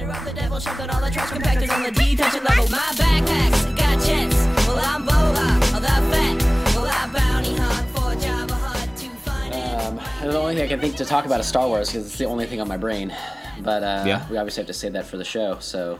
Under up the devil, shoving all the trash compactors on the detention level. My backpacks got jets. Well, I'm Boba, the fat. Well, I bounty hunt for Java Hut to find it. Um, and the only thing I can think to talk about is Star Wars because it's the only thing on my brain. But uh, Yeah. we obviously have to save that for the show. So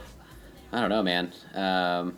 I don't know, man. Um,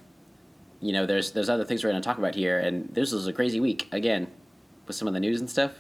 you know, there's there's other things we're going to talk about here, and this was a crazy week again with some of the news and stuff.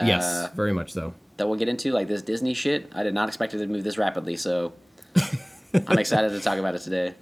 yes, Uh, very much so. that we'll get into, like this Disney shit. I did not expect it to move this rapidly, so I'm excited to talk about it today.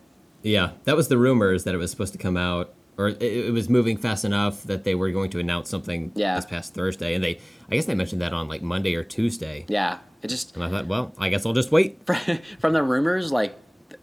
Yeah, that was the rumors that it was supposed to come out, or it, it was moving fast enough that they were going to announce something Yeah. this past Thursday, and they, I guess they mentioned that on like Monday or Tuesday, Yeah, it just and I thought, well, I guess I'll just wait. from the rumors like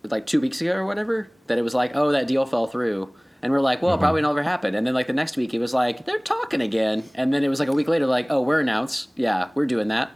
like two weeks ago or whatever that it was like oh that deal fell through and we're like well Mm-hmm. probably never happened and then like the next week it was like they're talking again and then it was like a week later like oh we're announced yeah we're doing that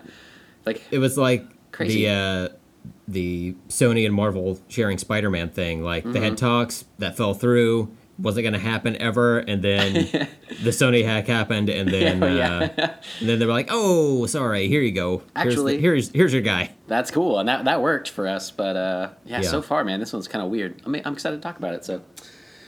like It was like Crazy. the uh, the Sony and Marvel sharing Spider-Man thing. Like they Mm-hmm. had talks that fell through, wasn't going to happen ever, and then the Sony hack happened, and then Oh, yeah. uh, and then they were like, "Oh, sorry, here you go. Here's the- Actually- here's here's your guy." that's cool and that, that worked for us but uh yeah, Yeah. so far man this one's kind of weird I mean, i'm excited to talk about it so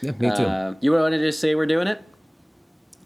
Yeah, me too. uh, you wanted to just say we're doing it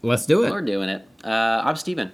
Let's do it. we're doing it uh i'm steven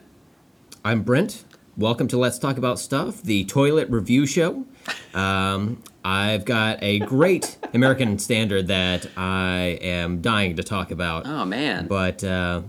I'm Brent. Welcome to Let's Talk About Stuff, the toilet review show. Um, I've got a great American standard that I am dying to talk about, oh man but uh,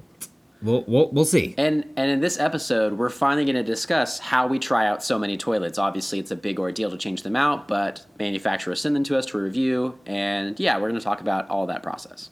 we'll, we'll we'll see. And and in this episode, we're finally going to discuss how we try out so many toilets. Obviously, it's a big ordeal to change them out, but manufacturers send them to us to review, and yeah, we're going to talk about all that process.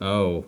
Oh,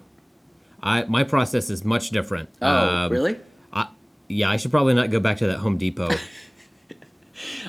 I my process is much different. Oh, Um, really? I, yeah, I should probably not go back to that Home Depot.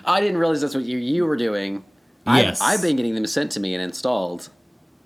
I didn't realize that's what you you were doing. Yes. I've, been getting them sent to me and installed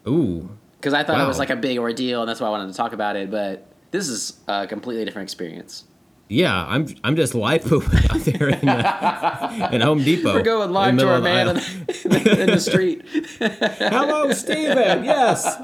Ooh, because I thought it was like a big ordeal, and that's why I wanted to talk about it. But this is a completely different experience. yeah, I'm I'm just live pooping out there in, uh, in Home Depot. We're going live to our man in the, in the street. Hello, Steven. Yes.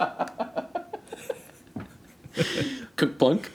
Cook plunk.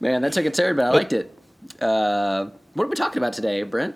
Man, that took a turn, but I liked it. Uh, what are we talking about today, Brent?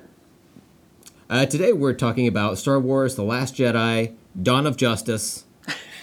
Uh, today we're talking about Star Wars: The Last Jedi, Dawn of Justice,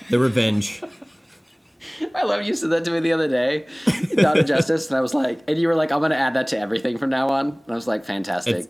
The Revenge. I love you said that to me the other day, Dawn of Justice, and I was like, and you were like, I'm gonna add that to everything from now on. And I was like, fantastic. It's-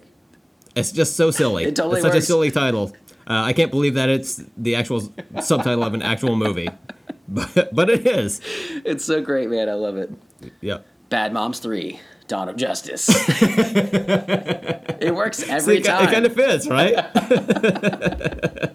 It's just so silly. It totally it's such works. a silly title. Uh, I can't believe that it's the actual subtitle of an actual movie, but but it is. It's so great, man. I love it. Yep. Bad Moms Three, Dawn of Justice. it works every See, it, time. kind of fits, right?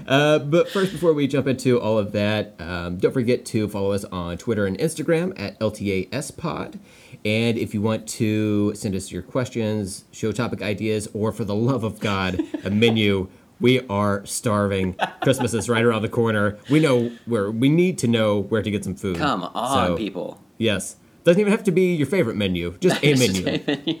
uh, but first, before we jump into all of that, um, don't forget to follow us on Twitter and Instagram at LTASPod. And if you want to send us your questions, show topic ideas, or for the love of God, a menu, we are starving. Christmas is right around the corner. We know where we need to know where to get some food. Come on, So, people. Yes. Doesn't even have to be your favorite menu, just a menu. a menu.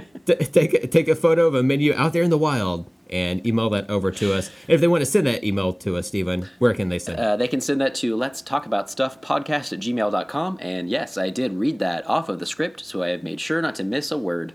T- take take a photo of a menu out there in the wild and email that over to us. If they want to send that email to us, Stephen, where can they send? it? Uh, they can send that to let's talk about stuff podcast at gmail.com. And yes, I did read that off of the script, so I have made sure not to miss a word.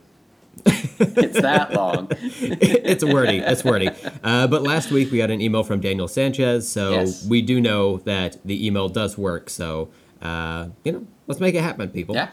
it's that long. it's wordy. It's wordy. Uh, but last week we got an email from Daniel Sanchez, so Yes. we do know that the email does work. So uh, you know, let's make it happen, people. Yeah.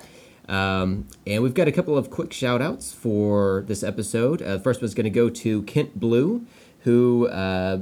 Um, and we've got a couple of quick shout outs for this episode. Uh, the first one's going to go to Kent Blue, who uh,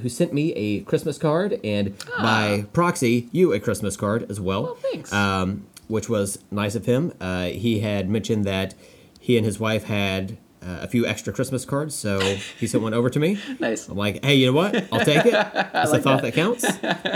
who sent me a Christmas card, and by proxy, you a Christmas card as well. Well, thanks. Um, which was nice of him. Uh, he had mentioned that he and his wife had uh, a few extra Christmas cards, so he sent one over to me. Nice. I'm like, hey, you know what? I'll take it. It's like a thought that, counts.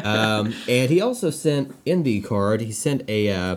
Um, and he also sent in the card. He sent a uh,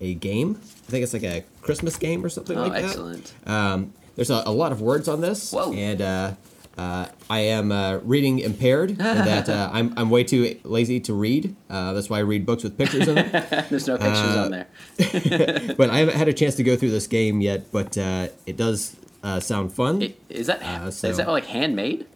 a game. I think it's like a Christmas game or something Oh, like that. excellent. Um, there's a, a lot of words on this, Whoa. and uh, uh, I am uh, reading impaired. in that uh, I'm I'm way too lazy to read. Uh, that's why I read books with pictures in them. There's no pictures Uh, on there. but I haven't had a chance to go through this game yet. But uh, it does uh, sound fun. I- Is that uh, is that like handmade?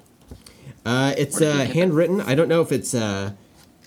Uh, it's Where did you uh, handwritten. I don't know if it's uh,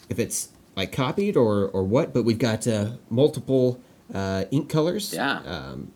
if it's like copied or or what, but we've got uh, multiple uh, ink colors. Yeah. Um,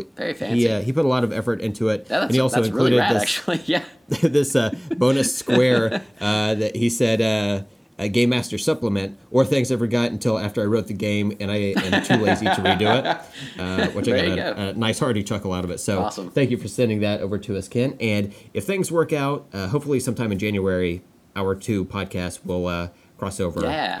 Very He, fancy. uh, he put a lot of effort into it, Yeah, that's, and he also included really rad, this actually. Yeah. this uh, bonus square uh, that he said uh, a Game Master supplement or things I forgot until after I wrote the game and I am too lazy to redo it, uh, which I got a, a nice hearty chuckle out of it. So Awesome. thank you for sending that over to us, Ken. And if things work out, uh, hopefully sometime in January, our two podcasts will uh, cross over Yeah.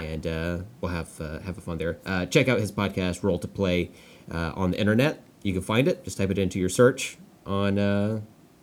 and uh, we'll have uh, have a fun there. Uh, check out his podcast, Roll to Play, uh, on the internet. You can find it. Just type it into your search on uh,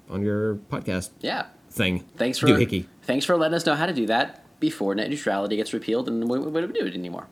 on your podcast Yeah. thing. Thanks for Doohickey. thanks for letting us know how to do that before net neutrality gets repealed and we, we wouldn't do it anymore.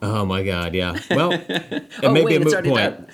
Oh my God! Yeah. Well, it oh may wait, be a it's moot already point.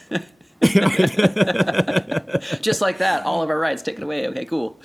Just like that, all of our rights taken away. Okay, cool.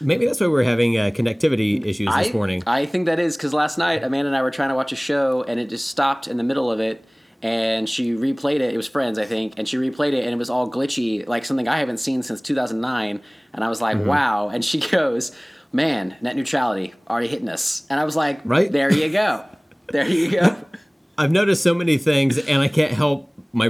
Maybe that's why we're having uh, connectivity issues this I, morning. I think that is because last night Amanda and I were trying to watch a show and it just stopped in the middle of it. And she replayed it. It was Friends, I think, and she replayed it, and it was all glitchy, like something I haven't seen since 2009. And I was like, Mm-hmm. "Wow!" And she goes, "Man, net neutrality already hitting us." And I was like, Right? there you go, there you go." I've noticed so many things, and I can't help my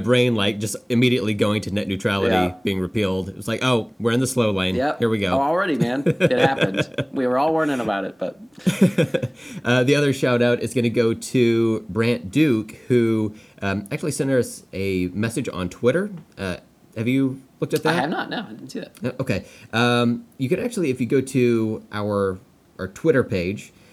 brain like just immediately going to net neutrality Yeah. being repealed. It was like, oh, we're in the slow lane. Yep. Here we Oh, go. already, man, it happened. we were all warning about it, but Uh, the other shout out is going to go to Brant Duke, who um, actually sent us a message on Twitter. Uh, have you looked at that? I have not. No, I didn't see that. Uh, Okay. Um, you can actually, if you go to our our Twitter page,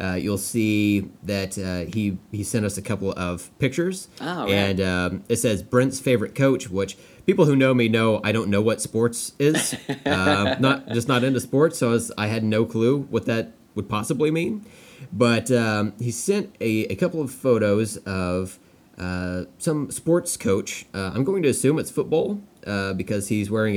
uh, you'll see that uh, he he sent us a couple of pictures, Oh, right. and um, it says Brent's favorite coach, which people who know me know I don't know what sports is, uh, not just not into sports, so I, was, I had no clue what that would possibly mean. But um, he sent a, a couple of photos of uh, some sports coach. Uh, I'm going to assume it's football uh, because he's wearing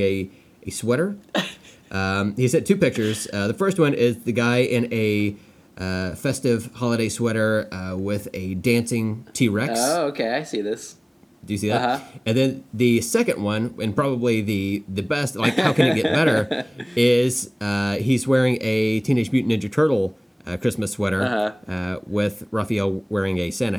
a, a sweater. Um, he sent two pictures. Uh, the first one is the guy in a uh, festive holiday sweater uh, with a dancing T Rex. Oh, okay, I see this. Do you see that? Uh-huh. And then the second one, and probably the the best, like how can it get better, is uh, he's wearing a Teenage Mutant Ninja Turtle uh, Christmas sweater Uh-huh. uh, with Raphael wearing a Santa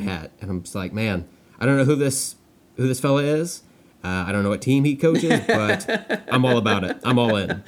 hat, and I'm just like, man, I don't know who this who this fella is. Uh, I don't know what team he coaches, but I'm all about it. I'm all in.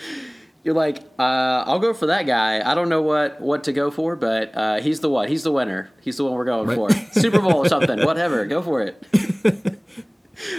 You're like, uh, I'll go for that guy. I don't know what what to go for, but uh, he's the what? He's the winner. He's the one we're going Right. for. Super Bowl or something. Whatever. Go for it.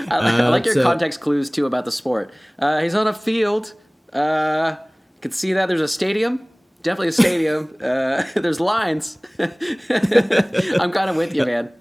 I, like- I like your so- context clues too about the sport. Uh, he's on a field. Uh, you can see that there's a stadium. Definitely a stadium. uh, there's lines. I'm kind of with you, man.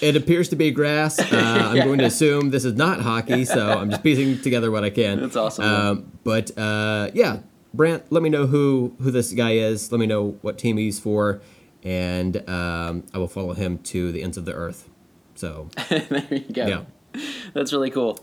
It appears to be grass. Uh, I'm going to assume this is not hockey, so I'm just piecing together what I can. That's awesome. Um, but uh, yeah, Brant, let me know who who this guy is. Let me know what team he's for, and um, I will follow him to the ends of the earth. So there you go. yeah, That's really cool.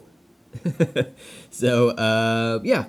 so uh, yeah,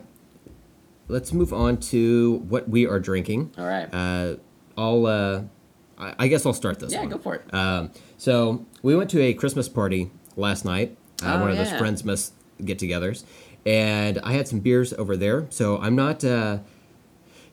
let's move on to what we are drinking. All right. Uh, I'll uh, I, I guess I'll start this. yeah, one. go for it. Um, so we went to a Christmas party last night, uh, Oh, one of those friends friends get-togethers, and I had some beers over there. So I'm not uh,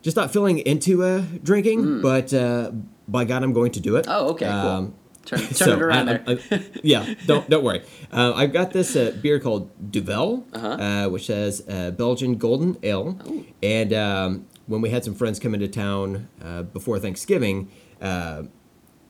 just not feeling into uh, drinking, but uh, by God, I'm going to do it. Oh, okay, cool. Um, Turn, turn so it around I- there. I- I- yeah, don't don't worry. Uh, I've got this uh, beer called Duvel, Uh-huh. uh, which says uh, Belgian Golden Ale. And um, when we had some friends come into town uh, before Thanksgiving, uh,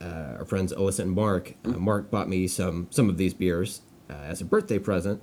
uh, our friends Alyssa and Mark, uh, Mark bought me some some of these beers uh, as a birthday present,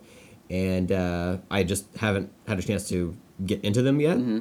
and uh, I just haven't had a chance to get into them yet. Mm-hmm.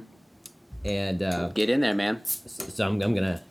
And uh, Get in there, man. so I'm, I'm gonna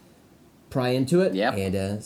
pry into it Yep. and uh,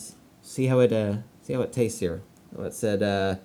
see how it uh, see how it tastes here. Well, it said uh,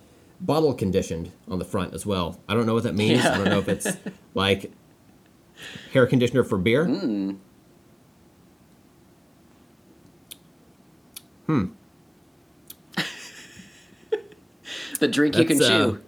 bottle conditioned on the front as well. I don't know what that means. I don't know if it's like hair conditioner for beer. Mm. The drink you can uh, chew.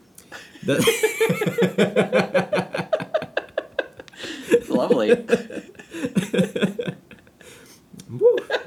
Lovely.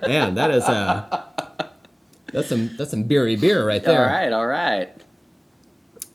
man, that is uh, that's some that's some beery beer right there. All right, all right.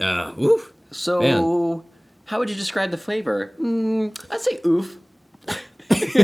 Uh, woo. So, Man. how would you describe the flavor? Mm, I'd say oof.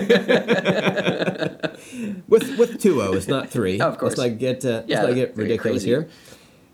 with with two O's, not three. Oh, of course. Let's not get uh, Yeah, let's not get ridiculous crazy. here.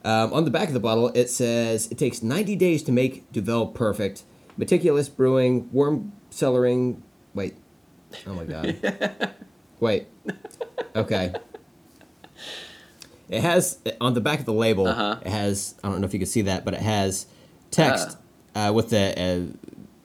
Um, on the back of the bottle, it says it takes 90 days to make Duvel perfect. meticulous brewing, warm cellaring. Wait. Oh my god. Wait. Okay. It has on the back of the label. Uh-huh. It has. I don't know if you can see that, but it has text uh, with a,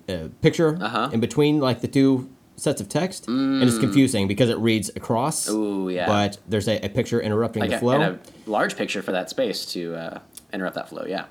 a, a picture Uh-huh. in between, like the two sets of text, and it's confusing because it reads across. Mm. Ooh, yeah. But there's a, a picture interrupting Like the a, flow. and a large picture for that space to uh, interrupt that flow. Yeah.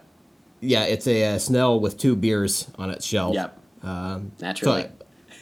Yeah, it's a, uh Snell with two beers on its shelf. Yep. Um, Naturally. So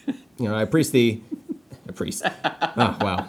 I, you know, I appreciate the. I appreciate. Oh wow.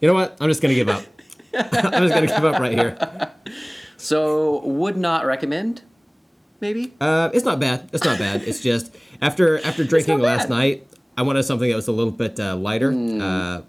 You know what? I'm just gonna give up. I'm just gonna give up right here. So would not recommend. Maybe. Uh, it's not bad. It's not bad. It's just after after drinking last night, I wanted something that was a little bit uh, lighter. Hmm. Uh,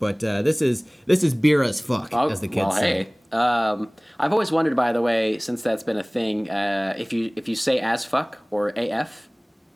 but uh, this is this is beer as fuck, Oh, as the kids well, say. hey. Um, I've always wondered, by the way, since that's been a thing, uh, if you if you say as fuck or AF,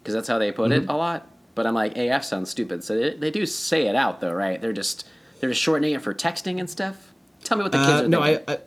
because that's how they put Mm-hmm. it a lot. But I'm like AF sounds stupid, so they, they do say it out though, right? They're just they're just shortening it for texting and stuff. Tell me what the kids Uh, are no, thinking. I, I,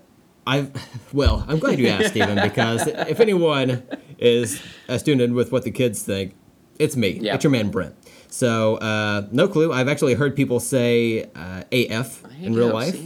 I've, well, I'm glad you asked, Stephen, because if anyone is a student with what the kids think, it's me. Yeah. It's your man Brent. So, uh, no clue. I've actually heard people say uh, AF in real life,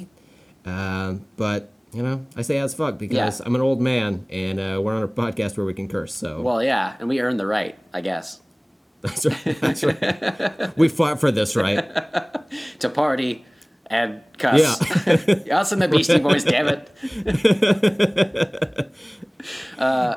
um, but you know, I say as fuck because Yeah. I'm an old man and uh, we're on a podcast where we can curse. So Well, yeah, and we earned the right, I guess, that's right. That's right. we fought for this, right? to party and cuss. Yeah. Us and the Beastie Boys, damn it.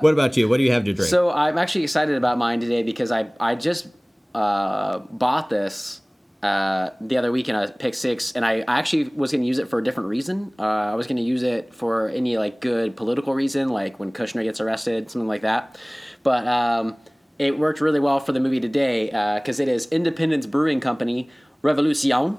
what about you? What do you have to drink? So I'm actually excited about mine today because I I just uh, bought this uh, the other week and I picked six, and I I actually was going to use it for a different reason. Uh, I was going to use it for any like good political reason, like when Kushner gets arrested, something like that. But um, it worked really well for the movie today because it is Independence Brewing Company Revolution, uh,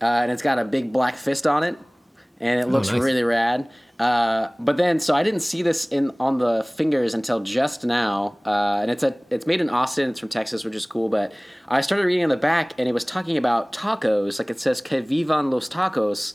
and it's got a big black fist on it, and it looks nice. really rad. Uh, but then, so I didn't see this in on the fingers until just now, uh, and it's a it's made in Austin. It's from Texas, which is cool. But I started reading on the back, and it was talking about tacos. Like it says "Que vivan los tacos,"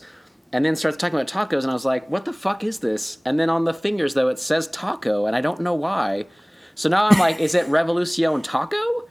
and then starts talking about tacos, and I was like, "What the fuck is this?" And then on the fingers, though, it says taco, and I don't know why. So now I'm like, is it Revolucion Taco?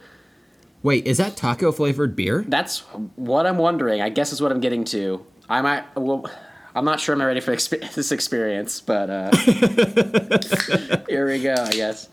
Wait, is that taco flavored beer? That's what I'm wondering. I guess is what I'm getting to. I might. Well, I'm not sure I'm ready for exp- this experience, but uh, here we go. I guess.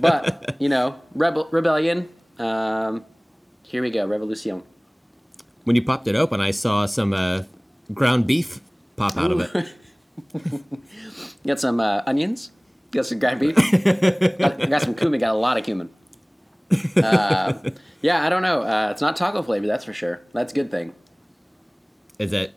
But you know, rebel rebellion. Um, here we go. Revolution. When you popped it open, I saw some uh, ground beef pop out of it. Got some uh, onions. You got some ground beef. got, got some cumin. Got a lot of cumin. Uh, yeah, I don't know. Uh, it's not taco flavor, that's for sure. That's a good thing. Is it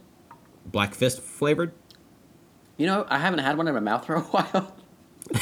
Black Fist flavored? You know, I haven't had one in my mouth for a while.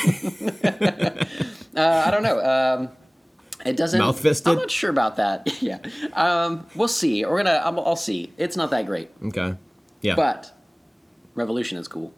uh, I don't know. Um, it doesn't. Mouth-fisted? I'm not sure about that. yeah. Um, we'll see. We're gonna. I'm, I'll see. It's not that great, Okay. Yeah. but Revolution is cool.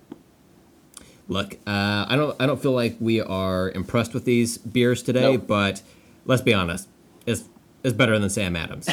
Look, uh, I don't I don't feel like we are impressed with these beers today, Nope. but let's be honest, it's it's better than Sam Adams.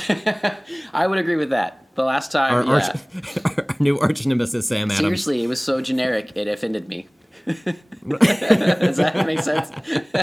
I would agree with that. The last time, Our, yeah. arch, our new arch nemesis, Sam Adams. Seriously, it was so generic. It offended me. Does that make sense?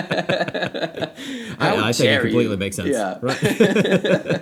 I, I think it completely you. makes sense. Yeah. Right.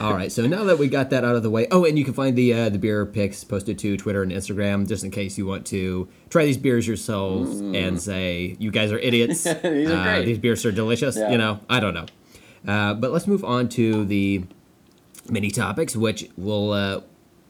All right. So now that we got that out of the way, oh, and you can find the uh, the beer picks posted to Twitter and Instagram, just in case you want to try these beers yourselves and say you guys are idiots. Mm. These Uh. These beers are delicious. Yeah. You know, I don't know. Uh, but let's move on to the mini topics, which will uh,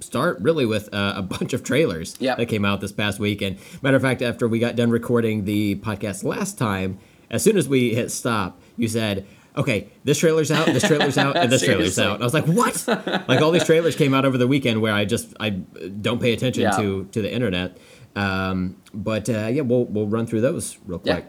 start really with uh, a bunch of trailers Yep. that came out this past week. And matter of fact, after we got done recording the podcast last time, as soon as we hit stop, you said, "Okay, this trailer's out, this trailer's out, and this trailer's out." And I was like, "What?" like all these trailers came out over the weekend where I just I don't pay attention Yeah. to to the internet. Um, but uh, yeah, we'll we'll run through those real Yeah.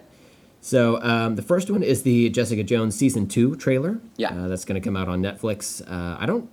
So um, the first one is the Jessica Jones season two trailer. Yeah. uh, that's going to come out on Netflix. Uh, I don't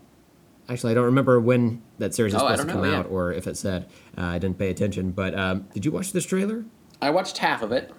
actually I don't remember when that series is Oh, supposed to come know, out yeah. or if it said. Uh, I didn't pay attention. But um, did you watch this trailer? I watched half of it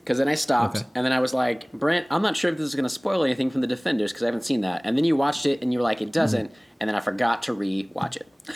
because then I stopped Okay. and then I was like, Brent, I'm not sure if this is going to spoil anything from the Defenders because I haven't seen that. And then you watched it and you were like, it doesn't. And then I forgot to re-watch it.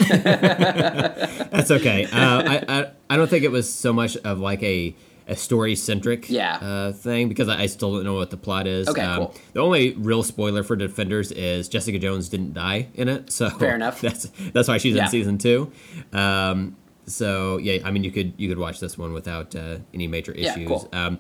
That's okay. Uh, I, I I don't think it was so much of like a a story centric Yeah. uh, thing because I, I still don't know what the plot is. Um, Okay, cool. The only real spoiler for Defenders is Jessica Jones didn't die in it, so Fair enough. That's that's why she's Yeah. in season two. Um, so yeah, I mean you could you could watch this one without uh, any major issues. Yeah, cool. Um,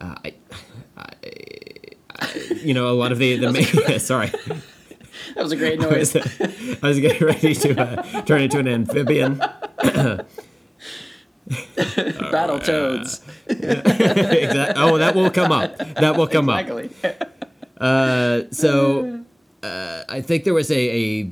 uh, I, I, I, you know, a lot of the the main, sorry. That was a great noise. I was getting ready to uh, turn into an amphibian. Battle toads. Exact- oh, that will come up. That will come up. Exactly. Uh, so uh, I think there was a, a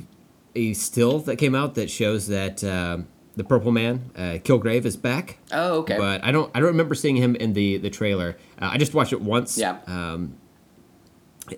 a still that came out that shows that um, the Purple Man, uh, Kilgrave, is back. Oh, okay. But I don't I don't remember seeing him in the the trailer. Uh, I just watched it once. Yeah. Um,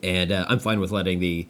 and uh, I'm fine with letting the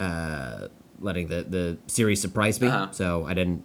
uh, letting the the series surprise me. Uh-huh. So I didn't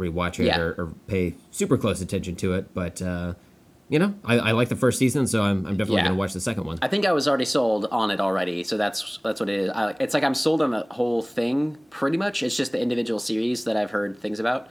rewatch it Yeah. or, or pay super close attention to it. But uh, you know, I, I like the first season, so I'm, I'm definitely Yeah. going to watch the second one. I think I was already sold on it already, so that's that's what it is. I, it's like I'm sold on the whole thing pretty much. It's just the individual series that I've heard things about.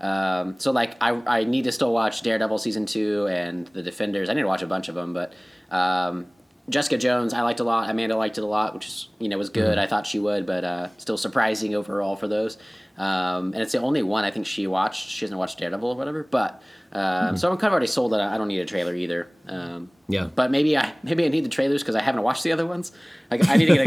Um, so like I I need to still watch Daredevil season two and the Defenders. I need to watch a bunch of them, but um, Jessica Jones I liked a lot. Amanda liked it a lot, which is you know was good. I thought she would, but uh, still surprising overall for those. Um, and it's the only one I think she watched. She hasn't watched Daredevil or whatever, but. Um, So I'm kind of already sold that I don't need a trailer either. Um, Yeah. but maybe I maybe I need the trailers because I haven't watched the other ones. Like I need to get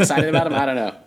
excited about them. I don't know.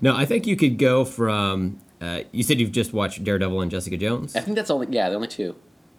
No, I think you could go from. Uh, you said you've just watched Daredevil and Jessica Jones. I think that's only yeah the only two.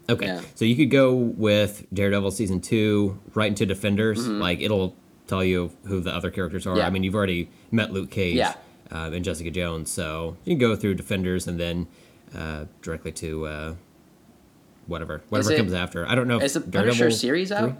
Okay, yeah. so you could go with Daredevil season two right into Defenders. Like it'll tell you who the other characters are. Mm-hmm. Yeah. I mean, you've already met Luke Cage Yeah. Uh, and Jessica Jones, so you can go through Defenders and then uh, directly to uh, whatever whatever it- comes after. I don't know. if Is the Daredevil Punisher series out?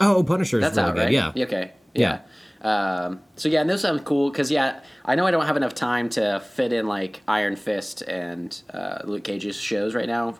Oh, Punisher is That's really out, good. right? Yeah. Okay. Yeah. Yeah. Um, so yeah, and those sound cool because yeah, I know I don't have enough time to fit in like Iron Fist and uh, Luke Cage's shows right now,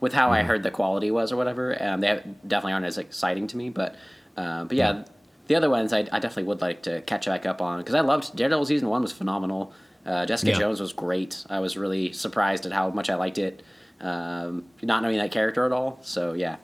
with how Mm-hmm. I heard the quality was or whatever. Um, they definitely aren't as exciting to me, but uh, but yeah, the other ones I, I definitely would like to catch back up on because I loved Daredevil season one was phenomenal. Uh, Jessica Yeah. Jones was great. I was really surprised at how much I liked it, um, not knowing that character at all. So yeah,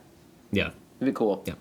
Yeah. it'd be cool. Yeah.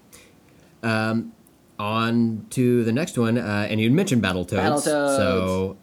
On to the next one, uh, and you mentioned Battletoads. Battletoads. So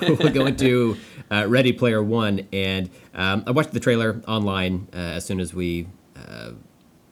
we'll go into uh, Ready Player One, and um, I watched the trailer online uh, as soon as we uh,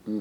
uh,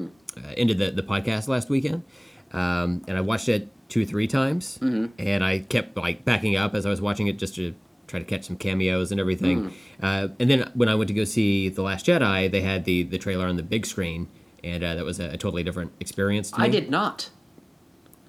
ended the, the podcast last weekend, um, and I watched it two, three times, and I kept like backing up as I was watching it just to try to catch some cameos and everything. Uh, and then when I went to go see The Last Jedi, they had the the trailer on the big screen, and uh, that was a, a totally different experience. To I did not.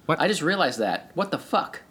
What? I just realized that. What the fuck?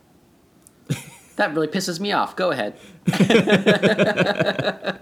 That really pisses me off. Go ahead.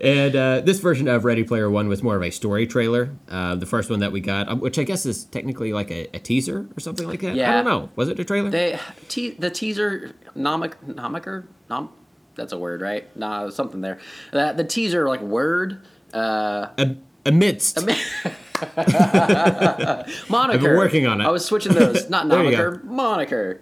And uh, this version of Ready Player One was more of a story trailer. Uh, the first one that we got, um, which I guess is technically like a, a teaser or something like that. Yeah. I don't know. Was it a trailer? They te- the teaser nomic nomiker nom that's a word right? Nah, something there. Uh, the teaser like word uh, A- amidst. moniker. I've been working on it. I was switching those. Not moniker, moniker.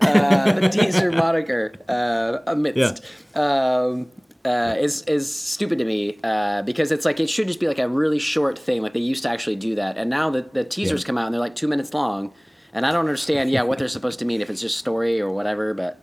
Uh, the teaser moniker uh, amidst. Um, uh, is is stupid to me uh, because it's like it should just be like a really short thing like they used to actually do that and now the, the teasers Yeah. come out and they're like two minutes long and I don't understand yeah what they're supposed to mean if it's just story or whatever but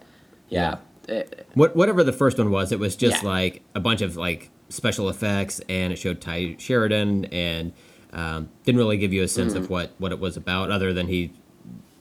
yeah, It- what, whatever the first one was, it was just Yeah. like a bunch of like special effects, and it showed Tye Sheridan, and um, didn't really give you a sense Mm-hmm. of what, what it was about, other than he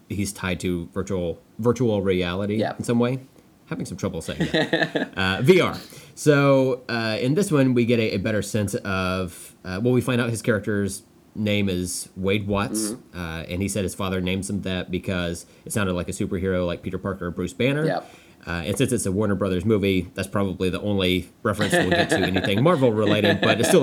he's tied to virtual virtual reality Yeah. in some way. Having some trouble saying that. uh, VR. So uh, in this one, we get a, a better sense of uh, well, we find out his character's name is Wade Watts, Mm-hmm. uh, and he said his father named him that because it sounded like a superhero, like Peter Parker or Bruce Banner. Yep. Uh, and since it's a Warner Brothers movie, that's probably the only reference we'll get to anything Marvel related, but it's still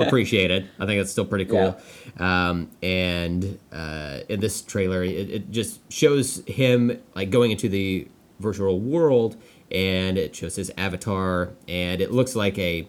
appreciated. I think it's still pretty cool. Um, and uh, in this trailer, it, it just shows him like going into the virtual world, and it shows his avatar, and it looks like a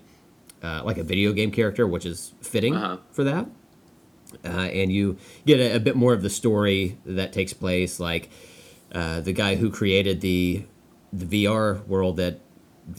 uh, like a video game character, which is fitting Uh-huh. for that. Uh, and you get a, a bit more of the story that takes place, like uh, the guy who created the the VR world that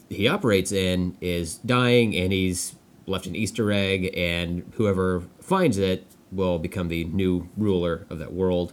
he operates in is dying, and he's left an Easter egg, and whoever finds it will become the new ruler of that world.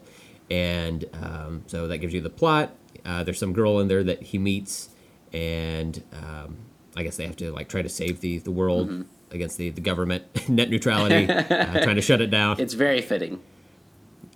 And um, so that gives you the plot. Uh, there's some girl in there that he meets, and um, I guess they have to like try to save the the world Mm-hmm. against the the government net neutrality, uh, trying to shut it down. It's very fitting.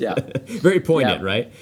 Yeah. very poignant, Yeah. right?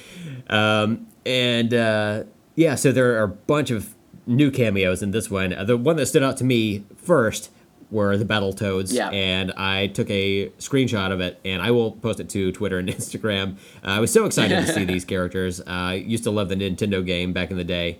Um, and uh, yeah, so there are a bunch of new cameos in this one. The one that stood out to me first were the Battletoads, Yeah. and I took a screenshot of it, and I will post it to Twitter and Instagram. Uh, I was so excited to see these characters. Uh, I used to love the Nintendo game back in the day,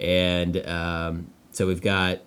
and um, so we've got.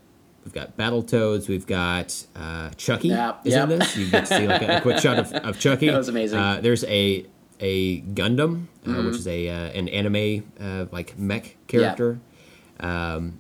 We've got Battletoads. We've got uh, Chucky Yeah, is yeah. in this. You get to see like a, a quick shot of, of Chucky. That was amazing. Uh, there's a a Gundam, uh, Mm-hmm. which is a uh, an anime uh, like mech character, um,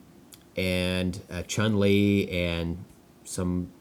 and uh, Chun Li and some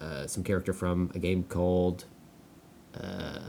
uh, some character from a game called uh,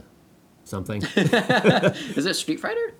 something. Is it Street Fighter?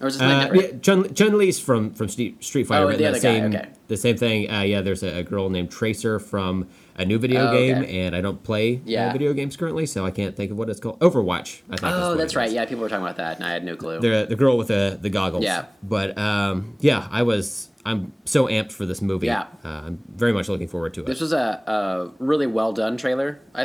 Or is it Uh, yeah, Chun Chun Li's from from Street Street Fighter. Oh, the other guy, same, okay. The same thing. Uh, yeah, there's a, a girl named Tracer from a new video Oh, game, okay. and I don't play Yeah. video games currently, so I can't think of what it's called. Overwatch. I. Oh, what that's right. Yeah, people were talking about that, and I had no clue. the the girl with the the goggles. Yeah. But um, yeah, I was I'm so amped for this movie. Yeah. Uh, I'm very much looking forward to it. This was a, a really well done trailer, I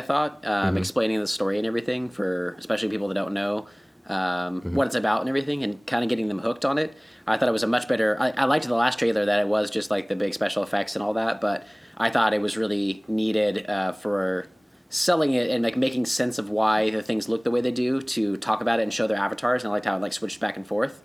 thought, um, Mm-hmm. explaining the story and everything for especially people that don't know um, Mm-hmm. what it's about and everything, and kind of getting them hooked on it. I thought it was a much better. I, I liked the last trailer that it was just like the big special effects and all that, but I thought it was really needed uh, for selling it and like making sense of why the things look the way they do to talk about it and show their avatars. And I liked how it like switched back and forth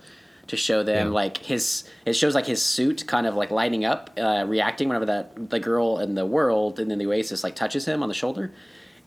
to show them Yeah. like his it shows like his suit kind of like lighting up uh, reacting whenever that the girl in the world and then the oasis like touches him on the shoulder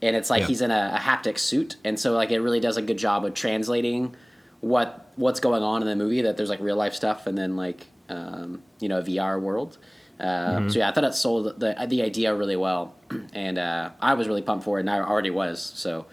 and it's like Yeah. he's in a, a haptic suit and so like it really does a good job of translating what what's going on in the movie that there's like real life stuff and then like um, you know a vr world uh, so yeah i thought it sold the, the idea really well and uh, i was really pumped for it and i already was so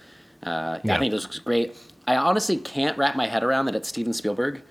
uh, Yeah. i think this looks great i honestly can't wrap my head around that it's steven spielberg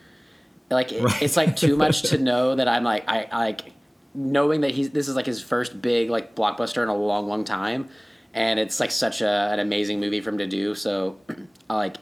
like it, Right. it's like too much to know that I'm like I, I like knowing that he's this is like his first big like blockbuster in a long long time, and it's like such a, an amazing movie for him to do. So, I like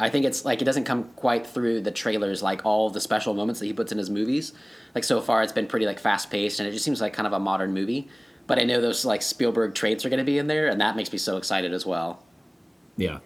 I think it's like it doesn't come quite through the trailers like all the special moments that he puts in his movies. Like so far, it's been pretty like fast paced, and it just seems like kind of a modern movie. But I know those like Spielberg traits are going to be in there, and that makes me so excited as well. Yeah.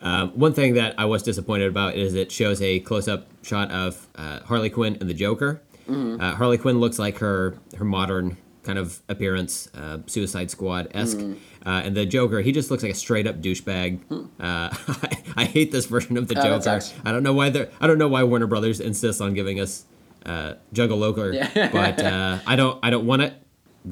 Um, one thing that I was disappointed about is it shows a close-up shot of uh, Harley Quinn and the Joker. Mm-hmm. Uh, Harley Quinn looks like her her modern kind of appearance, uh, Suicide Squad esque, Mm-hmm. Uh, and the Joker he just looks like a straight up douchebag. Uh, I, I hate this version of the Hmm. Oh, Joker. I don't know why they I don't know why Warner Brothers insists on giving us uh, Juggle Loker, Yeah. but uh, I don't I don't want it.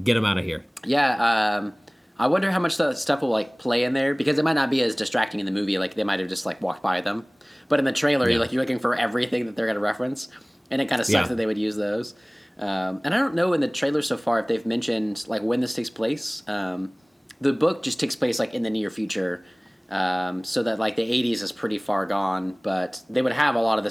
Get him out of here. Yeah, um, I wonder how much that stuff will like play in there because it might not be as distracting in the movie. Like they might have just like walked by them, but in the trailer, Yeah. you're like you're looking for everything that they're going to reference, and it kind of sucks Yeah. that they would use those. Um, and I don't know in the trailer so far if they've mentioned like when this takes place. Um, the book just takes place like in the near future, um, so that like the '80s is pretty far gone. But they would have a lot of the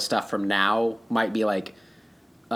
stuff from now might be like uh,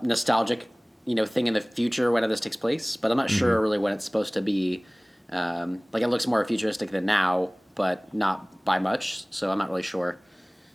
a nostalgic, you know, thing in the future when this takes place. But I'm not sure really when it's supposed to be. Um, like it looks more futuristic than now, but not by much. So I'm not really sure.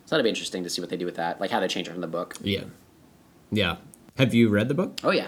So that'd be interesting to see what they do with that, like how they change it from the book. Yeah, yeah. Have you read the book? Oh yeah,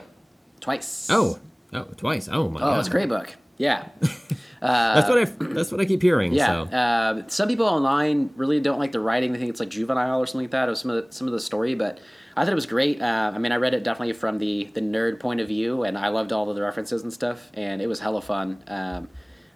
twice. Oh, oh, twice. Oh my god. oh, god. it's a great book. Yeah, That's what I. That's what I keep hearing. yeah. So. Uh, some people online really don't like the writing. They think it's like juvenile or something like that, or some of the, some of the story. But I thought it was great. Uh, I mean, I read it definitely from the the nerd point of view, and I loved all of the references and stuff, and it was hella fun. Um,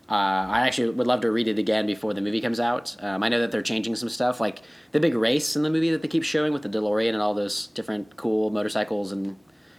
uh, I actually would love to read it again before the movie comes out. Um, I know that they're changing some stuff, like the big race in the movie that they keep showing with the DeLorean and all those different cool motorcycles and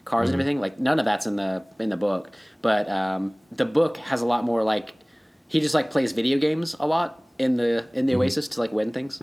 cars and everything. Like none of that's in the in the book, but um, the book has a lot more like he just like plays video games a lot in the in the Oasis to like win things.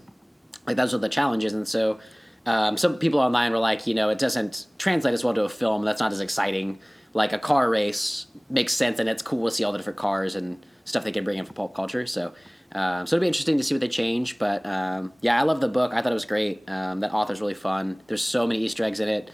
Like that's what the challenge is, and so um, some people online were like, you know, it doesn't translate as well to a film. That's not as exciting. Like a car race makes sense, and it's cool to see all the different cars and stuff they can bring in for pulp culture. So. Um, so it'll be interesting to see what they change, but um, yeah, I love the book. I thought it was great. Um, that author's really fun. There's so many Easter eggs in it.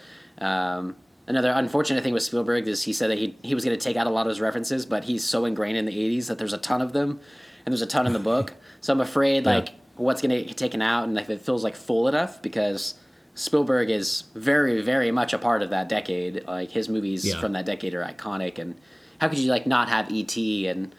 Another unfortunate thing with Spielberg is he said that he he was going to take out a lot of his references, but he's so ingrained in the '80s that there's a ton of them, and there's a ton in the book. So I'm afraid like what's gonna get taken out and if it feels like full enough because Spielberg is very very much a part of that decade. Like his movies Yeah. from that decade are iconic, and how could you like not have E.T. and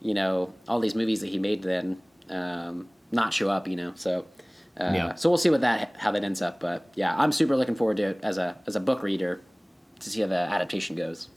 you know all these movies that he made then um, not show up? You know, so. Uh, Yeah. So we'll see what that how that ends up, but yeah, I'm super looking forward to it as a as a book reader to see how the adaptation goes.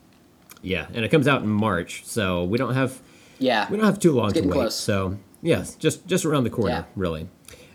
Yeah, and it comes out in March, so we don't have Yeah, we don't have too long to wait. close. So yes, just just around the corner, Yeah. really.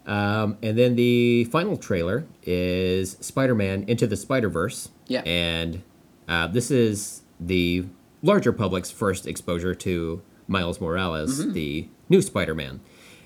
Um, and then the final trailer is Spider-Man Into the Spider-Verse. Yeah. and uh, this is the larger public's first exposure to Miles Morales, Mm-hmm. the new Spider-Man.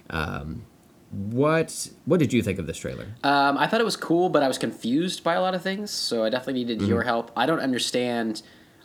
Um, what what did you think of this trailer? Um, I thought it was cool, but I was confused by a lot of things, so I definitely needed your help. I don't understand.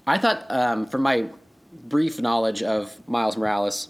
I thought, um, from my brief knowledge of Miles Morales,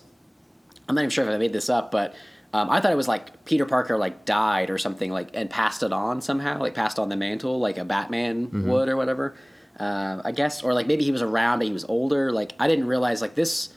I'm not even sure if I made this up, but um, I thought it was like Peter Parker like died or something like and passed it on somehow, like passed on the mantle like a Batman would or whatever. Uh, I guess, or like maybe he was around, but he was older. Like I didn't realize like this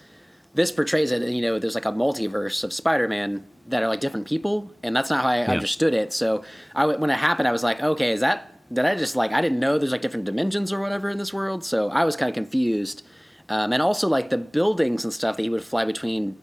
this portrays it and you know there's like a multiverse of spider-man that are like different people and that's not how i understood it. So I, when it happened i was like okay is that did i just like i didn't know there's like different dimensions or whatever in this world? So i was kind of confused. Um, and also like the buildings and stuff that he would fly between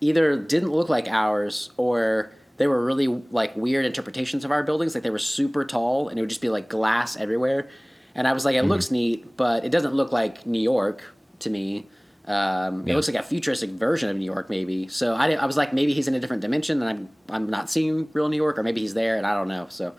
either didn't look like ours or they were really like weird interpretations of our buildings. Like they were super tall and it would just be like glass everywhere. And i was like it looks neat but it doesn't look like new york to me um, It looks like a futuristic version of New York, maybe. So I, I was like, maybe he's in a different dimension, and I'm I'm not seeing real New York, or maybe he's there, and I don't know. So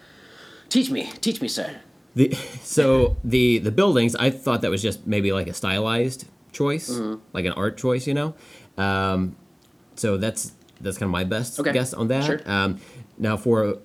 teach me, teach me, sir. The, so the the buildings, I thought that was just maybe like a stylized choice, Mm-hmm. like an art choice, you know. Um, so that's that's kind of my best Okay, guess on that. sure. Um, now for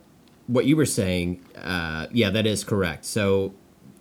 what you were saying, uh, yeah, that is correct. So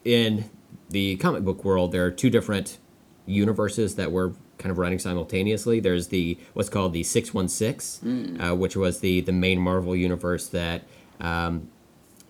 in the comic book world, there are two different universes that were kind of running simultaneously. There's the what's called the six one six, uh, which was the the main Marvel universe that um,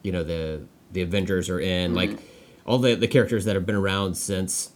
you know the the Avengers are in, like all the the characters that have been around since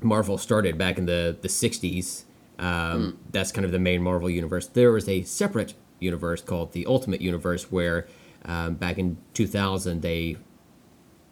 Marvel started back in the the '60s. Um, That's kind of the main Marvel universe. There was a separate universe called the Ultimate Universe, where um, back in 2000 they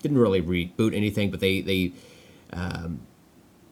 didn't really reboot anything, but they they um,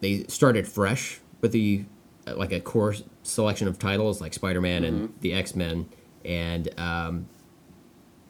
they started fresh with the uh, like a core selection of titles like Spider-Man and the X-Men, and um,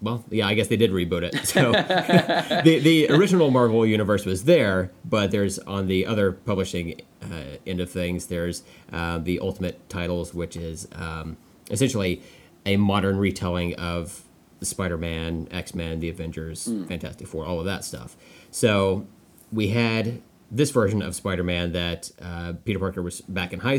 well, yeah, I guess they did reboot it. So the the original Marvel universe was there, but there's on the other publishing uh, end of things, there's uh, the Ultimate titles, which is um, essentially a modern retelling of the Spider-Man, X-Men, the Avengers, Fantastic Four, all of that stuff. So we had this version of Spider-Man that uh, Peter Parker was back in high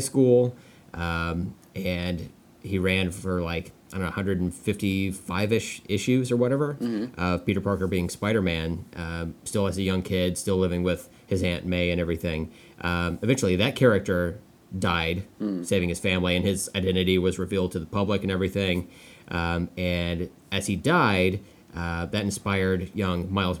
school, um, and he ran for like I don't know 155ish issues or whatever of Peter Parker being Spider-Man, um, still as a young kid, still living with his Aunt May and everything. Um, eventually, that character died, saving his family, and his identity was revealed to the public and everything. Um, and as he died, uh, that inspired young Miles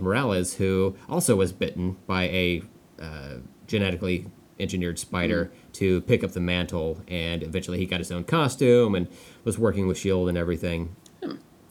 Morales, who also was bitten by a uh, genetically engineered spider to pick up the mantle, and eventually he got his own costume and was working with Shield and everything.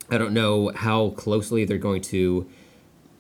I don't know how closely they're going to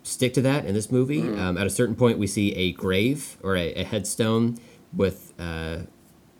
stick to that in this movie. Um, at a certain point, we see a grave or a, a headstone with uh,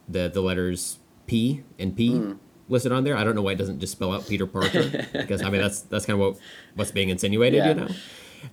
the the letters P and P listed on there. I don't know why it doesn't just spell out Peter Parker because I mean that's that's kind of what what's being insinuated, Yeah. you know.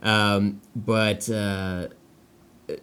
Um, but uh,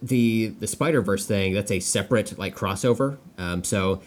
the the Spider Verse thing that's a separate like crossover. Um, so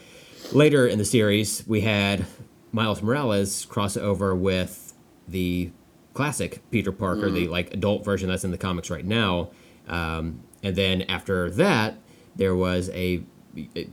later in the series, we had Miles Morales crossover with the classic Peter Parker, the like adult version that's in the comics right now. Um, and then after that, there was a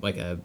like a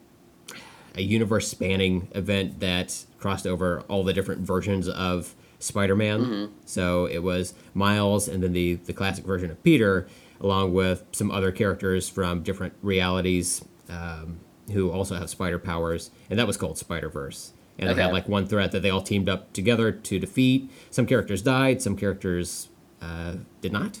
a universe spanning event that crossed over all the different versions of Spider-Man. So it was Miles and then the the classic version of Peter, along with some other characters from different realities um, who also have spider powers, and that was called Spider Verse. And they had like one threat that they all teamed up together to defeat. Some characters died, some characters uh, did not.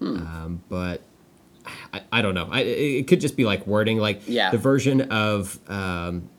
Um, but I, I don't know. I, it it could just be like wording, like Yeah. the version of um,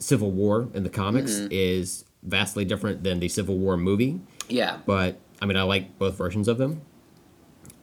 Civil War in the comics Mm-hmm. is vastly different than the Civil War movie. Yeah. But I mean, I like both versions of them.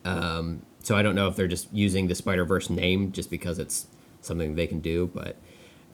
Um, so I don't know if they're just using the Spider Verse name just because it's something they can do, but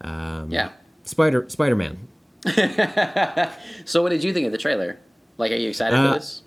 yeah. Spider Spider Man. So what did you think of the trailer? Like, are you excited Uh, for this?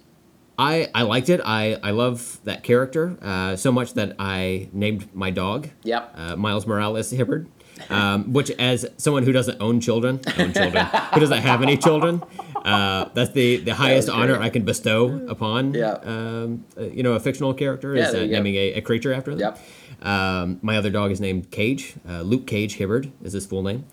I, I liked it. I, I love that character uh, so much that I named my dog Yep. uh, Miles Morales Hibbard. Um, which, as someone who doesn't own children, own children, who doesn't have any children, uh, that's the, the highest honor great. I can bestow upon, Yeah. um, you know, a fictional character Yeah, is uh, naming a, a creature after them. Yep. Um, my other dog is named Cage. Uh, Luke Cage Hibbard is his full name.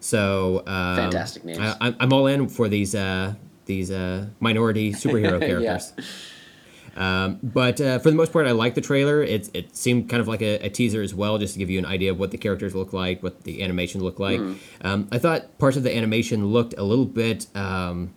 So um, Fantastic names. I, I'm- I'm all in for these uh, these uh, minority superhero characters. Um, but uh, for the most part, I like the trailer. It, it seemed kind of like a, a teaser as well, just to give you an idea of what the characters look like, what the animation looked like. Um, I thought parts of the animation looked a little bit um,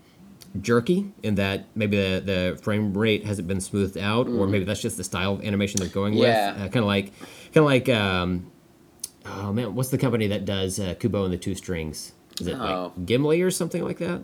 jerky in that maybe the, the frame rate hasn't been smoothed out, or maybe that's just the style of animation they're going Yeah. with. Uh, kind of like, kind of like, um, oh man, what's the company that does uh, Kubo and the Two Strings? Is it Oh. like Gimli or something like that?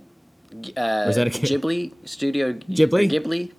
Uh, is that a- Ghibli Studio? Ghibli? Ghibli.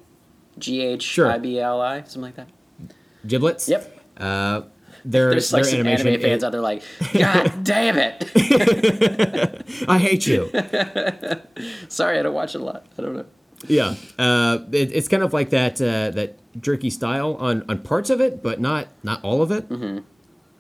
G H I B L I, something like that. Giblets. Yep. Uh, their, There's like some animation anime fans is- out there like, God damn it! I hate you. Sorry, I don't watch it a lot. I don't know. Yeah, uh, it, it's kind of like that uh, that jerky style on, on parts of it, but not not all of it. Mm-hmm.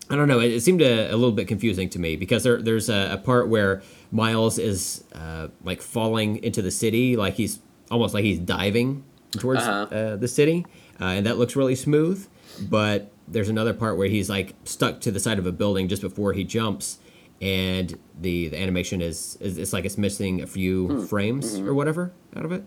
I don't know. It, it seemed a, a little bit confusing to me because there, there's a, a part where Miles is uh, like falling into the city, like he's almost like he's diving towards Uh-huh. uh, the city, uh, and that looks really smooth. But there's another part where he's like stuck to the side of a building just before he jumps, and the, the animation is, is it's like it's missing a few Hmm. frames Mm-hmm. or whatever out of it.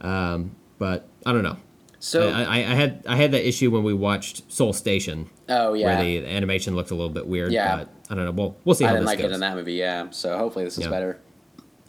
Um, but I don't know. So, I, I, I had I had that issue when we watched Soul Station, oh yeah, where the animation looked a little bit weird. Yeah. but I don't know. We'll we'll see how this goes. I didn't like goes. it in that movie. Yeah, so hopefully this is Yeah. better.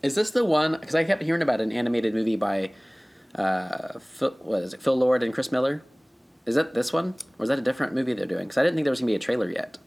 Is this the one? Because I kept hearing about an animated movie by, uh, Phil, what is it? Phil Lord and Chris Miller. Is that this one, or is that a different movie they're doing? Because I didn't think there was gonna be a trailer yet.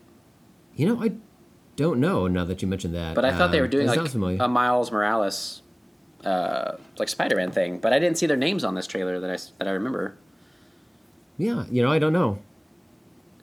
You know, I don't know now that you mentioned that. But I thought they Um, were doing like a Miles Morales, uh, like Spider-Man thing. But I didn't see their names on this trailer that I that I remember. yeah, you know, I don't know.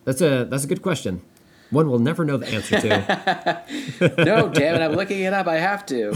That's a that's a good question. One will never know the answer to. no, damn it! I'm looking it up. I have to.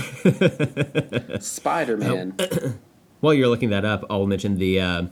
Spider-Man. While you're looking that up, I'll mention the uh,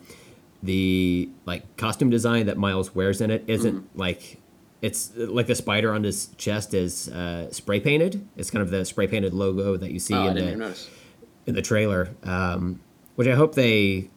the like costume design that Miles wears in it isn't Mm-hmm. like it's like the spider on his chest is uh, spray painted. It's kind of the spray painted logo that you see Oh, in the in the trailer, um, which I hope they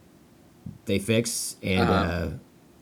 they fix and Uh-huh.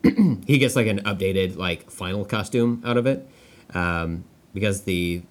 uh, he gets like an updated like final costume out of it um, because the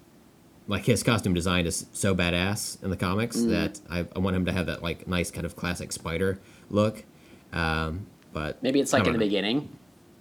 like his costume design is so badass in the comics Mm. that I, I want him to have that like nice kind of classic spider look. Um, but Maybe it's like in the beginning,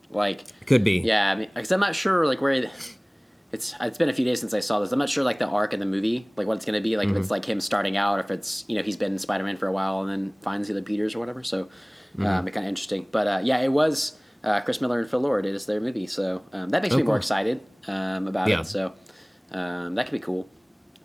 like Could be. yeah. I mean, because I'm not sure like where. It's it's been a few days since I saw this. I'm not sure like the arc in the movie, like what it's gonna be. Like Mm-hmm. if it's like him starting out, or if it's you know he's been Spider-Man for a while and then finds the other Peters or whatever. So Mm-hmm. um, it's kind of interesting. But uh, yeah, it was uh, Chris Miller and Phil Lord. It is their movie, so um, that makes Oh, me more excited um, about Yeah. it. So um, that could be cool.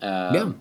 Um, Yeah.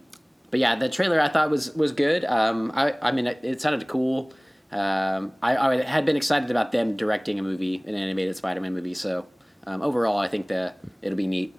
but yeah, the trailer I thought was was good. Um, I I mean, it, it sounded cool. Um, I, I had been excited about them directing a movie, an animated Spider-Man movie. So um, overall, I think that it'll be neat.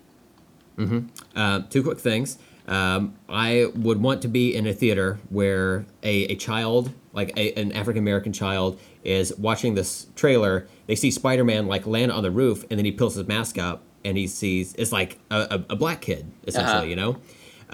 Uh, two quick things. Um, I would want to be in a theater where a, a child, like a, an African American child, is watching this trailer. They see Spider Man like land on the roof, and then he pulls his mask up, and he sees it's like a, a, a black kid essentially. Uh-huh. You know,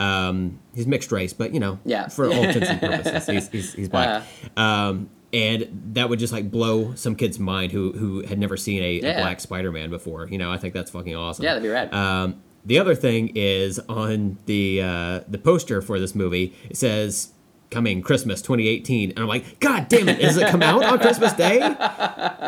um, he's mixed race, but you know, Yeah. for all intents and purposes, he's he's, he's black. Um, and that would just like blow some kid's mind who who had never seen a, a black Spider Man before. You know, I think that's fucking awesome. Yeah, that'd be rad. Um, the other thing is on the uh, the poster for this movie. It says coming Christmas 2018, and I'm like, God damn it! Does it come out on Christmas Day?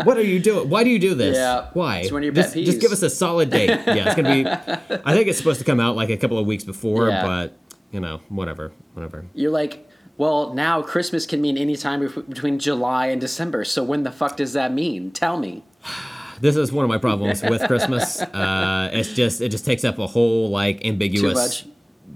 What are you doing? Why do you do this? Yeah, Why? it's one of your just, pet just give us a solid date. Yeah, it's gonna be. I think it's supposed to come out like a couple of weeks before, Yeah. but you know, whatever, whatever. You're like, well, now Christmas can mean any time between July and December. So when the fuck does that mean? Tell me. This is one of my problems with Christmas. Uh, it's just it just takes up a whole like ambiguous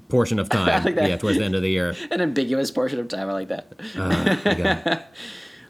portion of time. like yeah, towards the end of the year. An ambiguous portion of time. I like that. Uh.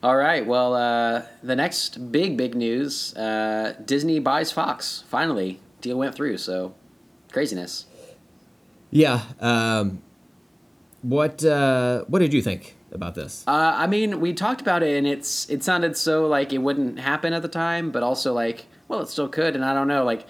All right. Well, uh, the next big, big news uh, Disney buys Fox. Finally, deal went through. So, craziness. Yeah. Um, what uh, What did you think about this? Uh, I mean, we talked about it, and it's it sounded so like it wouldn't happen at the time, but also like, well, it still could, and I don't know, like.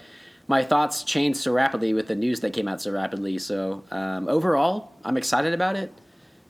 My thoughts changed so rapidly with the news that came out so rapidly. So um, overall, I'm excited about it.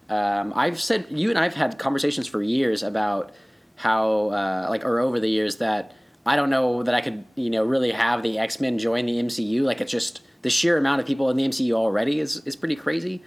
Um, I've said you and I've had conversations for years about how, uh, like, or over the years that I don't know that I could, you know, really have the X Men join the MCU. Like, it's just the sheer amount of people in the MCU already is is pretty crazy.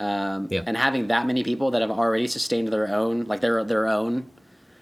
Um, Yeah. And having that many people that have already sustained their own, like their their own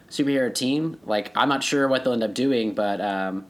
superhero team, like I'm not sure what they'll end up doing, but um,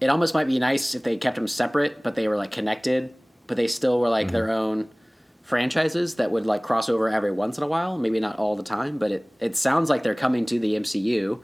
it almost might be nice if they kept them separate, but they were like connected, but they still were like their own franchises that would like cross over every once in a while. Maybe not all the time, but it it sounds like they're coming to the MCU.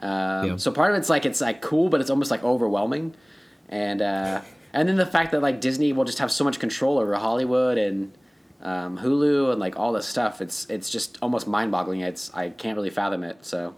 Um, Yeah. So part of it's like it's like cool, but it's almost like overwhelming, and uh, and then the fact that like Disney will just have so much control over Hollywood and um, Hulu and like all this stuff. It's it's just almost mind boggling. It's I can't really fathom it. So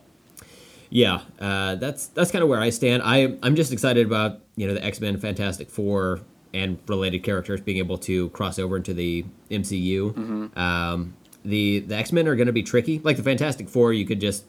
Yeah, uh, that's that's kind of where I stand. I I'm just excited about you know the X Men, Fantastic Four, and related characters being able to cross over into the MCU. Mm-hmm. Um, the the X Men are going to be tricky. Like the Fantastic Four, you could just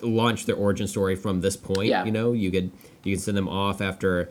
launch their origin story from this point. Yeah. You know, you could you could send them off after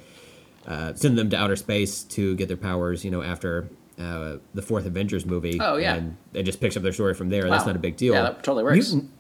uh, send them to outer space to get their powers. You know, after. Uh, the fourth Avengers movie. Oh, yeah. and it just picks up their story from there. That's not a big deal. Yeah, that totally works. Mutant,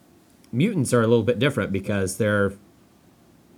mutants are a little bit different because they're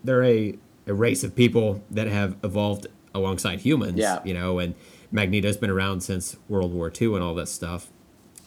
they're a, a race of people that have evolved alongside humans. Yeah. You know, and Magneto's been around since World War II and all that stuff.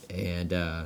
And uh,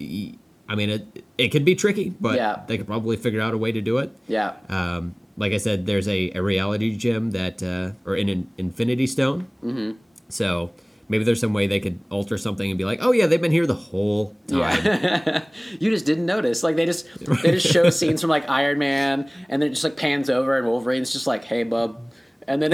I mean, it it could be tricky, but Yeah. they could probably figure out a way to do it. yeah, Um, like I said, there's a, a reality gem that, uh, or an, in Infinity Stone. Mm-hmm. So maybe there's some way they could alter something and be like, oh yeah, they've been here the whole time. Yeah. you just didn't notice. Like they just they just show scenes from like Iron Man, and then it just like pans over, and Wolverine's just like, "Hey, bub," and then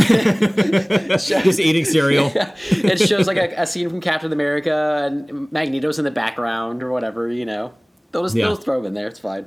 shows, Just eating cereal. it shows like a, a scene from Captain America, and Magneto's in the background or whatever. You know, they'll just Yeah. they'll throw him in there. It's fine.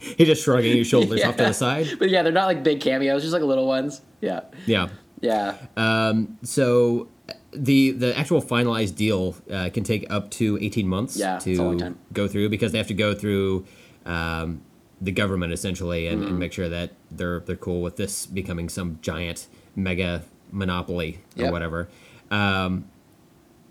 He's just shrugging his shoulders off to the side. But yeah, they're not like big cameos, just like little ones. Yeah, Yeah. yeah, um, So the the actual finalized deal uh, can take up to 18 months Yeah, it's a long to go through because they have to go through um, the government essentially and, Mm-hmm. and make sure that they're they're cool with this becoming some giant mega monopoly or Yep. whatever. Um,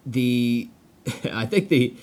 the I think the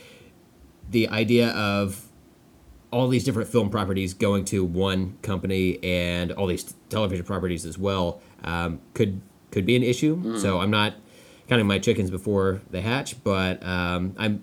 the idea of all these different film properties going to one company and all these television properties as well um, could could be an issue. Mm. So I'm not counting my chickens before they hatch, but um, I'm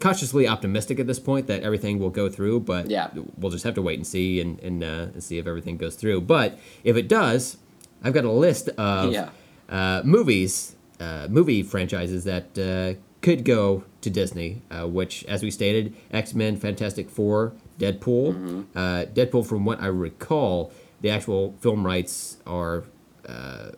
cautiously optimistic at this point that everything will go through. But Yeah. we'll just have to wait and see and and, uh, and see if everything goes through. But if it does, I've got a list of Yeah. uh, movies, uh, movie franchises that uh, could go to Disney, uh, which, as we stated, X Men, Fantastic Four, Deadpool. Mm-hmm. Uh, Deadpool, from what I recall, the actual film rights are uh,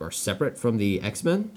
are separate from the X Men.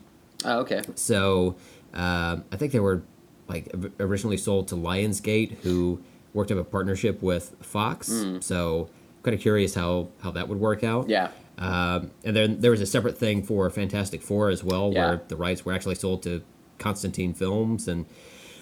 Oh, okay. So um, I think they were like originally sold to Lionsgate, who worked up a partnership with Fox. So kind of curious how how that would work out. Mm. Yeah. Um, and then there was a separate thing for Fantastic Four as well, Yeah. where the rights were actually sold to Constantine Films, and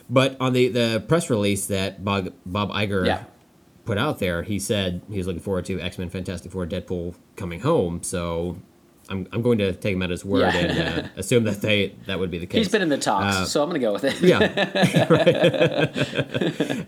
but on the the press release that Bob Bob Iger Yeah. put out there, he said he was looking forward to X Men, Fantastic Four, Deadpool coming home. So. I'm, I'm going to take him at his word Yeah. and uh, assume that they that would be the case. He's been in the talks, Uh, so I'm gonna go with it. yeah.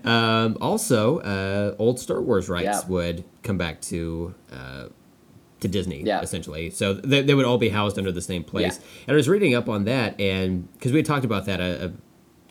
Um, also, uh, old Star Wars rights Yeah. would come back to uh, to Disney, Yeah. essentially. So they, they would all be housed under the same place. Yeah. And I was reading up on that, and because we had talked about that a, a,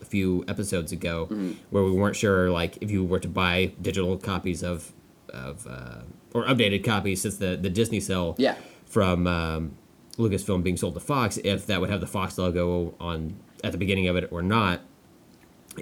a few episodes ago, Mm-hmm. where we weren't sure, like, if you were to buy digital copies of of uh, or updated copies since the the Disney sale Yeah. From um, Lucasfilm being sold to Fox, if that would have the Fox logo on at the beginning of it or not.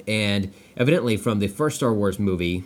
And evidently, from the first Star Wars movie,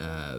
uh,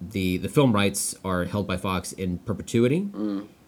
the the film rights are held by Fox in perpetuity.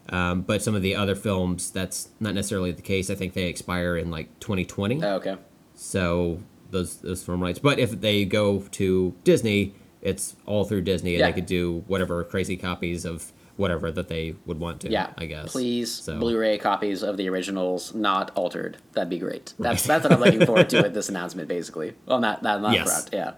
Um, but some of the other films, that's not necessarily the case. I think they expire in like 2020. Oh, okay. So those those film rights. But if they go to Disney, it's all through Disney, and Yeah. they could do whatever crazy copies of whatever that they would want to. Yeah, I guess. Please, So- Blu-ray copies of the originals, not altered. That'd be great. That's that's what I'm looking forward to with this announcement, basically. Well, not not not Yes. front, yeah.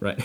Right.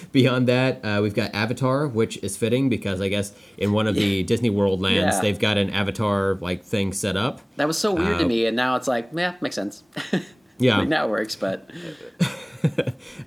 Beyond that, uh, we've got Avatar, which is fitting because I guess in one of the Disney World lands, Yeah. they've got an Avatar like thing set up. That was so weird to Uh, me, and now it's like, yeah, makes sense. Yeah. now it works, but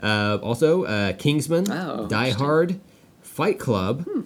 Uh, also, uh, Kingsman, Oh, Die. Hard, Fight Club, Hmm.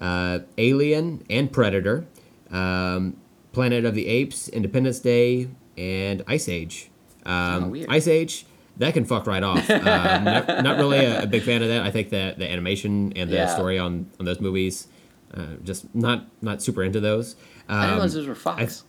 Uh, Alien, and Predator, um, Planet of the Apes, Independence Day, and Ice Age. Um, Oh. Ice Age, that can fuck right off. Um, not, not really a, a big fan of that. I think that the animation and the Yeah. story on, on those movies, uh, just not not super into those. Um, I didn't realize those were Fox.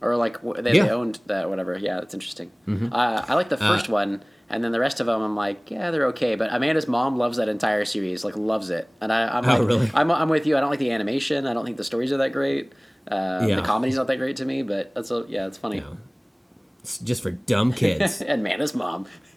or like they, Yeah. they owned that, whatever. Yeah, that's interesting. Uh, I like the first one, and then the rest of them, I'm like, yeah, they're okay. But Amanda's mom loves that entire series, like loves it, and I, I'm Oh, like, really? I'm, I'm with you. I don't like the animation. I don't think the stories are that great. Uh, Yeah. The comedy's not that great to me, but that's a, yeah, it's funny. know, it's just for dumb kids. and Amanda's mom.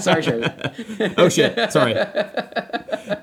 Sorry, Shirley. oh shit sorry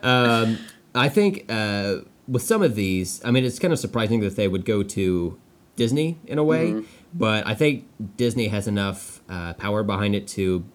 um, i think uh, with some of these i mean it's kind of surprising that they would go to disney in a way Mm-hmm. but i think disney has enough uh, power behind it to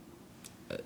uh,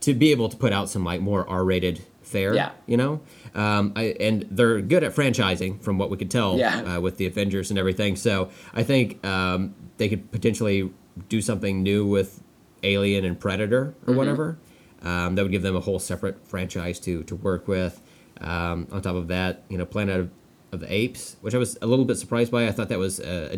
to be able to put out some like more r-rated fare Yeah. you know um, I, and they're good at franchising from what we could tell Yeah. uh, with the avengers and everything so i think um, they could potentially do something new with alien and predator Mm-hmm. or whatever um, that would give them a whole separate franchise to to work with. Um, on top of that, you know, Planet of, of the Apes, which I was a little bit surprised by. I thought that was a, a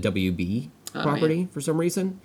WB Oh, property for some reason.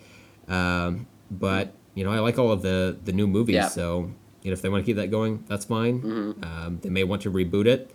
Um, but you know, I like all of the the new movies, Yeah. Mm-hmm. so you know, if they want to keep that going, that's fine. Um, they may want to reboot it.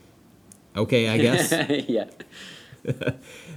Okay, I guess. yeah.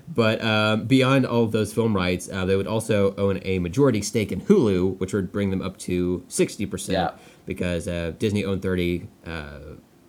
But um, beyond all of those film rights, uh, they would also own a majority stake in Hulu, which would bring them up to 60%. Yeah. Because uh, Disney owned 30 uh,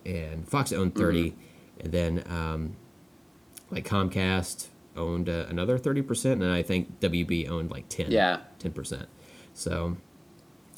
and Fox owned 30. Mm-hmm. And then um, like Comcast owned uh, another 30%. And I think WB owned like 10. Yeah. 10%. So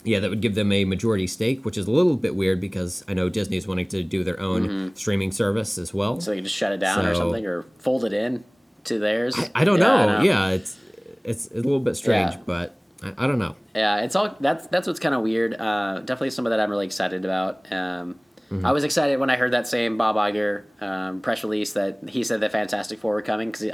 yeah, that would give them a majority stake, which is a little bit weird because I know Disney's wanting to do their own streaming service as well. Mm-hmm. So they can just shut it down or something, or fold it in to theirs. I don't Yeah, know. Yeah, it's it's a little bit strange, Yeah. but I, I don't know. Yeah, it's all that's that's what's kind of weird. Uh, definitely some of that I'm really excited about. Um, Mm-hmm. I was excited when I heard that same Bob Iger um, press release that he said the Fantastic Four were coming because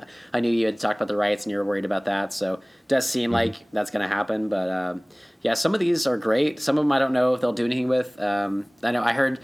I knew you had talked about the rights and you were worried about that. So it does seem Mm-hmm. like that's going to happen. But um, yeah, some of these are great. Some of them I don't know if they'll do anything with. Um, I know I heard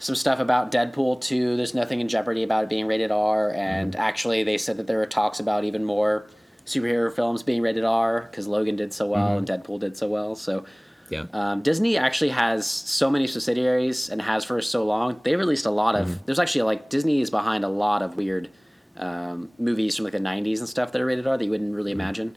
some stuff about Deadpool 2. There's nothing in jeopardy about it being rated R. And Mm-hmm. actually, they said that there were talks about even more superhero films being rated R because Logan did so well and Deadpool did so well. So Yeah. um, Disney actually has so many subsidiaries and has for so long. They released a lot of. Mm-hmm. There's actually like Disney is behind a lot of weird um, movies from like the '90s and stuff that are rated R that you wouldn't really Mm-hmm. imagine.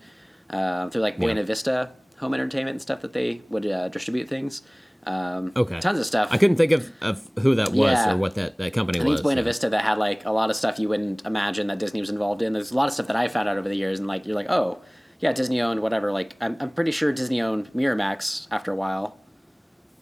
Uh, through like Buena Vista Home Entertainment and stuff that they would uh, distribute things. Um, Okay. Tons of stuff. I couldn't think of, of who that was Yeah. or what that, that company I think was. it's Buena so- Vista that had like a lot of stuff you wouldn't imagine that Disney was involved in. There's a lot of stuff that I found out over the years, and like you're like, oh, yeah, Disney owned whatever. Like I'm, I'm pretty sure Disney owned Miramax after a while.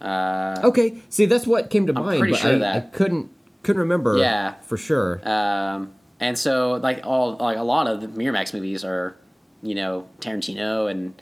Uh, Okay, see that's what came to mind, I'm pretty but sure I, that- I couldn't couldn't remember. Yeah. for sure. Um, and so like all like a lot of the Miramax movies are, you know, Tarantino and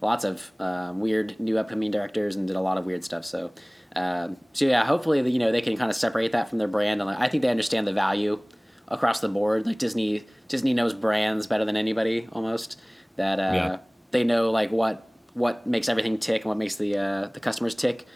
lots of um, weird new upcoming directors and did a lot of weird stuff. So, um, so yeah, hopefully you know they can kind of separate that from their brand. And like, I think they understand the value across the board. Like Disney, Disney knows brands better than anybody almost. That uh, Yeah. they know like what what makes everything tick and what makes the uh, the customers tick,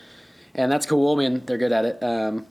and that's cool. I mean, they're good at it. Um,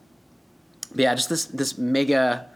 but yeah, just this this mega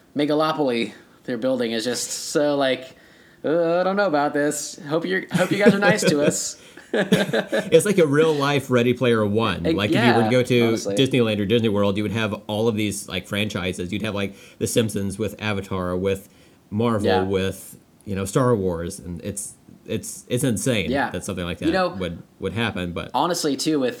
megalopoly they're building is just so like uh, I don't know about this. Hope you hope you guys are nice to us. it's like a real life Ready Player One. Like if you were to go to honestly. Disneyland or Disney World, you would have all of these like franchises. You'd have like The Simpsons with Avatar, with Marvel, Yeah. with you know Star Wars, and it's it's it's insane Yeah. that something like that You know- would would happen. But Honestly, too, with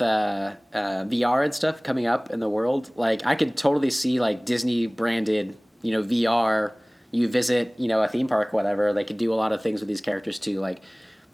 uh, uh, VR and stuff coming up in the world, like I could totally see like Disney branded, you know, VR, you visit, you know, a theme park, whatever. They could do a lot of things with these characters too, like.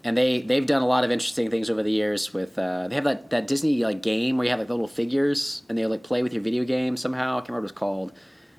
And they they've done a lot of interesting things over the years. With uh, they have that, that Disney like game where you have like little figures and they like play with your video game somehow. I can't remember what it was called,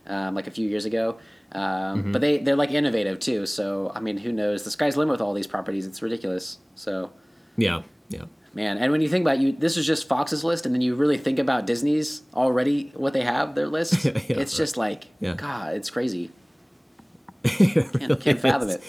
um, like a few years ago. Um, But they they're like innovative too. So I mean, who knows? The sky's the limit with all these properties. It's ridiculous. So Yeah, yeah. Man, and when you think about it, you, this is just Fox's list, and then you really think about Disney's already what they have their list. Yeah, it's right. just like Yeah. God, it's crazy. It Can't, can't fathom it.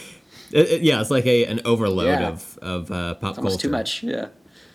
It- it- yeah, it's like a an overload Yeah. of of uh, pop It's culture. too much. Yeah,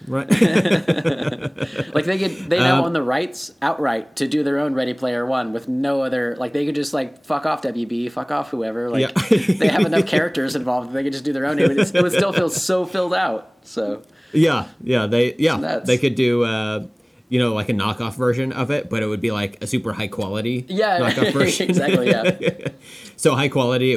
Right. like they could they now Um, own the rights outright to do their own Ready Player One with no other. Like they could just like fuck off WB, fuck off whoever. Like Yeah. they have enough characters involved. They could just do their own. It would, it would still feel so filled out. So yeah, yeah. They yeah Nuts. they could do uh, you know like a knockoff version of it, but it would be like a super high quality yeah, knockoff version. exactly. Yeah. so high quality, it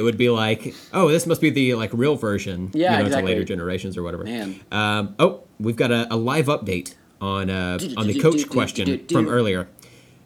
would be like, oh, this must be the like real version. Yeah, you know, exactly. to later generations or whatever. Man. Um, oh, we've got a, a live update on uh, on the coach question from earlier.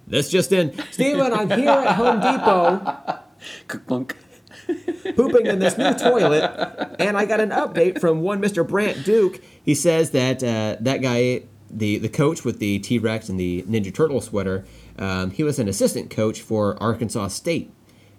This just in, Steven, I'm here at Home Depot pooping in this new toilet, and I got an update from one Mr. Brant Duke. He says that uh, that guy, the the coach with the T Rex and the Ninja Turtle sweater, um, he was an assistant coach for Arkansas State.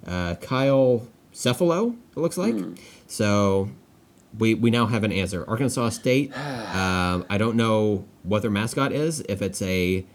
Uh, Kyle Cephalo, it looks like. So we we now have an answer. Arkansas State. Um, I don't know what their mascot is. If it's a,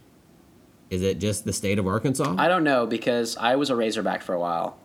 is it just the state of Arkansas? I don't know because I was a Razorback for a while.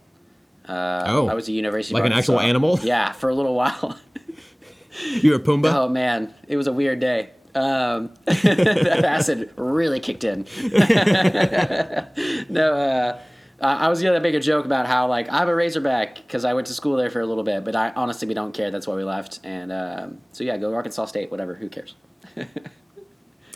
Uh, Oh. I was a University Like an actual animal? Yeah, for a little while. you were a Pumbaa. oh man, it was a weird day. Um, that acid really kicked in. no, uh, I was gonna make a joke about how like I'm a Razorback because I went to school there for a little bit, but I honestly we don't care. That's why we left. And um, so yeah, go Arkansas State, whatever. Who cares?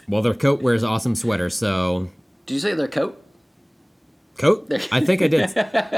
Well, their coat wears awesome sweater, so Did you say their coat? Coat? I think I did.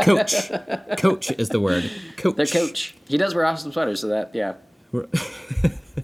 Coach. Coach is the word. Coach. Their coach. He does wear awesome sweaters, so that yeah,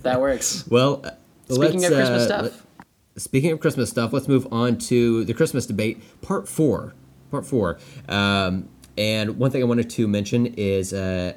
that works. Well, Speaking of Christmas uh, stuff. speaking of Christmas stuff, let's move on to the Christmas debate, part four. Part four. Um, and one thing I wanted to mention is uh,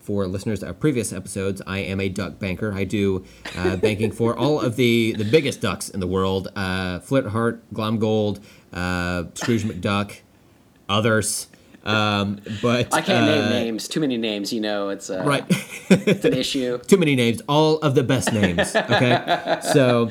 for listeners of previous episodes, I am a duck banker. I do uh, banking for all of the, the biggest ducks in the world uh, Flint Glomgold, uh, Scrooge McDuck, others. Um, but I can't name uh, names. Too many names, you know. It's uh, Right. it's an issue. too many names, all of the best names. Okay, so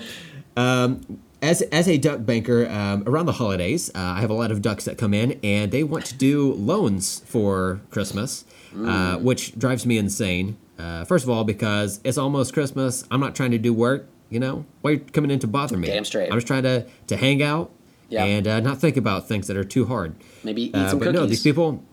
um, as as a duck banker um, around the holidays, uh, I have a lot of ducks that come in and they want to do loans for Christmas, uh, which drives me insane. Uh, first of all, because it's almost Christmas, I'm not trying to do work. You know, why are you coming in to bother me? Damn straight. I'm just trying to to hang out Yeah. and uh, not think about things that are too hard. Maybe eat Uh, some but cookies. no, these people,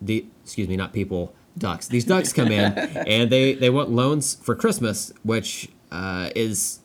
the excuse me, not people, ducks. These ducks come in and they they want loans for Christmas, which uh, is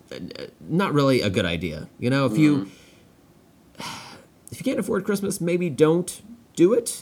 not really a good idea. You know, if you Mm-hmm. if you can't afford Christmas, maybe don't do it.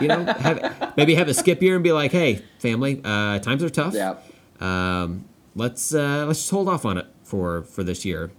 you know, have, maybe have a skip year and be like, hey, family, uh, times are tough. Yeah. Um, let's uh, let's just hold off on it for for this year,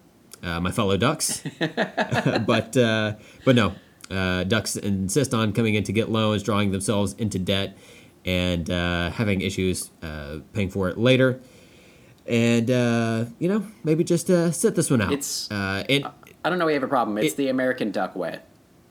uh, my fellow ducks. but uh, but no, uh, ducks insist on coming in to get loans, drawing themselves into debt, and uh, having issues uh, paying for it later. And uh, you know, maybe just uh, sit this one out. It's- uh, and I don't know. We have a problem. It's It- the American duck way.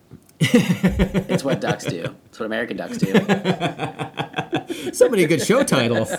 it's what ducks do. It's what American ducks do. so many good show titles.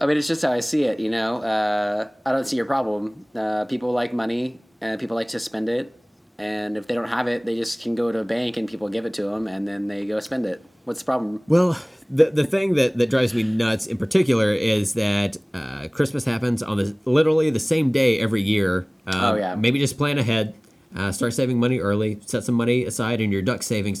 I mean, it's just how I see it. You know, uh, I don't see your problem. Uh, people like money, and people like to spend it. And if they don't have it, they just can go to a bank and people give it to them, and then they go spend it. What's the problem? Well, the the thing that, that drives me nuts in particular is that uh, Christmas happens on the literally the same day every year. Um, Oh, yeah. Maybe just plan ahead, uh, start saving money early, set some money aside in your duck savings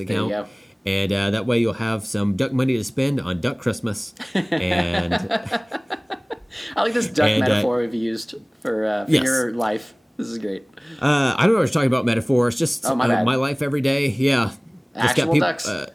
you account, go. And uh, that way you'll have some duck money to spend on Duck Christmas. And I like this duck And, uh, metaphor we've used for, uh, for Yes. your life. This is great. uh, I don't know what you're talking about metaphors. Just Oh, my uh, my life every day. Yeah, just Actual ducks. Uh,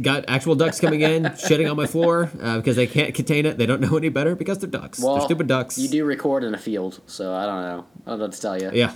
got actual ducks coming in, shitting on my floor uh, because they can't contain it. They don't know any better because they're ducks. Well, they're stupid ducks. You do record in a field, so I don't know. I don't know what to tell you. Yeah.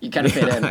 You kind of fit I in.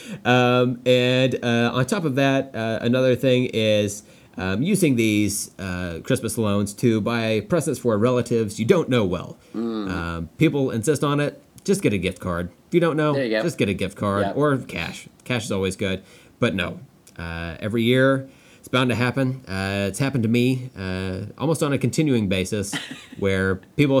Um, and uh, on top of that, uh, another thing is um, using these uh, Christmas loans to buy presents for relatives you don't know well. Mm. Um, people insist on it. Just get a gift card. If you don't know, you just get a gift card Yep. or cash. Cash is always good. But no, uh, every year it's bound to happen. Uh, it's happened to me uh, almost on a continuing basis, where people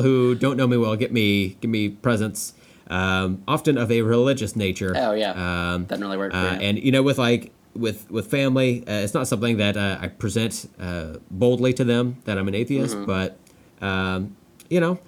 who don't know me well get me give me presents, um, often of a religious nature. Oh, yeah. Um, Doesn't really work for uh, you. and you know, with like with with family, uh, it's not something that uh, I present uh, boldly to them that I'm an atheist, Mm-hmm. but um, you know,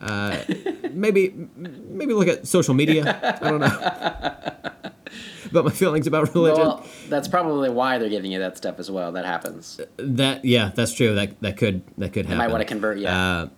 uh, maybe maybe look at social media. I don't know about my feelings about religion. Well, that's probably why they're giving you that stuff as well. That happens. that yeah, that's true. That that could that could They happen. might want to convert you. Uh,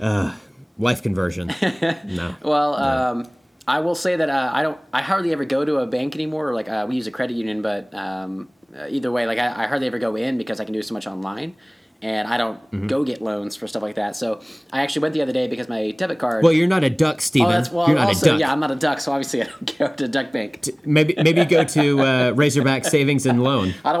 life conversion. no. Well, um, I will say that uh, I don't. I hardly ever go to a bank anymore. Like uh, we use a credit union, but um, uh, either way, like I, I hardly ever go in because I can do so much online, and I don't Mm-hmm. go get loans for stuff like that. So I actually went the other day because my debit card. Well, you're not a duck, Steven. oh, that's well. you're not also, a duck. yeah, I'm not a duck, so obviously I don't go to Duck Bank. Maybe maybe go to uh, Razorback Savings and Loan. I don't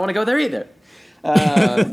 want to go there either. Um,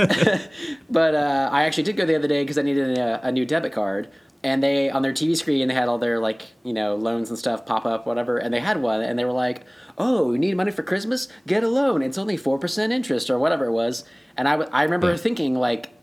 but uh, I actually did go the other day because I needed a, a new debit card, and they on their TV screen they had all their like you know loans and stuff pop up whatever, and they had one, and they were like, "Oh, you need money for Christmas? Get a loan. It's only four percent interest or whatever it was." And I, w- I remember Yeah. thinking like,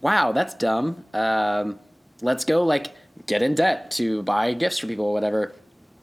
"Wow, that's dumb. Um, let's go like get in debt to buy gifts for people or whatever."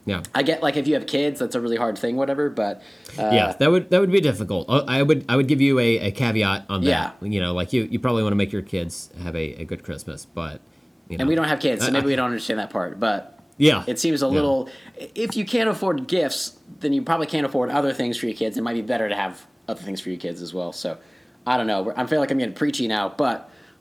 Yeah. I get like if you have kids, that's a really hard thing, whatever. But uh, yeah, that would that would be difficult. Uh, I would I would give you a, a caveat on that. Yeah. You know, like you, you probably want to make your kids have a, a good Christmas, but you know. and we don't have kids, so maybe I- we don't understand that part. But Yeah. it seems a Yeah. little. If you can't afford gifts, then you probably can't afford other things for your kids. It might be better to have other things for your kids as well. So I don't know. I feel like I'm getting preachy now, but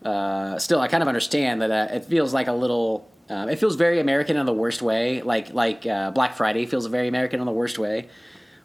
uh, still, I kind of understand that uh, it feels like a little. Um, it feels very American in the worst way. Like like uh, Black Friday feels very American in the worst way,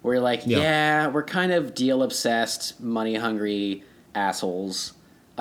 where you're like, Yeah. yeah, we're kind of deal obsessed, money hungry assholes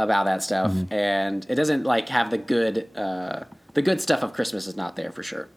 about that stuff, Mm-hmm. and it doesn't like have the good. Uh, the good stuff of Christmas is not there for sure.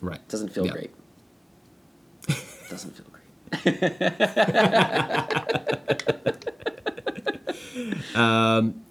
right. Doesn't feel Yeah. great. Doesn't feel great.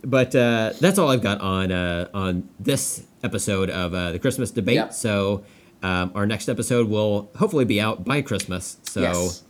But uh, that's all I've got on uh, on this episode of uh, the Christmas debate. Yep. So um, our next episode will hopefully be out by Christmas. So Yes.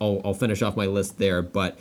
I'll, I'll finish off my list there. But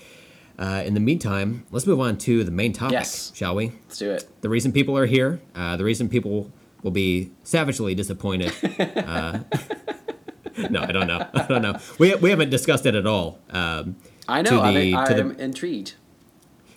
uh, in the meantime, let's move on to the main topic, Yes. shall we? Let's do it. The reason people are here, uh, the reason people will be savagely disappointed. uh, no, I don't know. I don't know. We, we haven't discussed it at all. Um, I know. I the- mean, to the- I'm intrigued.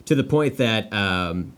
to the point that um,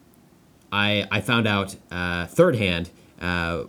I I found out uh, third hand uh,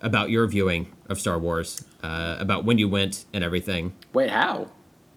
about your viewing of Star Wars, uh, about when you went and everything. Wait, how?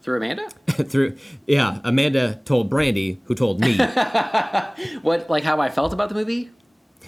Through Amanda? Through yeah, Amanda told Brandy, who told me. What, like how I felt about the movie?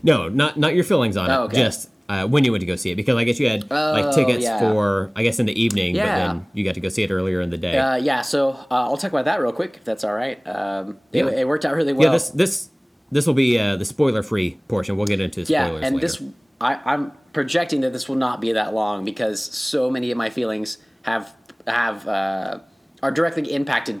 no, not not your feelings on it, Oh, okay. just. Uh, when you went to go see it, because I guess you had Oh, like tickets yeah. for, I guess in the evening, but then you got to go see it earlier in the day. Uh, yeah, so uh, I'll talk about that real quick, if that's all right. Um, Yeah. it, it worked out really well. yeah, this this this will be uh, the spoiler free portion. We'll get into yeah, spoilers and later. this I, I'm projecting that this will not be that long because so many of my feelings have have uh, are directly impacted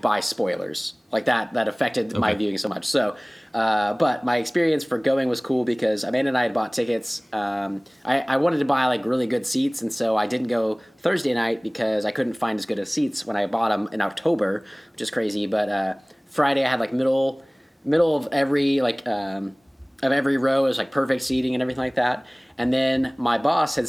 by spoilers like that that affected my viewing so much. So, uh, but my experience for going was cool because Amanda and I had bought tickets. Um, I, I wanted to buy like really good seats, and so I didn't go Thursday night because I couldn't find as good of seats when I bought them in October, which is crazy. But uh, Friday I had like middle middle of every like um, of every row is like perfect seating and everything like that. And then my boss had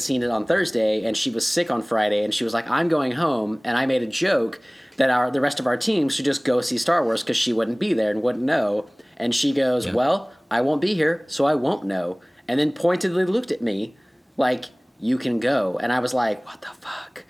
seen it on Thursday and she was sick on Friday and she was like, I'm going home. And I made a joke that our the rest of our team should just go see Star Wars because she wouldn't be there and wouldn't know. And she goes, Yeah. Well, I won't be here, so I won't know. And then pointedly looked at me like, You can go. And I was like, What the fuck?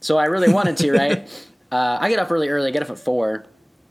So I really wanted to, right? Uh, I get up really early. I get up at four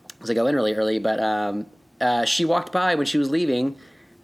because I go in really early. But um, uh, she walked by when she was leaving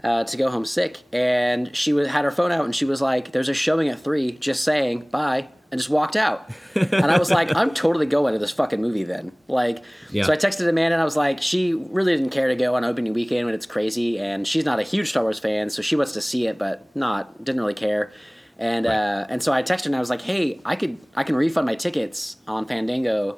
uh, to go home sick, and she was, had her phone out, and she was like, "There's a showing at three. Just saying, bye." And just walked out, and I was like, "I'm totally going to this fucking movie then." Like, Yeah. so I texted Amanda, and I was like, "She really didn't care to go on opening weekend when it's crazy, and she's not a huge Star Wars fan, so she wants to see it, but not didn't really care." And uh, and so I texted her and I was like, hey, I could I can refund my tickets on Fandango.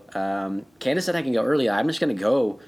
Um, Candace said I can go early. I'm just gonna go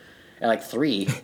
at like three.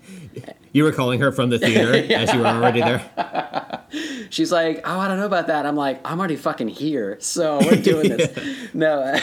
You were calling her from the theater as you were already there. She's like, oh, I don't know about that. I'm like, I'm already fucking here, so we're doing this. No,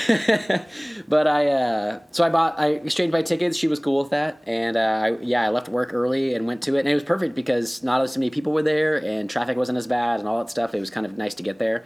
but I, uh, so I bought, I exchanged my tickets. She was cool with that, and uh, I, yeah, I left work early and went to it, and it was perfect because not as many people were there, and traffic wasn't as bad, and all that stuff. It was kind of nice to get there.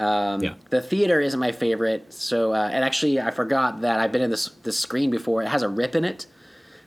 Um, Yeah. The theater isn't my favorite, so uh, and actually I forgot that I've been in this this screen before. It has a rip in it.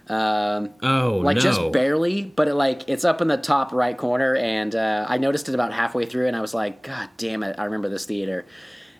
Um, Oh like no! just barely, but it like it's up in the top right corner, and uh, I noticed it about halfway through, and I was like, God damn it, I remember this theater,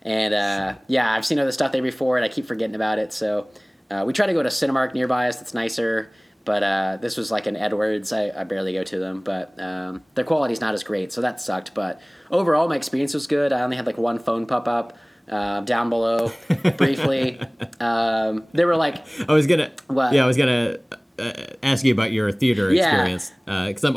and uh, yeah, I've seen other stuff there before, and I keep forgetting about it. So uh, we try to go to Cinemark nearby us that's nicer, but uh, this was like an Edwards. I, I barely go to them, but um, their quality's not as great, so that sucked. But overall, my experience was good. I only had like one phone pop up. Uh, down below, briefly. Um, they were like, I was gonna. What? Yeah, I was gonna uh, ask you about your theater Yeah. experience because I'm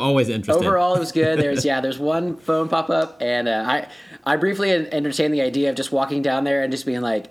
always interested. Overall, it was good. There's yeah, there's one phone pop up, and uh, I I briefly entertained the idea of just walking down there and just being like,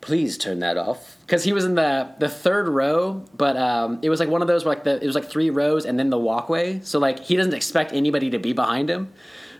"Please turn that off," because he was in the the third row, but um, it was like one of those where like the it was like three rows and then the walkway, so like he doesn't expect anybody to be behind him.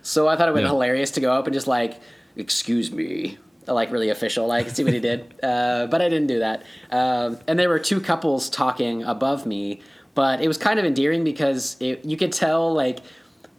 So I thought it would be Yeah. hilarious to go up and just like, "Excuse me." Like really official, like see what he did, uh, but I didn't do that. Um, and there were two couples talking above me, but it was kind of endearing because it, you could tell like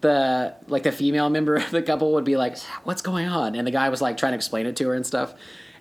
the like the female member of the couple would be like, "What's going on?" and the guy was like trying to explain it to her and stuff.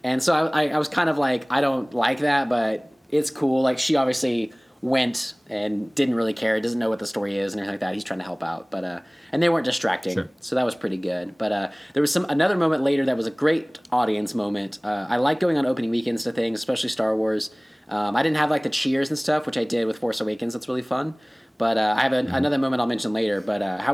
And so I, I, I was kind of like, I don't like that, but it's cool. Like she obviously went and didn't really care, doesn't know what the story is and everything like that. He's trying to help out, but uh, and they weren't distracting, Sure. so that was pretty good. But uh, there was some another moment later that was a great audience moment. Uh, I like going on opening weekends to things, especially Star Wars. Um, I didn't have like the cheers and stuff, which I did with Force Awakens. That's really fun. But uh, I have an another moment I'll mention later. But uh, how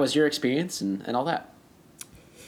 was your experience and, and all that?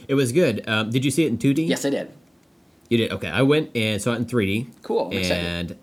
It was good. Um, did you see it in 2D? Yes, I did. You did. Okay, I went and saw it in 3D. Cool, I'm excited. and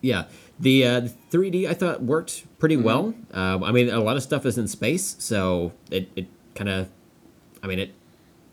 yeah, the uh, the 3D I thought worked pretty Mm-hmm. well. Um, I mean, a lot of stuff is in space, so it, it kind of, I mean, it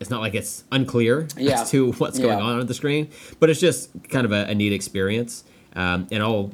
it's not like it's unclear Yeah. as to what's going Yeah. on on the screen, but it's just kind of a, a neat experience. Um, and I'll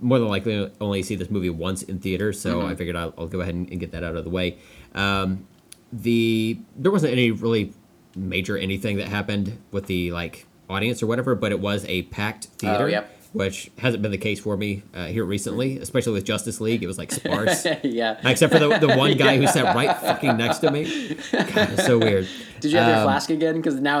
more than likely only see this movie once in theater, so Mm-hmm. I figured I'll, I'll go ahead and, and get that out of the way. Um, the there wasn't any really major anything that happened with the like audience or whatever, but it was a packed theater, Oh, yep. Which hasn't been the case for me uh, here recently, especially with Justice League. It was like sparse, yeah. except for the, the one guy who sat right fucking next to me. God, it's so weird. Did you have your Um, flask again? Because now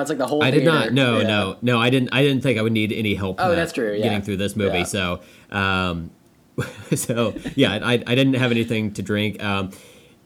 it's like the whole. I did theater. not. No, Yeah. no, no. I didn't. I didn't think I would need any help. Oh, that's true, yeah. Getting through this movie, Yeah. so um, so yeah, I, I didn't have anything to drink, um,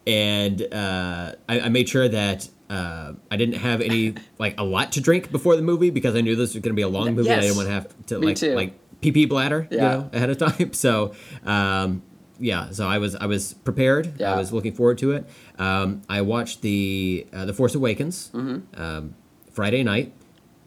and uh, I, I made sure that. Uh, I didn't have any like a lot to drink before the movie because I knew this was going to be a long movie. and I Yes. didn't want to have to like like pee bladder, you Yeah. know, ahead of time. So um, yeah, so I was I was prepared. Yeah. I was looking forward to it. Um, I watched the uh, the Force Awakens Mm-hmm. um, Friday night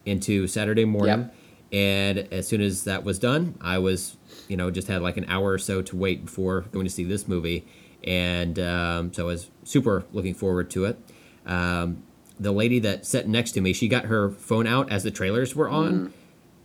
into Saturday morning, and as soon as that was done, I was you know just had like an hour or so to wait before going to see this movie, and um, so I was super looking forward to it. Um, the lady that sat next to me, she got her phone out as the trailers were on. Mm.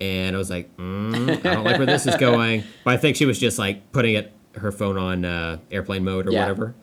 And I was like, mm, I don't like where this is going. But I think she was just like putting it her phone on uh, airplane mode or Yeah. whatever.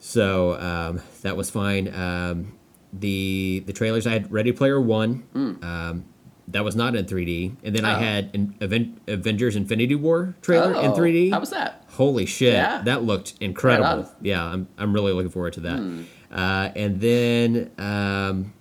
So um, that was fine. Um, the the trailers I had Ready Player One. Um, that was not in 3D, and then I. Oh. had an Aven- Avengers Infinity War trailer in Oh, 3D. How was that? Holy shit, Yeah. that looked incredible. Hmm. yeah, I'm, I'm really looking forward to that. Uh, and then um,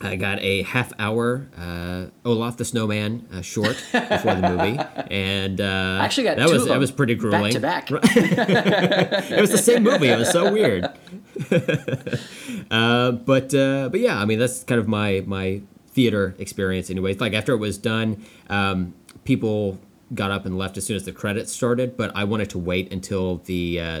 I got a half hour uh, Olaf the Snowman uh, short before the movie, and uh, I actually got that two was that was pretty grueling. back to back. It was the same movie. It was so weird. uh, but uh, but yeah, I mean that's kind of my my theater experience, anyways. Like after it was done, um, people got up and left as soon as the credits started. But I wanted to wait until the uh,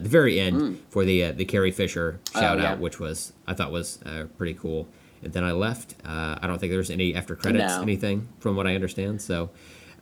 the very end for the uh, the Carrie Fisher shout. Oh, yeah. out, which was I thought was uh, pretty cool. And then I left. Uh, I don't think there's any after credits No. anything from what I understand. So.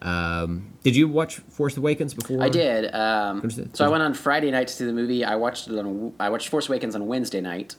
Um, did you watch Force Awakens before? I did. Um, so I went on Friday night to see the movie. I watched it on. I watched Force Awakens on Wednesday night,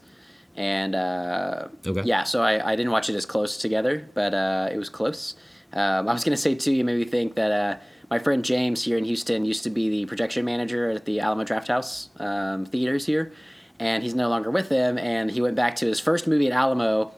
and uh, Okay. yeah, so I, I didn't watch it as close together, but uh, it was close. Um, I was gonna say too, you made me think that uh, my friend James here in Houston used to be the projection manager at the Alamo Drafthouse um, theaters here, and he's no longer with them. And he went back to his first movie at Alamo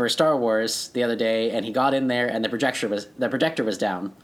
for Star Wars the other day, and he got in there, and the projector was the projector was down,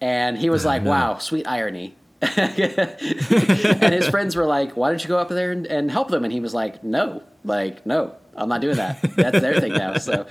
and he was like, no. "Wow, sweet irony." and his friends were like, "Why don't you go up there and, and help them?" And he was like, "No, like no, I'm not doing that. That's their thing now." So,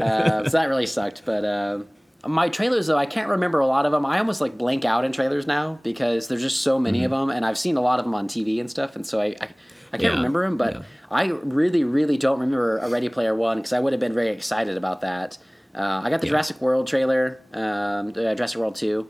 uh, so that really sucked. But um my trailers, though, I can't remember a lot of them. I almost like blank out in trailers now because there's just so many of them, and I've seen a lot of them on TV and stuff, and so I I, I can't Yeah, remember them. But yeah. I really, really don't remember a Ready Player One because I would have been very excited about that. Uh, I got the Yeah. Jurassic World trailer, um, uh, Jurassic World Two.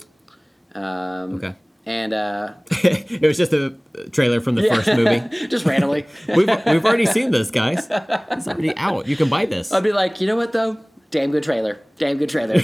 Um, Okay. And uh, it was just a trailer from the first movie. just randomly, We've, we've already seen this, guys. It's already out. You can buy this. I'd be like, you know what though? Damn good trailer. Damn good trailer.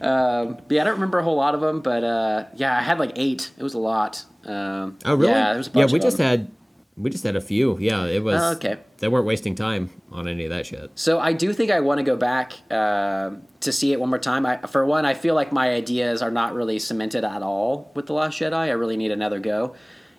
um, yeah, I don't remember a whole lot of them, but uh, yeah, I had like eight. It was a lot. Um, Oh really? Yeah, there was a bunch we just had we just had a few. Yeah, it was. Oh, okay. They weren't wasting time on any of that shit. So I do think I want to go back um to see it one more time. I, for one, I feel like my ideas are not really cemented at all with the Last Jedi. I really need another go,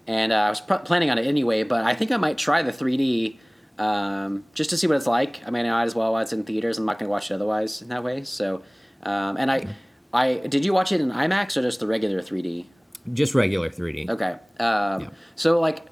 and uh, I was pr- planning on it anyway. But I think I might try the 3D um, just to see what it's like. I mean, I might as well while it's in theaters. I'm not going to watch it otherwise in that way. So, um, and I, I did you watch it in IMAX or just the regular 3D? Just regular 3D. Okay. Um, Yeah. So like,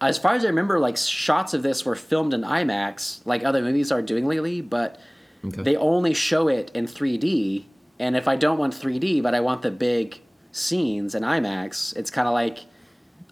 as far as I remember, like shots of this were filmed in IMAX, like other movies are doing lately, but Okay. they only show it in 3D. And if I don't want 3D, but I want the big scenes in IMAX, it's kind of like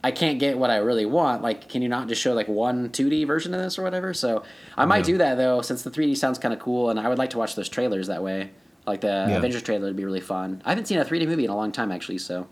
I can't get what I really want. Like, can you not just show like one 2D version of this or whatever? So I might Yeah. do that though, since the 3D sounds kind of cool, and I would like to watch those trailers that way. Like the Yeah. Avengers trailer would be really fun. I haven't seen a 3D movie in a long time actually, so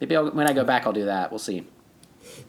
maybe I'll, when I go back, I'll do that. We'll see.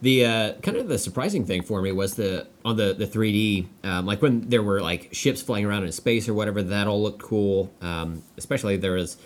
The uh, kind of the surprising thing for me was the on the the 3D, um, like when there were like ships flying around in space or whatever, that all looked cool. Um, especially there was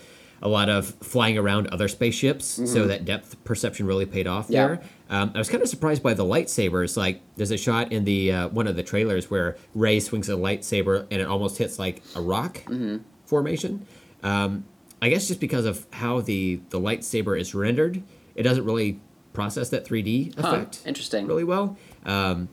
a lot of flying around other spaceships, so that depth perception really paid off Mm-hmm. Yeah. there. Um, I was kind of surprised by the lightsabers. Like, there's a shot in the uh, one of the trailers where Rey swings a lightsaber and it almost hits like a rock Mm-hmm. formation. Um, I guess just because of how the the lightsaber is rendered, it doesn't really process that 3D Huh, effect interesting. really well. Um,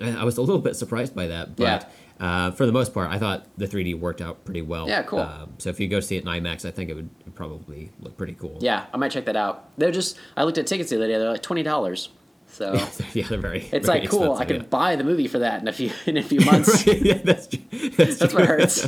I I was a little bit surprised by that, but Yeah. uh, for the most part, I thought the 3D worked out pretty well. Yeah, cool. Um, so if you go see it in IMAX, I think it would probably look pretty cool. Yeah, I might check that out. They're just I looked at tickets the other day. They're like twenty dollars. So yeah, they're very. it's very like cool. I could yeah. buy the movie for that in a few in a few months. yeah, that's, that's, That's what hurts.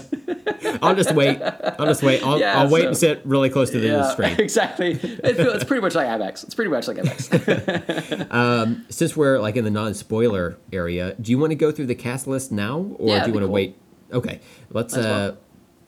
I'll just wait. I'll just wait. I'll, Yeah, I'll wait so- and sit really close to the yeah, screen. exactly. It it's pretty much like IMAX. It's pretty much like IMAX. Since we're like in the non-spoiler area, do you want to go through the cast list now, or Yeah, do you want to cool. wait? Okay, let's uh, well.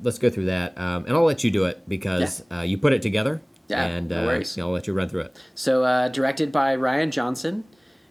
let's go through that, um, and I'll let you do it because uh, you put it together. Yeah, and no uh. I'll let you run through it. So uh, directed by Rian Johnson.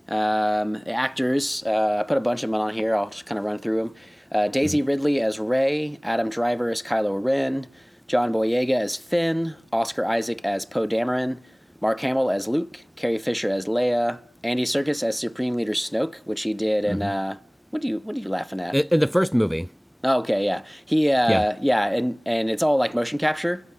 Um, the actors, uh, I put a bunch of them on here. I'll just kind of run through them. Uh, Daisy Ridley as Rey, Adam Driver as Kylo Ren, John Boyega as Finn, Oscar Isaac as Poe Dameron, Mark Hamill as Luke, Carrie Fisher as Leia, Andy Serkis as Supreme Leader Snoke, which he did in uh, what do you what are you laughing at? In, in the first movie, Oh, okay, yeah. He, uh, Yeah. yeah, and and it's all like motion capture.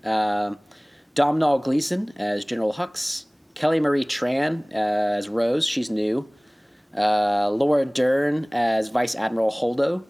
Um, Domhnall Gleeson as General Hux, Kelly Marie Tran as Rose, she's new. Uh, Laura Dern as Vice Admiral Holdo.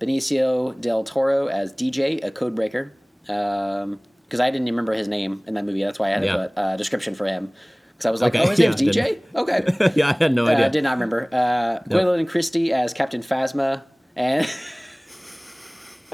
Benicio del Toro as DJ, a codebreaker. Because I didn't remember his name in that movie, that's why I had Yeah. put a description for him. Because I was like, Okay, oh, his name's yeah, DJ? Okay. yeah, I had no Uh, idea. I did not remember. Uh, No. Gwendoline Christie as Captain Phasma, and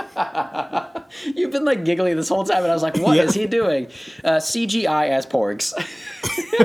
you've been like giggling this whole time, and I was like, "What is Yeah. he doing?" Uh, CGI as Porgs.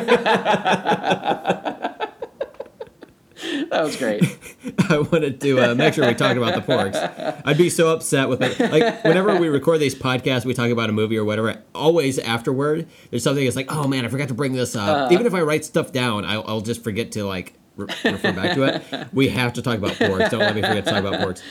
that was great. I wanted to uh, make sure we talk about the Porgs. I'd be so upset with it. Like whenever we record these podcasts, we talk about a movie or whatever. Always afterward, there's something that's like, oh man, I forgot to bring this up. Uh-huh. Even if I write stuff down, I'll, I'll just forget to like re- refer back to it. We have to talk about Porgs. Don't let me forget to talk about Porgs.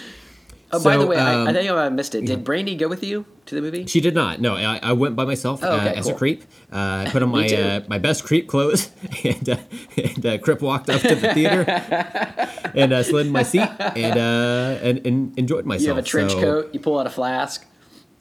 Oh, by the way, I, um, I think I missed it. Did Brandy go with you to the movie? She did not. No, I, I went by myself Oh, okay, uh, as a cool. creep. Uh, I put on my uh, my best creep clothes, and uh, and uh, Crip walked up to the theater and uh, slid in my seat and uh, and, and enjoyed myself. You have a trench So, coat. You pull out a flask.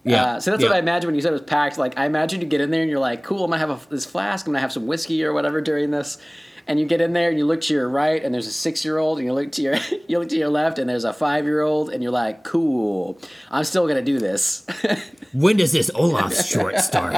Yeah, Uh, so that's yeah. what I imagine when you said it was packed. Like I imagine you get in there and you're like, "Cool, I'm gonna have a, this flask. I'm gonna have some whiskey or whatever during this." And you get in there and you look to your right and there's a six year old, and you look to your you look to your left and there's a five year old, and you're like, "Cool, I'm still gonna do this. When does this Olaf short start?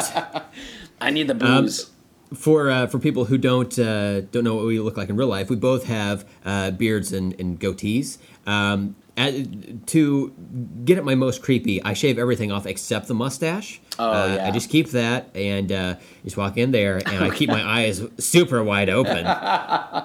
I need the Um, for uh, for people who don't uh, don't know what we look like in real life, we both have uh, beards and, and goatees. Um, at, to get at my most creepy, I shave everything off except the mustache. Oh, uh, yeah. I just keep that and uh, just walk in there, and I keep my eyes super wide open,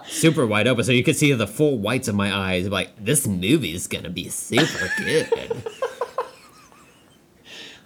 super wide open, so you can see the full whites of my eyes. Like this movie is gonna be super good.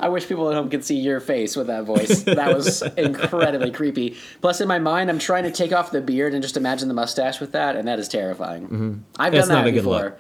I wish people at home could see your face with that voice. That was incredibly creepy. Plus, in my mind, I'm trying to take off the beard and just imagine the mustache with that, and that is terrifying. I've It's done not that a good before.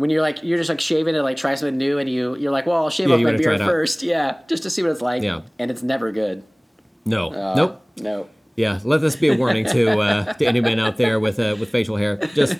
When you're like, you're just like shaving to like try something new, and you you're like, well, I'll shave Yeah, off my beard first, yeah, just to see what it's like. Yeah. and it's never good. No, Uh, nope. No. Yeah, let this be a warning to uh, to any men out there with uh, with facial hair. Just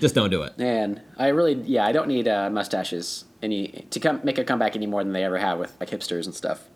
just don't do it. Man, I really, yeah, I don't need uh, mustaches any to come make a comeback any more than they ever have with like hipsters and stuff.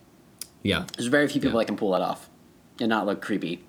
Yeah, There's very few people Yeah. that can pull that off and not look creepy.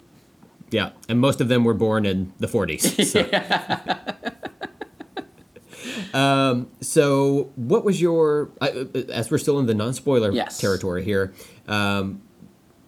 yeah, and most of them were born in the 40s. So. um, so what was your? I- uh, As we're still in the non-spoiler Yes. territory here, um,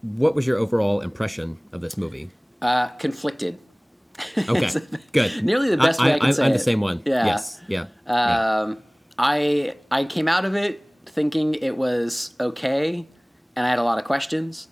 what was your overall impression of this movie? Uh, conflicted. Okay, good. Nearly the best way I can I'm, say I'm the same one. Yeah. Yes. Yeah. yeah. Um, I I came out of it thinking it was okay, and I had a lot of questions.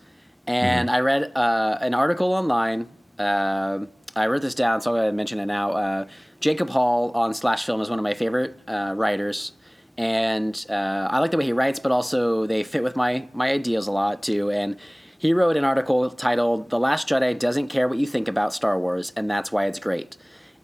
And I read uh, an article online. Um I wrote this down, so I'm going to mention it now. Jacob Hall on Slash Film is one of my favorite uh, writers, and uh, I like the way he writes, but also they fit with my my ideas a lot too. And he wrote an article titled "The Last Jedi Doesn't Care What You Think About Star Wars, and That's Why It's Great."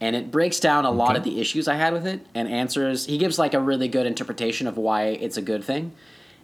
and it breaks down a lot of the issues I had with it and answers. He gives like a really good interpretation of why it's a good thing,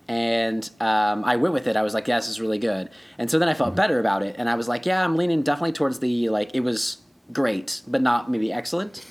and um, I went with it. I was like, "Yeah, this is really good," and so then I felt better about it, and I was like, "Yeah, I'm leaning definitely towards the like it was great, but not maybe excellent."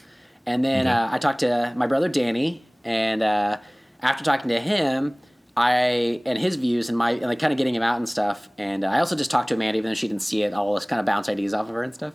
And then uh, I talked to my brother Danny, and uh, after talking to him. I and his views and my and like kind of getting him out and stuff, and uh, I also just talked to Amanda even though she didn't see it. I'll just kind of bounce ideas off of her and stuff.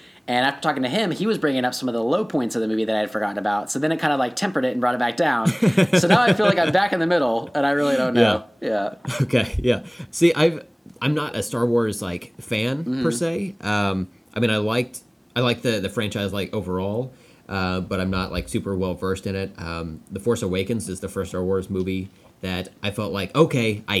And after talking to him, he was bringing up some of the low points of the movie that I had forgotten about. So then it kind of like tempered it and brought it back down. so now I feel like I'm back in the middle, and I really don't know. Yeah, Okay, yeah. See, I've I'm not a Star Wars like fan Mm-hmm. per se. Um, I mean, I liked I like the the franchise like overall, uh, but I'm not like super well versed in it. Um, the Force Awakens is the first Star Wars movie that I felt like okay, I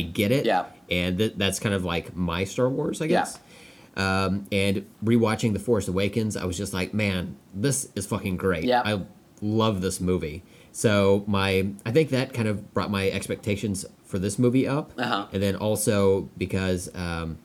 get it. Yeah. and th- that's kind of like my Star Wars, I Yeah. guess. Um, and rewatching The Force Awakens, I was just like, man, this is fucking great. Yeah. I love this movie. So my, I think that kind of brought my expectations for this movie up, Uh-huh. and then also because um,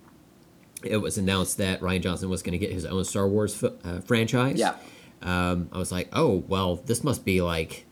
it was announced that Rian Johnson was going to get his own Star Wars f- uh, franchise. Yeah. Um, I was like, oh well, this must be like.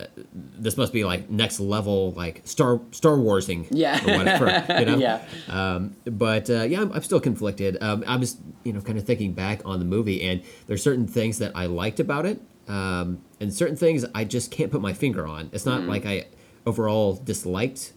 uh, This must be like next level, like Star Star Warsing, Yeah. whatever, you know. Yeah. Um, but uh, yeah, I'm, I'm still conflicted. Um, I was, you know, kind of thinking back on the movie, and there's certain things that I liked about it, um, and certain things I just can't put my finger on. It's not like I overall disliked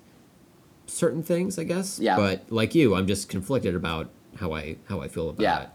certain things, I guess. Yeah. But like you, I'm just conflicted about how I how I feel about Yeah. it.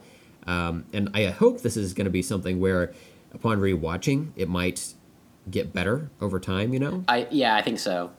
Um, and I hope this is going to be something where, upon rewatching, it might get better over time. You know. I yeah, I think so.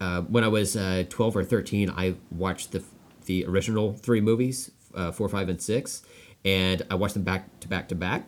Uh, when I was uh, 12 or 13, I watched the the original three movies, uh, four, five, and six, and I watched them back to back to back.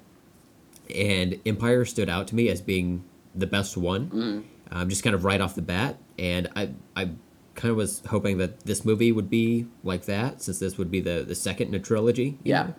And Empire stood out to me as being the best one, um, just kind of right off the bat. And I I kind of was hoping that this movie would be like that, since this would be the the second in a trilogy. Yeah. know?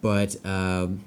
But um,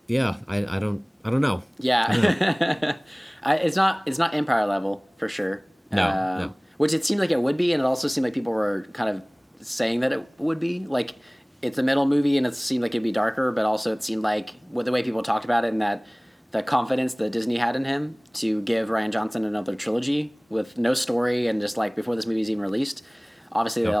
yeah, I, I don't I don't know. Yeah, I, it's not it's not Empire level for sure. No, Um, no. Which it seemed like it would be, and it also seemed like people were kind of saying that it would be. Like it's a middle movie, and it seemed like it'd be darker, but also it seemed like with the way people talked about it, and that the confidence that Disney had in him to give Rian Johnson another trilogy with no story and just like before this movie is even released. Obviously, they had a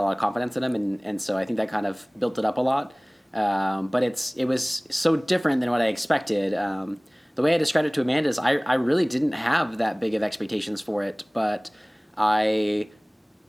lot of confidence in him, and, and so I think that kind of built it up a lot. Um, but it's it was so different than what I expected. Um, the way I described it to Amanda is I, I really didn't have that big of expectations for it, but I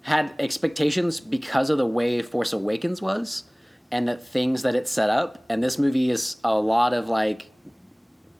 had expectations because of the way Force Awakens was and the things that it set up. And this movie is a lot of like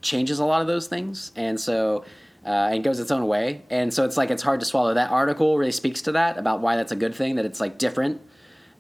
changes a lot of those things, and so uh, and goes its own way. And so it's like it's hard to swallow. That article really speaks to that about why that's a good thing that it's like different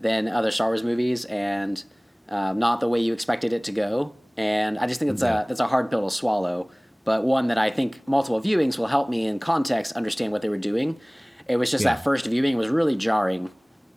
than other Star Wars movies and um, not the way you expected it to go. And I just think it's Yeah. a that's a hard pill to swallow, but one that I think multiple viewings will help me in context understand what they were doing. It was just Yeah. that first viewing was really jarring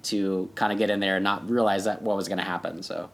to kind of get in there and not realize that what was going to happen. So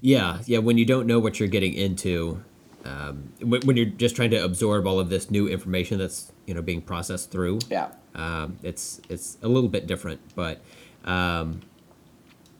Yeah, yeah. When you don't know what you're getting into, um, when, when you're just trying to absorb all of this new information that's you know being processed through, yeah, um, it's it's a little bit different. But um,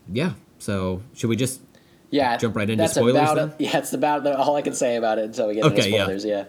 yeah, so should we just yeah. Jump right into that's spoilers About then? Yeah, it's about the, all I can say about it until we get Okay, into yeah. spoilers. Yeah.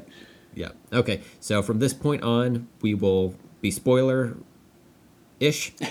yeah okay? So from this point on, we will be spoiler ish,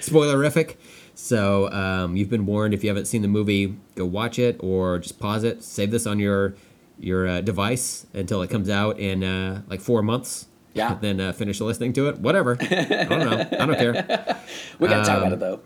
spoilerific. So um, you've been warned. If you haven't seen the movie, go watch it or just pause it. Save this on your your uh, device until it comes out in uh, like four months. Yeah. then uh, finish listening to it. Whatever. I don't know. I don't care. We got to talk Um, about it though.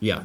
Yeah.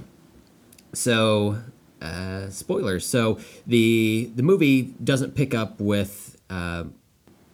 So, uh, spoilers. So the the movie doesn't pick up with uh,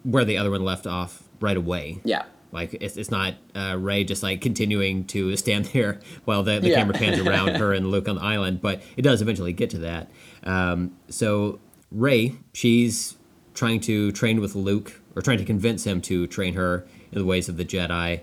where the other one left off right away. Yeah. Like it's, it's not uh, Rey just like continuing to stand there while the, the Yeah. camera pans around her and Luke on the island, but it does eventually get to that. Um, so Rey, she's trying to train with Luke or trying to convince him to train her in the ways of the Jedi,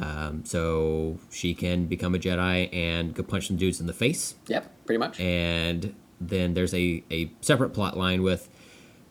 um, so she can become a Jedi and go punch some dudes in the face. Yep. Pretty much. And then there's a, a separate plot line with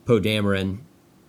Poe Dameron,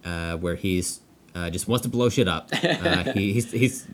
uh, where he's uh, just wants to blow shit up. Uh, he, he's he's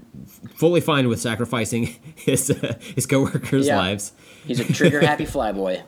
fully fine with sacrificing his uh, his coworkers' Yeah. lives. He's a trigger happy flyboy.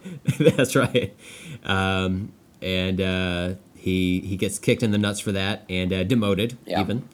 That's right. Um, and uh, he he gets kicked in the nuts for that and uh, demoted Yeah. even.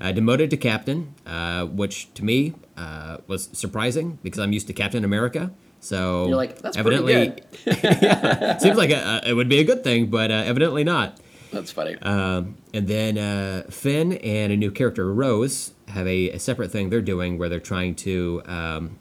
Uh, demoted to captain, uh, which to me uh, was surprising because I'm used to Captain America. So You're like, "That's pretty evidently, yeah, seems like a, a, it would be a good thing, but uh, evidently not. That's funny. Um, and then uh, Finn and a new character, Rose, have a, a separate thing they're doing where they're trying to um,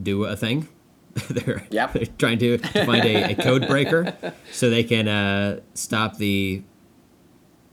do a thing. they're, Yep. they're trying to, to find a, a code breaker so they can uh, stop the.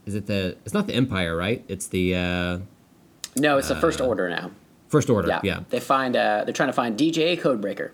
Is it the? It's not the Empire, right? It's the uh, no, it's the first order now. First Order. Yeah. Yeah. They find. Uh, they're trying to find DJ Codebreaker.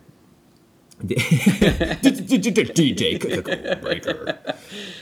DJ code breaker.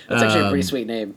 That's actually a Um, pretty sweet name.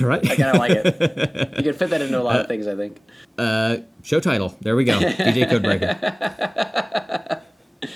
right? I kind of like it. You can fit that into a lot of things. I think. Uh, show title. There we go. DJ Codebreaker.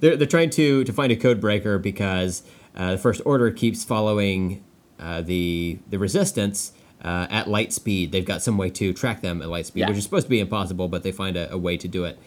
they're they're trying to to find a code breaker because uh, the First Order keeps following uh, the the Resistance uh, at light speed. They've got some way to track them at light speed, Yeah. which is supposed to be impossible, but they find a, a way to do it.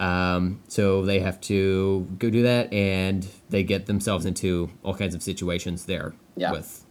Um, so they have to go do that, and they get themselves into all kinds of situations there Yeah. with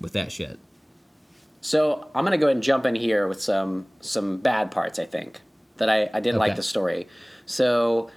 with that shit. So I'm gonna go ahead and jump in here with some some bad parts. I think that I I didn't like the story. So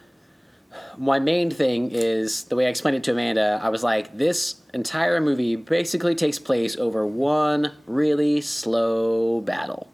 my main thing is the way I explained it to Amanda. I was like, this entire movie basically takes place over one really slow battle.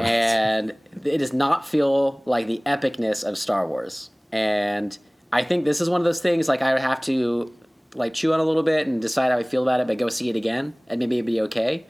And it does not feel like the epicness of Star Wars. And I think this is one of those things like I would have to like chew on a little bit and decide how I feel about it, but go see it again and maybe it'd be okay.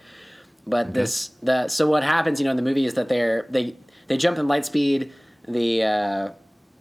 But this the so what happens, you know, in the movie is that they're they they jump in light speed. The uh,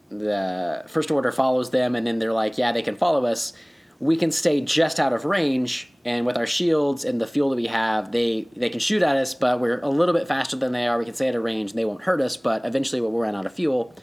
the first order follows them, and then they're like, yeah, they can follow us. We can stay just out of range, and with our shields and the fuel that we have, they they can shoot at us, but we're a little bit faster than they are. We can stay at a range, and they won't hurt us. But eventually, we'll run out of fuel,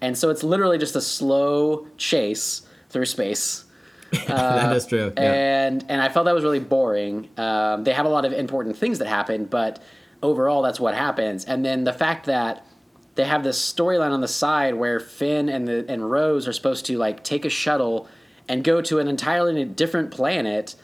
and so it's literally just a slow chase through space. that is true. Yeah. and and I felt that was really boring. Um, they have a lot of important things that happen, but overall, that's what happens. And then the fact that they have this storyline on the side where Finn and the and Rose are supposed to like take a shuttle and go to an entirely different planet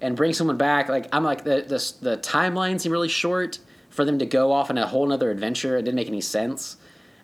and bring someone back. Like I'm like the the the timeline seemed really short for them to go off on a whole nother adventure. It didn't make any sense.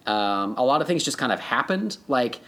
Um, a lot of things just kind of happened. Like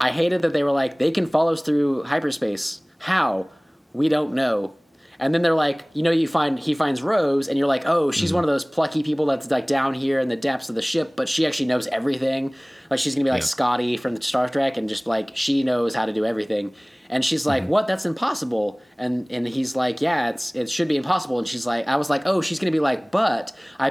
I hated that they were like they can follow us through hyperspace. How? We don't know. And then they're like, you know, you find he finds Rose, and you're like, oh, she's one of those plucky people that's like down here in the depths of the ship, but she actually knows everything. Like she's gonna be like Yeah. Scotty from the Star Trek, and just like she knows how to do everything. And she's like, "What? That's impossible." And and he's like, "Yeah, it's it should be impossible." And she's like, "I was like, oh, she's gonna be like, but I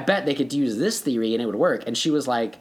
bet they could use this theory and it would work." And she was like,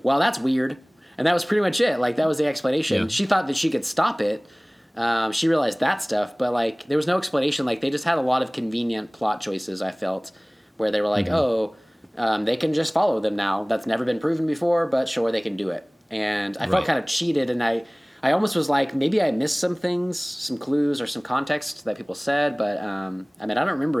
"Well, that's weird." And that was pretty much it. Like that was the explanation. Yeah. She thought that she could stop it. Um, she realized that stuff, but like there was no explanation. Like they just had a lot of convenient plot choices. I felt where they were like, "Oh, um, they can just follow them now." That's never been proven before, but sure they can do it. And I felt kind of cheated, and I, I almost was like, maybe I missed some things, some clues or some context that people said, but um, I mean, I don't remember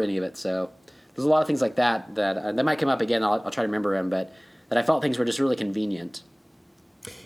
any of it. So there's a lot of things like that that uh, that might come up again. I'll, I'll try to remember them, but that I felt things were just really convenient.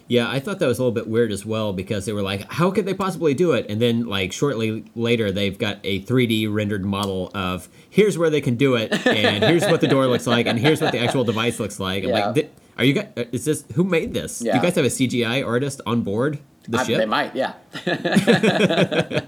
Yeah, I thought that was a little bit weird as well because they were like, how could they possibly do it? And then, like, shortly later, they've got a 3D rendered model of here's where they can do it, and here's what the door looks like, and here's what the actual device looks like. I'm Yeah. like, are you guys, is this, who made this? Do you guys have a CGI artist on board the I- ship they might, yeah.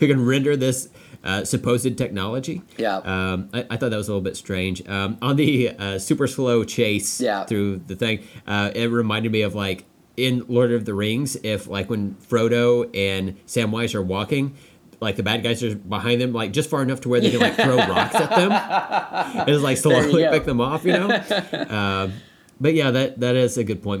who can render this uh, supposed technology? Yeah. Um, I, I thought that was a little bit strange. Um, on the uh, super slow chase Yeah. through the thing, uh, it reminded me of like in Lord of the Rings, if like when Frodo and Samwise are walking, like the bad guys are behind them, like just far enough to where they can like throw rocks at them, and just like slowly pick them off, you know. um, but yeah, that that is a good point.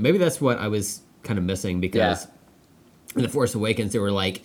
Maybe that's what I was kind of missing because Yeah. in the Force Awakens, they were like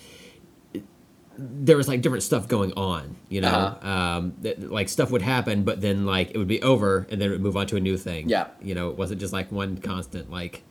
there was like different stuff going on, you know, Uh-huh. um, like stuff would happen, but then like it would be over, and then it would move on to a new thing. Yeah. you know, it wasn't just like one constant like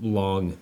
long,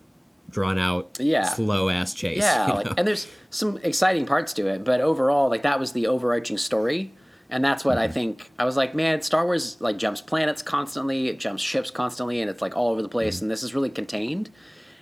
drawn out, Yeah. slow ass chase. Yeah, like, and there's some exciting parts to it, but overall, like that was the overarching story, and that's what Mm-hmm. I think. I was like, man, Star Wars like jumps planets constantly, it jumps ships constantly, and it's like all over the place, and this is really contained.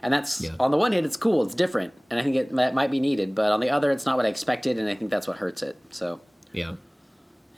And that's Mm-hmm. Yeah. on the one hand, it's cool, it's different, and I think it might, might be needed. But on the other, it's not what I expected, and I think that's what hurts it. So yeah.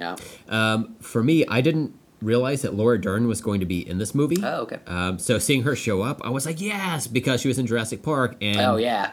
yeah, Um, for me, I didn't realize that Laura Dern was going to be in this movie. Oh, okay. Um, so seeing her show up, I was like, yes, because she was in Jurassic Park and oh yeah,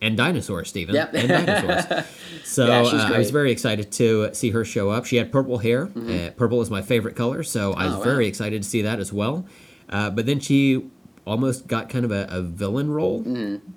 and dinosaurs, Steven. Yep. And dinosaurs. So Yeah, uh, I was. Mm-hmm. very excited to see her show up. She had purple hair. Uh, purple is my favorite color, so I was Oh, wow. very excited to see that as well. Uh, but then she almost got kind of a, a villain role,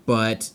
but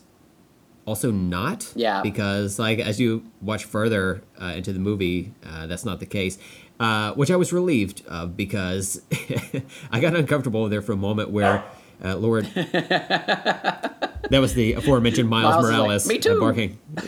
also not. Yeah. Because like as you watch further uh, into the movie, uh, that's not the case. Uh, which I was relieved of because I got uncomfortable there for a moment where uh, Lord. that was the aforementioned Miles, Miles is like, Morales "Me uh, barking.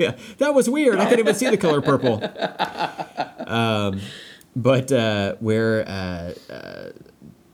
yeah, that was weird. I couldn't even see the color purple. Um, but uh, where uh, uh,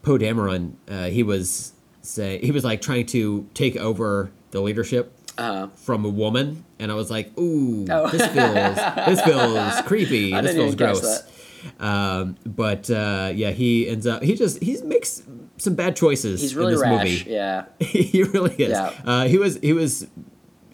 Poe Dameron, uh, he was say he was like trying to take over the leadership uh, from a woman, and I was like, "Ooh, Oh. this feels this feels creepy. This feels gross." Um, but uh, yeah, he ends up he just he makes some bad choices he's really in this rash. movie. Yeah, he really is. Yeah. Uh, he was he was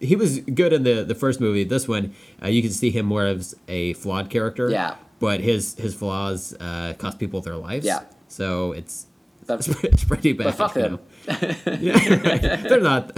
he was good in the the first movie. This one, uh, you can see him more as a flawed character. Yeah. But his his flaws uh, cost people their lives. Yeah. So it's That's- it's pretty bad. but fuck them. yeah, right. They're not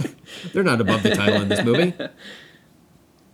they're not above the title in this movie.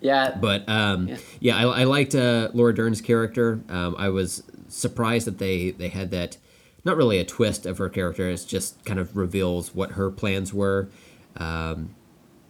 Yeah, But um, Yeah. yeah, I, I liked uh, Laura Dern's character. Um, I was surprised that they they had that. Not really a twist of her character. It's just kind of reveals what her plans were. Um,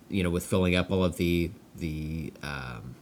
you know, with filling up all of the the um,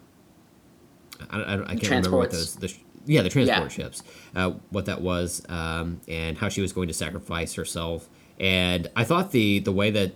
I, I, I can't remember what those the, yeah the transport Yeah. ships uh, what that was um, and how she was going to sacrifice herself and I thought the the way that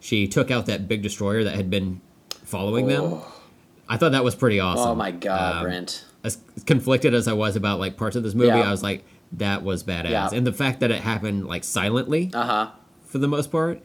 she took out that big destroyer that had been following them I thought that was pretty awesome. oh my god, Um, Brent. As conflicted as I was about like parts of this movie, Yeah. I was like, that was badass. Yeah. And the fact that it happened like silently Uh huh. for the most part,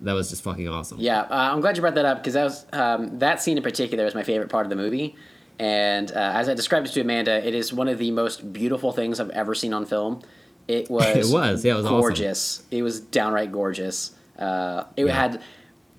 that was just fucking awesome. Yeah, uh, I'm glad you brought that up because that was um, that scene in particular is my favorite part of the movie. And uh, as I described it to Amanda, it is one of the most beautiful things I've ever seen on film. It was. It was, yeah, it was awesome. gorgeous. It was downright gorgeous. Uh, it Yeah. had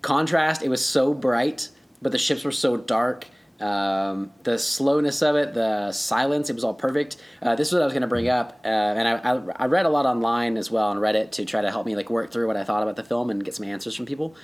contrast. It was so bright, but the ships were so dark. Um, the slowness of it, the silence, it was all perfect. Uh, this is what I was going to bring up, uh, and I, I, I read a lot online as well on Reddit to try to help me like work through what I thought about the film and get some answers from people.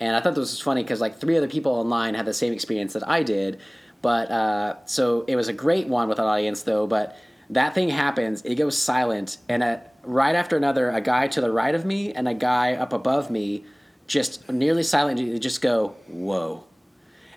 And I thought this was funny because like three other people online had the same experience that I did, but uh, so it was a great one with an audience though. But that thing happens, it goes silent, and at, right after another, a guy to the right of me and a guy up above me just nearly silently just go whoa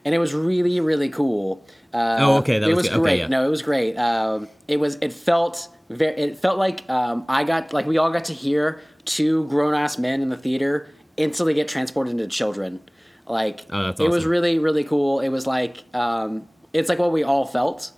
and it was really really cool. Uh, Oh, okay, that it was good. Okay, great. yeah. No, it was great. Um, it was. It felt very. It felt like um, I got like we all got to hear two grown ass men in the theater instantly get transported into children. Like Oh, that's it was really really cool. It was like um, it's like what we all felt,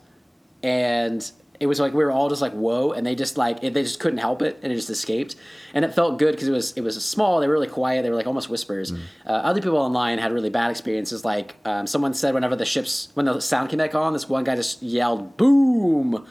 and it was like we were all just like whoa, and they just like it, they just couldn't help it, and it just escaped, and it felt good because it was it was small. They were really quiet. They were like almost whispers. Mm. Uh, other people online had really bad experiences. Like um, someone said, whenever the ships when the sound came back on, this one guy just yelled boom.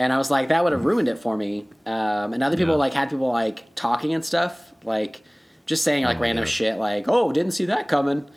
And I was like, that would have ruined it for me. Um, and other people Yeah. like had people like talking and stuff, like just saying like Oh, random yeah. shit, like "Oh, didn't see that coming,"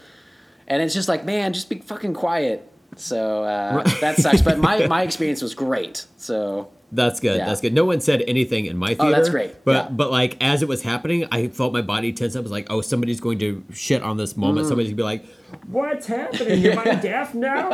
and it's just like, man, just be fucking quiet. So uh, Right. that sucks. But my my experience was great. So That's good. Yeah. That's good. No one said anything in my theater. Oh, that's great. But Yeah. but like as it was happening, I felt my body tense up. I was like, oh, somebody's going to shit on this moment. Mm. Somebody's gonna be like, "What's happening? Am I deaf now?"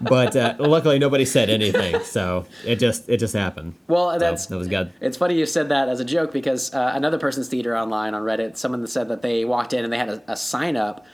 but uh, luckily, nobody said anything, so it just it just happened. well, So, that's that was good. It's funny you said that as a joke because uh, another person's theater online on Reddit, someone said that they walked in and they had a, a sign up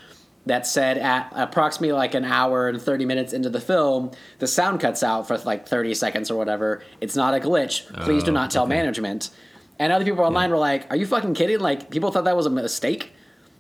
that said at approximately like an hour and 30 minutes into the film, the sound cuts out for like 30 seconds or whatever. It's not a glitch. Please do Oh, not tell okay. management. And other people online were like, "Are you fucking kidding?" Like people thought that was a mistake.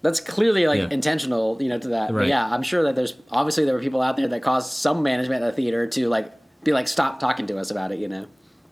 That's clearly like Yeah. intentional, you know, to that. But yeah, I'm sure that there's obviously there were people out there that caused some management at the theater to like be like, "Stop talking to us about it," you know.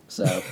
So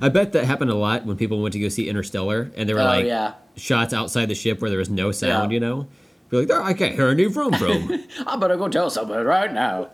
I bet that happened a lot when people went to go see Interstellar, and there were Oh, like yeah. shots outside the ship where there was no sound. Yeah. You know, be like, "Oh, I can't hear a new vroom vroom. I better go tell someone right now.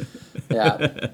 yeah.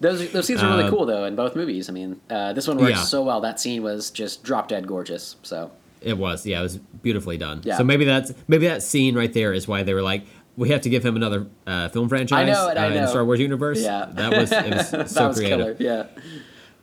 Those, those scenes are really Um, cool though in both movies. I mean, uh, this one worked Yeah. so well. That scene was just drop dead gorgeous. So It was, yeah, it was beautifully done. Yeah. So maybe that's maybe that scene right there is why they were like, we have to give him another uh, film franchise I know I uh, in the know. Star Wars universe. Yeah. that was it was that so was creative. killer.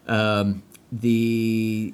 Yeah. The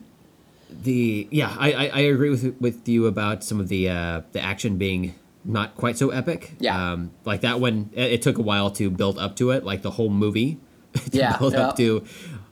the yeah, I, I, I agree with with you about some of the uh, the action being not quite so epic. Yeah. um, like that one, it, it took a while to build up to it, like the whole movie. to Yeah, build yeah. up to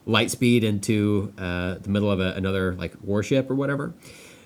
light speed into uh, the middle of a, another like warship or whatever.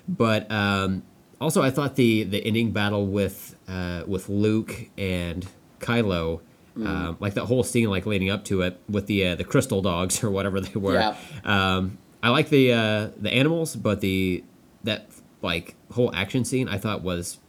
But um, also, I thought the the ending battle with uh, with Luke and Kylo, Mm. um, like that whole scene, like leading up to it with the uh, the crystal dogs or whatever they were. Yeah. Um, I like the uh, the animals, but the that like whole action scene I thought was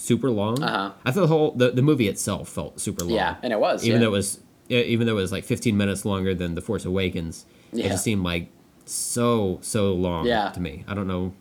super long. Uh-huh. I thought the whole the, the movie itself felt super long. Yeah, and it was, even yeah. though it was even though it was like 15 minutes longer than the Force Awakens. It just seemed like so so long Yeah. to me. I don't know,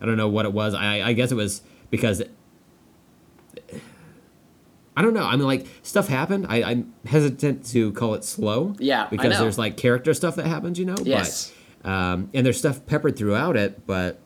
I don't know what it was. I I guess it was because. I don't know. I mean, like stuff happened. I, I'm hesitant to call it slow. Yeah, because there's like character stuff that happens, you know. Yes. But, um, and there's stuff peppered throughout it, but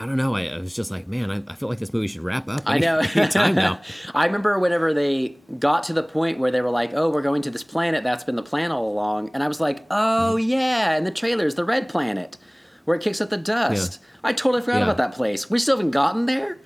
I don't know. I, I was just like, man, I, I feel like this movie should wrap up. I know. time now. I remember whenever they got to the point where they were like, "Oh, we're going to this planet that's been the plan all along," and I was like, "Oh hmm. yeah!" And the trailers, the red planet where it kicks up the dust. I totally forgot Yeah. about that place. We still haven't gotten there,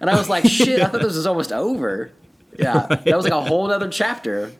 and I was like, "Shit!" I thought this was almost over. Yeah, that was like a whole other chapter.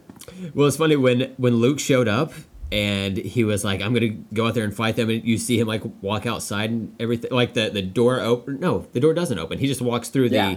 Well, it's funny when when Luke showed up and he was like, "I'm gonna go out there and fight them," and you see him like walk outside and everything. Like the the door open. No, the door doesn't open. He just walks through the Yeah.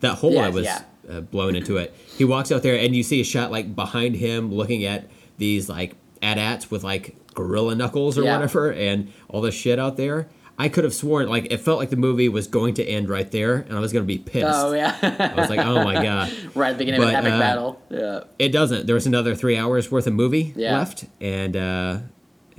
that hole Yeah, that was yeah. uh, blown into it. He walks out there and you see a shot like behind him, looking at these like AT-ATs with like gorilla knuckles or whatever, and all this shit out there. I could have sworn like it felt like the movie was going to end right there, and I was gonna be pissed. Oh yeah, I was like, oh my god. right at the beginning of an epic uh, battle. Yeah, It doesn't. There was another three hours worth of movie Yeah. left, and uh,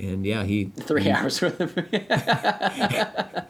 and yeah, he three hours worth of. Movie.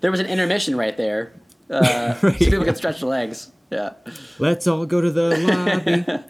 There was an intermission right there, uh, so people could stretch their legs. Yeah. let's all go to the lobby.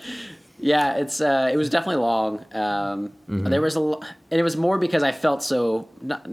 Yeah, it's uh, it was definitely long. Um, Mm-hmm. There was a, lo- and it was more because I felt so. Not,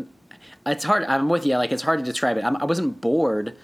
it's hard. I'm with you. Like it's hard to describe it. I'm, I wasn't bored,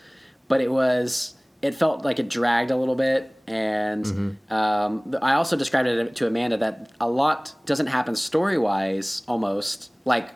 but it was. It felt like it dragged a little bit. And Mm-hmm. um, I also described it to Amanda that a lot doesn't happen story wise, almost like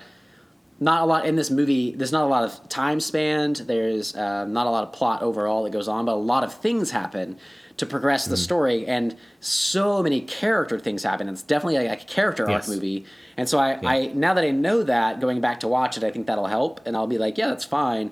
not a lot in this movie. There's not a lot of time spanned. There's uh, not a lot of plot overall that goes on, but a lot of things happen to progress Mm-hmm. the story, and so many character things happen. It's definitely like a character arc movie, and so I, I now that I know that, going back to watch it, I think that'll help, and I'll be like, yeah, that's fine.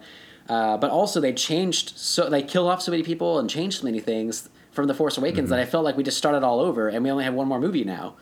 Uh, but also, they changed so they killed off so many people and changed so many things from the Force Awakens Mm-hmm. that I felt like we just started all over, and we only have one more movie now,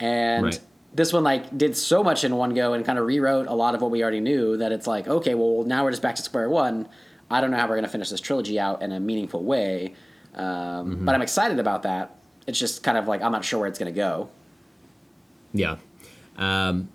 and Right. this one like did so much in one go and kind of rewrote a lot of what we already knew that it's like okay well now we're just back to square one i don't know how we're going to finish this trilogy out in a meaningful way um, Mm-hmm. but i'm excited about that it's just kind of like i'm not sure where it's going to go Yeah. Um,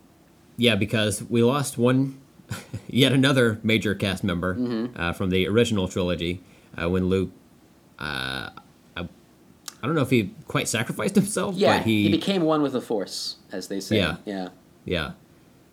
yeah, because we lost one, yet another major cast member Mm-hmm. uh, from the original trilogy uh, when Luke. Uh, I, I don't know if he quite sacrificed himself, yeah but he, he, became one with the force as they say Yeah. yeah yeah,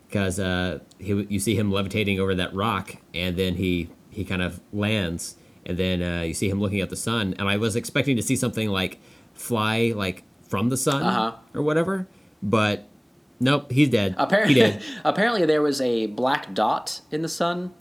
because uh, you see him levitating over that rock, and then he he kind of lands, and then uh, you see him looking at the sun, and I was expecting to see something like fly like from the sun Uh-huh. or whatever, but nope, he's dead. apparently he did. apparently there was a black dot in the sun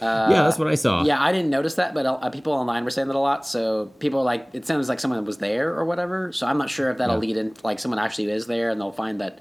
yeah, that's what I saw. Yeah, I didn't notice that, but uh, people online were saying that a lot. So people like, it sounds like someone was there or whatever. So I'm not sure if that'll Yeah. lead in, like someone actually is there, and they'll find that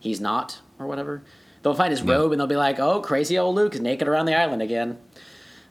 he's not or whatever. They'll find his Mm-hmm. Yeah. robe and they'll be like, "Oh, crazy old Luke is naked around the island again."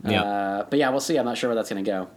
Yeah. Uh, but yeah, we'll see. I'm not sure where that's gonna go.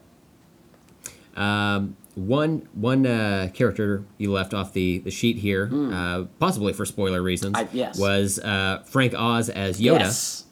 Um, one one uh, character you left off the, the sheet here, uh, possibly for spoiler reasons. I- yes. was uh, Frank Oz as Yoda. Yes,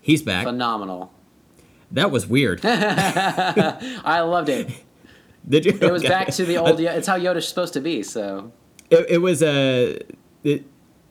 He's back. phenomenal. That was weird. I loved it. Did you? It was back to the old. It's how Yoda's supposed to be. So It, it was Uh, it,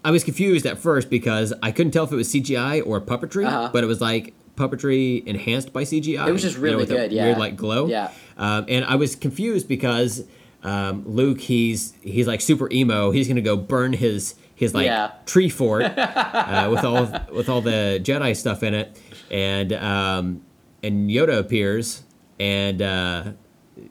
I was confused at first because I couldn't tell if it was CGI or puppetry, Uh-huh. but it was like puppetry enhanced by CGI. It was just you know, really with a good, yeah. Weird like glow. Yeah. Um, and I was confused because um, Luke, he's he's like super emo. He's gonna go burn his his like Yeah. tree fort uh, with all with all the Jedi stuff in it, and um, and Yoda appears and. Uh,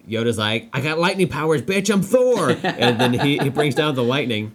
Yoda's like, I got lightning powers, bitch, I'm Thor. and then he, he brings down the lightning.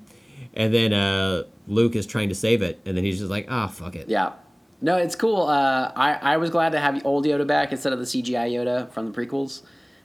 And then uh, Luke is trying to save it. And then he's just like, ah, fuck it. Yeah. No, it's cool. Uh, I, I was glad to have old Yoda back instead of the CGI Yoda from the prequels.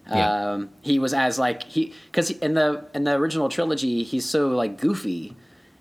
Yeah. Um, he was as like he because in the in the original trilogy he's so like goofy,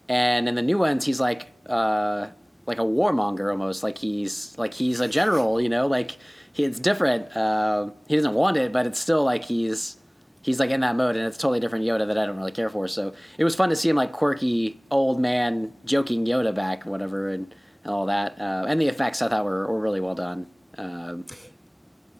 and in the new ones he's like uh, like a warmonger almost like he's like he's a general you know like he, it's different. Uh, he doesn't want it, but it's still like he's he's like in that mode, and it's totally different Yoda that I don't really care for. So it was fun to see him like quirky old man joking Yoda back, whatever, and, and all that. Uh, and the effects I thought were, were really well done. Um,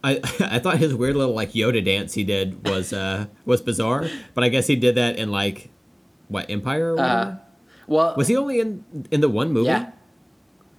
I, I thought his weird little like Yoda dance he did was uh, was bizarre. But I guess he did that in like, what, Empire or uh, well, was he only in in the one movie? yeah,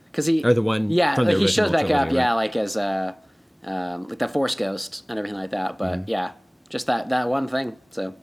because he Or the one yeah from the like, he shows back up yeah like as a um, like the Force Ghost and everything like that. But Mm-hmm. yeah, just that that one thing. So.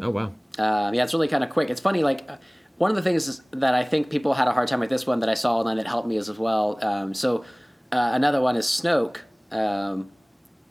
Oh, wow. Um, yeah, it's really kind of quick. It's funny, like uh, one of the things that I think people had a hard time with this one that I saw online that helped me as well. Um, so uh, another one is Snoke. Um,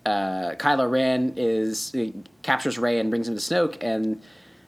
uh, Kylo Ren is captures Rey and brings him to Snoke, and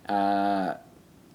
uh,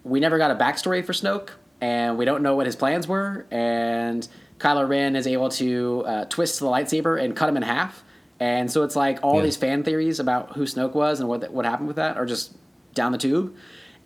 we never got a backstory for Snoke, and we don't know what his plans were. And Kylo Ren is able to uh, twist the lightsaber and cut him in half. And so it's like all Yeah. these fan theories about who Snoke was and what what happened with that are just down the tube.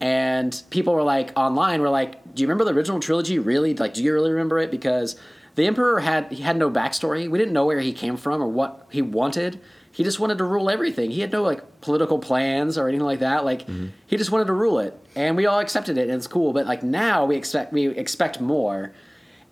And people were like online were like, "Do you remember the original trilogy? Really? Like, do you really remember it?" Because the Emperor had he had no backstory. We didn't know where he came from or what he wanted. He just wanted to rule everything. He had no like political plans or anything like that. Like mm-hmm. he just wanted to rule it, and we all accepted it, and it's cool. But like now we expect we expect more,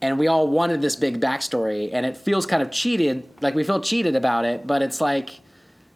and we all wanted this big backstory, and it feels kind of cheated. Like we feel cheated about it, but it's like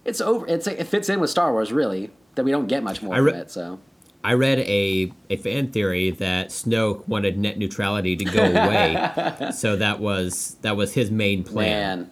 it's over. It's it fits in with Star Wars really that we don't get much more re- from it. So I read a, a fan theory that Snoke wanted net neutrality to go away, so that was that was his main plan. man,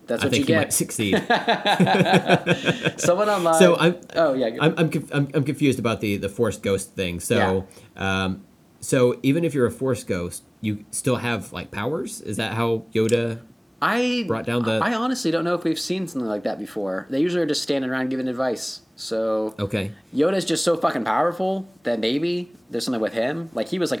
that's I what you think he might succeed. Someone online. So I'm oh yeah. I'm I'm, I'm I'm confused about the the Force Ghost thing. So um, so even if you're a Force Ghost, you still have like powers. Is that how Yoda I brought down the- I honestly don't know if we've seen something like that before. They usually are just standing around giving advice. So Okay. Yoda's just so fucking powerful that maybe there's something with him. Like he was like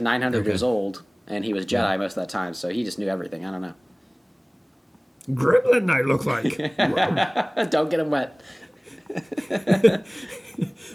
900 Okay. years old and he was Jedi Yeah. most of that time, so he just knew everything. I don't know. Gremlin, I look like. don't get him wet.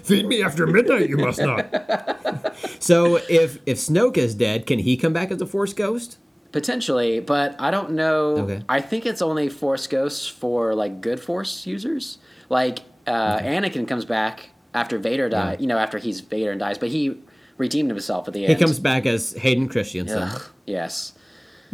Feed me after midnight, you must not. So if if Snoke is dead, can he come back as a Force ghost? Potentially, but I don't know. Okay. I think it's only Force ghosts for like good Force users. Like uh, Anakin comes back after Vader died. You know, after he's Vader and dies, but he redeemed himself at the end. He comes back as Hayden Christensen. Ugh, yes.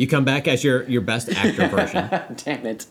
You come back as your your best actor version. Damn it.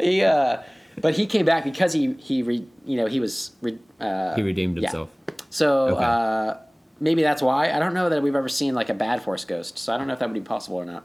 He uh, but he came back because he he re, you know he was re, uh, He redeemed yeah. himself. So Okay. uh, maybe that's why. I don't know that we've ever seen like a bad Force ghost. So I don't know if that would be possible or not.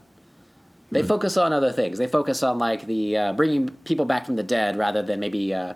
They Hmm. focus on other things. They focus on like the uh, bringing people back from the dead rather than maybe uh,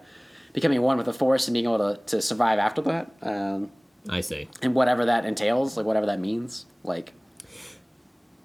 becoming one with the Force and being able to, to survive after that. Um, I see. and whatever that entails, like whatever that means. Like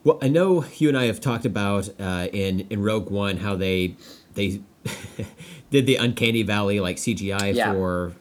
Well, I know you and I have talked about uh, in in Rogue One how they they did the Uncanny Valley like CGI Yeah. for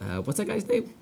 uh, what's that guy's name?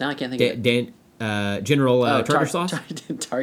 now I can't think Dan, of it. Dan uh, General uh, Oh, Tartar Tar- Sauce. Tar-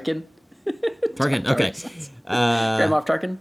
Tarkin. Tarkin. Okay. Uh, Grand Moff Tarkin.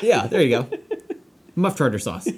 Yeah, there you go. Muff tartar sauce.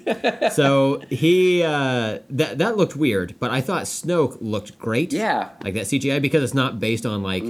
So he uh, that that looked weird, but I thought Snoke looked great. Yeah. like that CGI because it's not based on like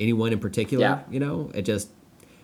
anyone in particular. Yeah. You know, it just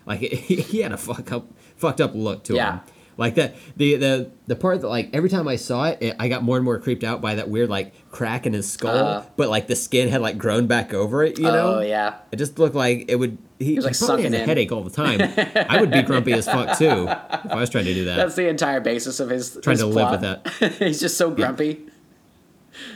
like he, had a fuck up fucked up look to Yeah. him. Like that, the the the part that like every time I saw it, it, I got more and more creeped out by that weird like crack in his skull, Uh-huh. but like the skin had like grown back over it. You know, Oh yeah. it just looked like it would. He, was, like, he probably has a headache all the time. I would be grumpy as fuck too if I was trying to do that. That's the entire basis of his Trying his to live with that. He's just so grumpy.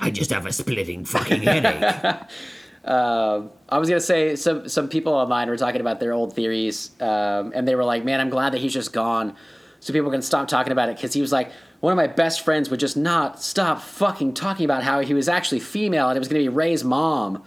I just have a splitting fucking headache. I was gonna say some some people online were talking about their old theories, um, and they were like, "Man, I'm glad that he's just gone, so people can stop talking about it." Because he was like, one of my best friends would just not stop fucking talking about how he was actually female and it was gonna be Rey's mom.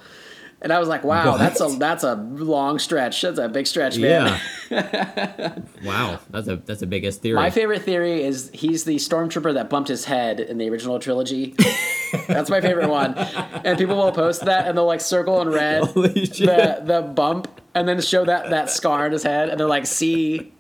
And I was like, "Wow, What? that's a that's a long stretch. That's a big stretch, man." yeah. wow, that's a that's a biggest theory. My favorite theory is he's the stormtrooper that bumped his head in the original trilogy. That's my favorite one. And people will post that and they'll like circle in red the the bump and then show that that scar on his head and they're like, see,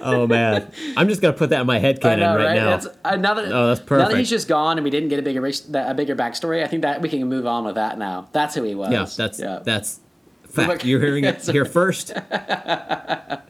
oh man, I'm just gonna put that in my head I canon know, right, right? now. That's, uh, now that Oh, that's perfect. now that he's just gone and we didn't get a bigger a bigger backstory, I think that we can move on with that now. That's who he was. yeah, that's yeah. that's fact. You're hearing it here first. that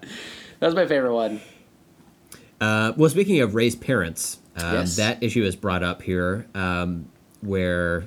was my favorite one. Uh, well, speaking of Rey's parents, um, Yes. that issue is brought up here, um, where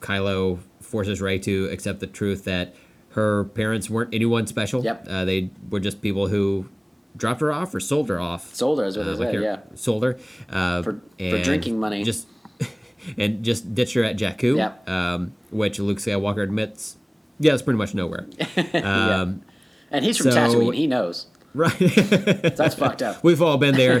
Kylo forces Rey to accept the truth that her parents weren't anyone special. Yep. Uh, they were just people who dropped her off or sold her off. Sold her is what Uh, they like said, yeah. Sold her uh, For- for drinking money. Just and just ditched her at Jakku. Yep. Um, which Luke Skywalker admits, yeah, it's pretty much nowhere. Um, And he's from So- Tatooine, he knows. Right. That's fucked up. We've all been there.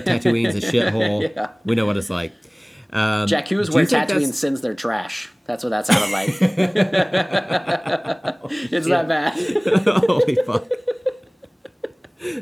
Tatooine's a shithole. Yeah. We know what it's like. Um, is where Tatooine sends their trash. That's what that sounded like. it's that bad. Holy fuck.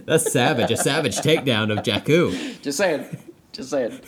That's savage. A savage takedown of Jakku. Just saying. Just saying.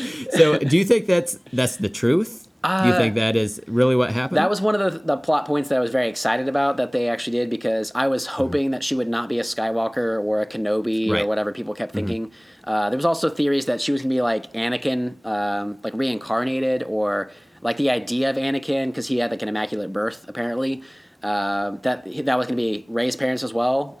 So, do you think that's that's the truth? Do you think that is really what happened? Uh, That was one of the, the plot points that I was very excited about that they actually did because I was hoping that she would not be a Skywalker or a Kenobi Right. or whatever people kept thinking. Uh, there was also theories that she was gonna be like Anakin, um, like reincarnated, or like the idea of Anakin because he had like an immaculate birth apparently. Um, that that was gonna be Rey's parents as well,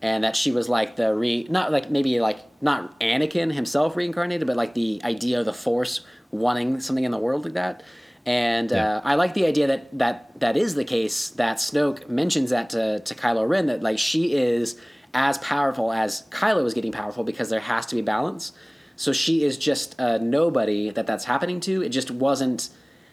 and that she was like the re not like maybe like not Anakin himself reincarnated, but like the idea of the Force wanting something in the world like that. And Yeah. uh, I like the idea that that that is the case. That Snoke mentions that to to Kylo Ren that like she is as powerful as Kylo is getting powerful because there has to be balance. So she is just a nobody that that's happening to. It just wasn't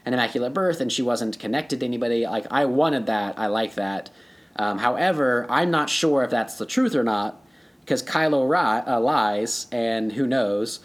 an immaculate birth, and she wasn't connected to anybody. Like I wanted that. I like that. Um, however, I'm not sure if that's the truth or not because Kylo ri- uh, lies, and who knows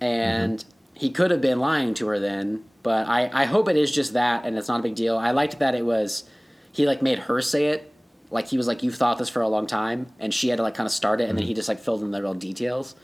and he could have been lying to her then but I, I hope it is just that and it's not a big deal i liked that it was he like made her say it like he was like you've thought this for a long time, and she had to like kind of start it, and then he just like filled in the real details.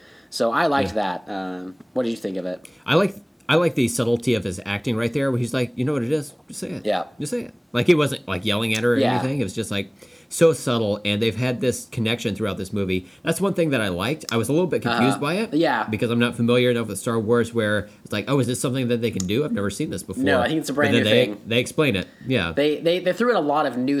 So I liked that. Um, what did you think of it? I like I like the subtlety of his acting right there, where he's like, you know what it is, just say it. Yeah. just say it. Like he wasn't like yelling at her or Yeah. anything. It was just like so subtle, and they've had this connection throughout this movie. That's one thing that I liked. I was a little bit confused Uh-huh. by it. Yeah. because I'm not familiar enough with Star Wars, where it's like, oh, is this something that they can do? I've never seen this before. No, I think it's a brand new they, thing. They explain it. Yeah. They, they they threw in a lot of new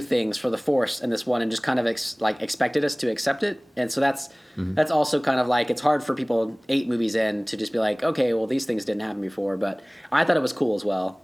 things for the Force in this one, and just kind of ex, like expected us to accept it, and so that's Mm-hmm. that's also kind of like it's hard for people eight movies in to just be like, okay, well these things didn't happen before, but I thought it was cool as well.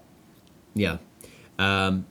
Yeah. Um,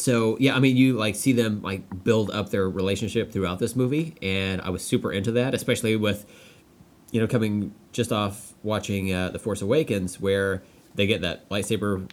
so yeah, I mean, you like see them like build up their relationship throughout this movie, and I was super into that, especially with you know coming just off watching uh, The Force Awakens, where they get that lightsaber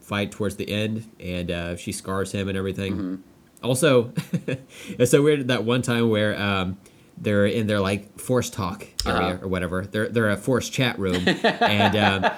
fight towards the end, and uh, she scars him and everything. Also, it's so weird that one time where. Um, they're in their like force talk area Uh-huh. or whatever. They're they're a force chat room, and um,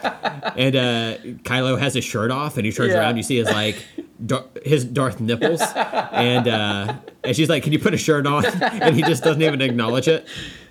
and uh, Kylo has his shirt off, and he turns Yeah. around. You see his like Dar- his Darth nipples, and uh, and she's like, "Can you put a shirt on?" And he just doesn't even acknowledge it.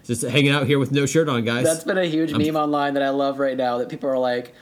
Just hanging out here with no shirt on, guys. That's been a huge meme online that I love right now. That people are like,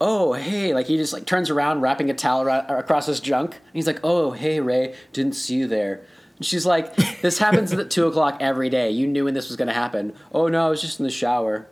"Oh, hey!" Like he just like turns around, wrapping a towel across his junk. And he's like, "Oh, hey, Rey, didn't see you there." She's like, "This happens at two o'clock every day. You knew when this was going to happen." Oh no, I was just in the shower.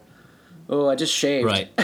Oh, I just shaved. Right.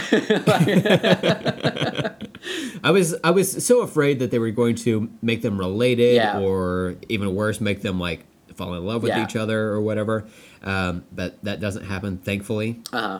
I was I was so afraid that they were going to make them related, Yeah. or even worse, make them like fall in love with Yeah. each other or whatever. Um, but that doesn't happen, thankfully. Uh huh.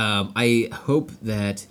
Um, I hope that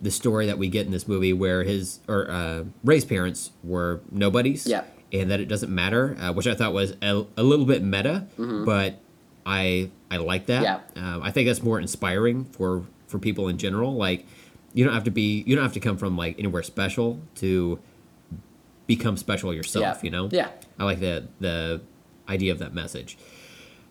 the story that we get in this movie, where his or uh, Rey's parents were nobodies, Yeah. And that it doesn't matter, uh, which I thought was a, a little bit meta, but I I like that. Mm-hmm. Yeah. Um, I think that's more inspiring for for people in general. Like you don't have to be you don't have to come from like anywhere special to become special yourself. Yeah. You know. Yeah. I like the the idea of that message.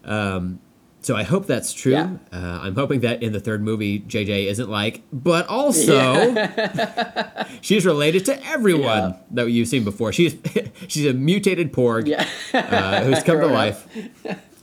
Um, so I hope that's true. Yeah. Uh, I'm hoping that in the third movie, JJ isn't like, but also she's related to everyone Yeah. that you've seen before. She's she's a mutated porg Yeah. uh, who's come to life.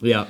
Yeah.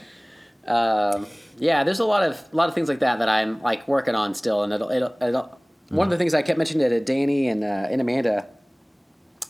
Yeah, there's a lot of a lot of things like that that I'm like working on still, and it'll, it'll, it'll one of the things I kept mentioning to Danny and uh, and Amanda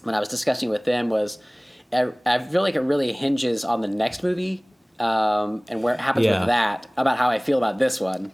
when I was discussing with them was I, I feel like it really hinges on the next movie um, and where it happens Yeah. with that about how I feel about this one.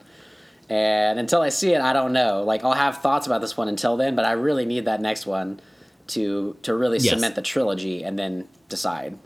And until I see it, I don't know. Like I'll have thoughts about this one until then, but I really need that next one to to really Yes. cement the trilogy and then decide.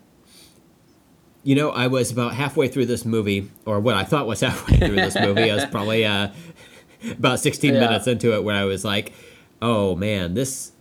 You know, I was about halfway through this movie, or what I thought was halfway through this movie. I was probably uh, about 16 Yeah. minutes into it when I was like, "Oh man, this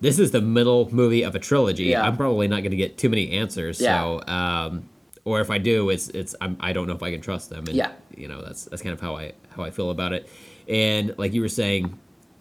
this is the middle movie of a trilogy. Yeah. I'm probably not going to get too many answers. Yeah. So, um, or if I do, it's it's I'm, I don't know if I can trust them. And, Yeah. You know, that's that's kind of how I how I feel about it. And like you were saying,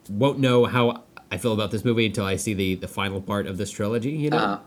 won't know how I feel about this movie until I see the the final part of this trilogy. You know. Uh,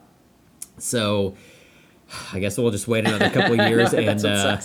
So I guess we'll just wait another couple of years and uh,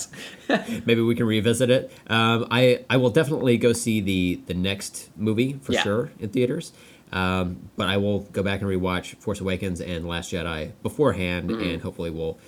maybe we can revisit it. Um, I I will definitely go see the the next movie for Yeah. sure in theaters. Um, but I will go back and rewatch Force Awakens and Last Jedi beforehand, Mm-hmm. and hopefully we'll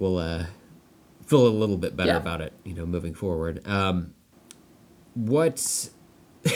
we'll uh, feel a little bit better Yeah. about it. You know, moving forward. Um, what?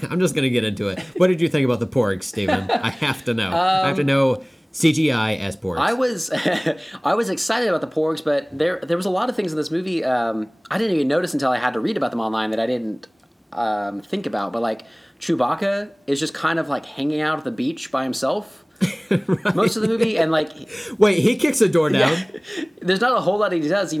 I'm just gonna get into it. What did you think about the porgs, Stephen? I have to know. I have to know CGI as porgs. Um, I was I was excited about the porgs, but there there was a lot of things in this movie um, I didn't even notice until I had to read about them online that I didn't um, think about. But like Chewbacca is just kind of like hanging out at the beach by himself most of the movie, and like Wait, he kicks a door down. there's not a whole lot he does, you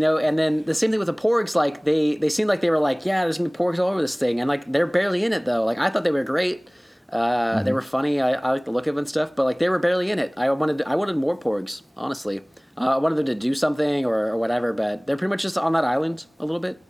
know. And then the same thing with the porgs, like they they seemed like they were like, yeah, there's gonna be porgs all over this thing, and like they're barely in it though. Like I thought they were great. Uh, Mm-hmm. They were funny. I, I like the look of them and stuff, but like they were barely in it. I wanted I wanted more porgs, honestly. Uh, I wanted them to do something or, or whatever, but they're pretty much just on that island a little bit.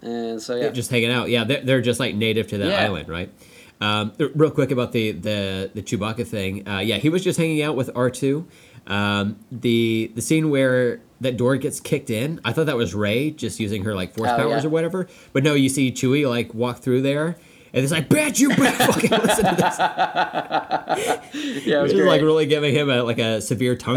And so yeah, just hanging out. Yeah, they're, they're just like native to that Yeah. island, right? Um, real quick about the the the Chewbacca thing. Uh, yeah, he was just hanging out with R two. Um, the the scene where that door gets kicked in, I thought that was Rey just using her like force Oh, powers yeah. or whatever. But no, you see Chewie like walk through there. And it's like, bitch, you better fucking listen to this. yeah, it was Just great. like really giving him a like a severe tongue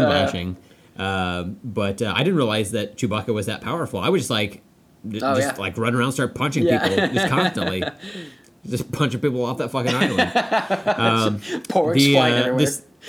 lashing. Um, but uh, I didn't realize that Chewbacca was that powerful. I was just like, j- Oh, just yeah. like run around, start punching Yeah. people just constantly, just punching people off that fucking island. Porgs the flying uh, everywhere. this,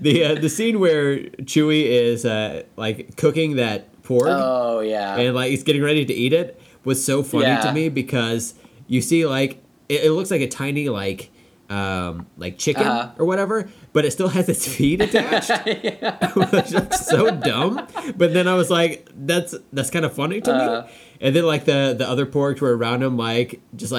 the uh, the scene where Chewie is uh, like cooking that porg oh yeah. and like he's getting ready to eat it was so funny Yeah. to me because you see like it, it looks like a tiny like um like chicken Uh-huh. or whatever but it still has its feet attached which looks so dumb but then i was like that's that's kind of funny to Uh-huh. me and then like the the other porgs were around him like just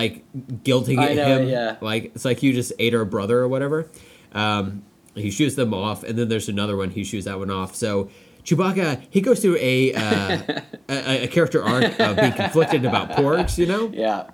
like guilting I know, him yeah. like it's like you just ate our brother or whatever um he shoots them off and then there's another one he shoots that one off so Chewbacca, he goes through a, uh, a a character arc of being conflicted about porgs, you know. yeah.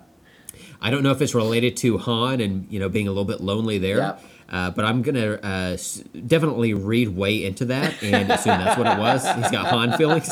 I don't know if it's related to Han and you know being a little bit lonely there, Yeah. Uh, but I'm gonna uh, s- definitely read way into that and assume that's what it was. He's got Han feelings.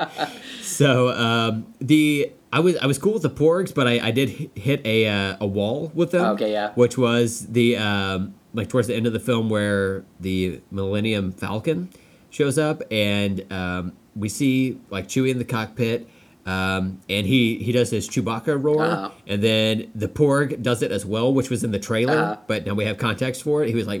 so um, the I was I was cool with the Porgs, but I, I did hit a uh, a wall with them. Okay, yeah. Which was the um, like towards the end of the film where the Millennium Falcon shows up and um, we see like Chewie in the cockpit. Um, and he, he does his Chewbacca roar, Uh-huh. and then the Porg does it as well, which was in the trailer, Uh-huh. but now we have context for it. He was like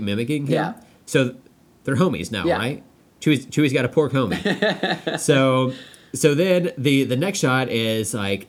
mimicking him. Yeah. So they're homies now, Yeah. right? Chewie's, Chewie's got a porg homie. so so then the the next shot is like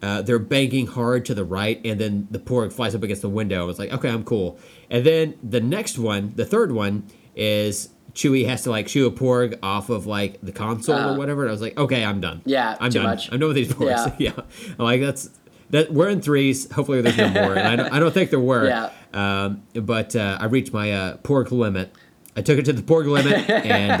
uh, they're banking hard to the right, and then the porg flies up against the window. It's like okay, I'm cool. And then the next one, the third one, is Chewie has to like shoo a porg off of like the console Uh-huh. or whatever. And I was like, okay, I'm done. Yeah, I'm too done. much. I'm done with these porgs. Yeah. Yeah, I'm like that's that. We're in threes. Hopefully, there's no more. And I don't, I don't think there were. Yeah. Um, but uh, I reached my uh, porg limit. I took it to the porg limit, and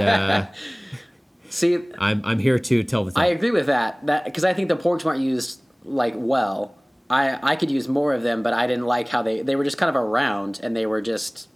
uh, See, I'm I'm here to tell the truth. I agree with that. That because I think the porgs weren't used like well. I I could use more of them, but I didn't like how they they were just kind of around and they were just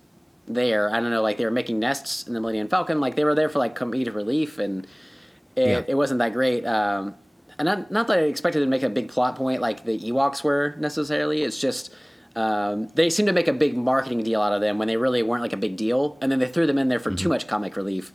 there. I don't know, like they were making nests in the Millennium Falcon. Like they were there for like comedic relief, and it, Yeah. it wasn't that great. Um, and not not that I expected to make a big plot point like the Ewoks were necessarily. It's just. Um, they seemed to make a big marketing deal out of them when they really weren't like a big deal, and then they threw them in there for too much comic relief,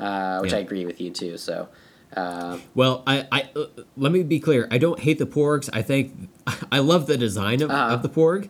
uh, which Mm-hmm. Yeah. I agree with you too. So, uh, Well, I, I uh, let me be clear. I don't hate the porgs. I think I love the design of, Uh-huh. of the porg.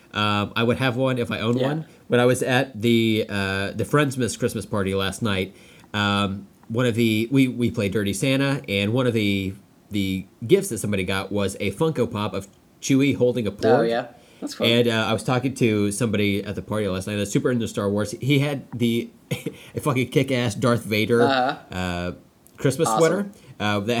Um, I would have one if I owned Yeah. one. When I was at the uh, the Friendsmas Christmas party last night, um, one of the we we played Dirty Santa, and one of the the gifts that somebody got was a Funko Pop of Chewie holding a porg. Oh yeah, that's cool. And uh, I was talking to somebody at the party last night that's super into Star Wars. He had the a fucking kick ass Darth Vader Uh-huh. uh, Christmas Awesome. sweater uh, that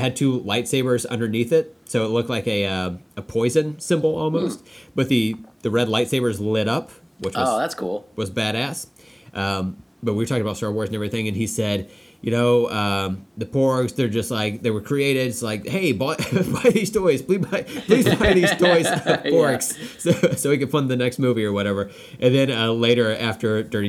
had two lightsabers underneath it, so it looked like a uh, a poison symbol almost. But the the red lightsabers lit up, which was Hmm. oh, that's cool. was badass. Um, but we were talking about Star Wars and everything, and he said, you know, um, the Porgs, they're just like, they were created. It's like, hey, buy, buy these toys. Please buy, please buy these toys Porgs so, so we can fund the next movie or whatever. And then uh, later, after Dirty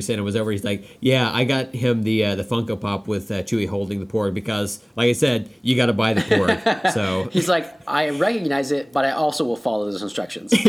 Santa was over, he's like, yeah, I got him the uh, the Funko Pop with uh, Chewie holding the Porg because, like I said, you got to buy the Porg. so He's like, I recognize it, but I also will follow those instructions. and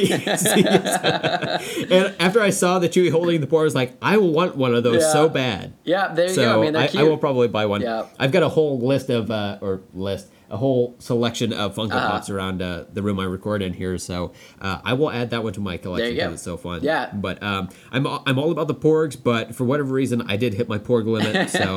after I saw the Chewie holding the Porg, I was like, I want one of those Yeah. so bad. yeah, there you so go. I mean, I, cute. I will probably buy one. Yeah. I've got a whole list of uh, or list a whole selection of Funko Uh-huh. Pops around uh, the room I record in here. So uh, I will add that one to my collection because it's so fun. Yeah. But um, I'm I'm all about the Porgs, but for whatever reason I did hit my Porg limit, so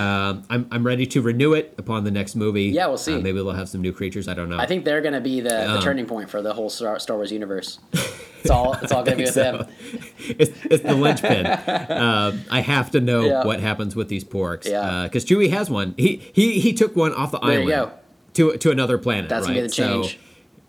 um, I'm I'm ready to renew it upon the next movie. Yeah, we'll see. Uh, maybe they'll have some new creatures. I don't know. I think they're going to be the, the Um, turning point for the whole Star Wars universe. It's all it's all going to be with so. them. it's, it's the linchpin. um, I have to know Yeah. what happens with these porgs. Yeah. Because Chewie has one. He he he took one off the There island to to another planet. That's right? gonna be the change. So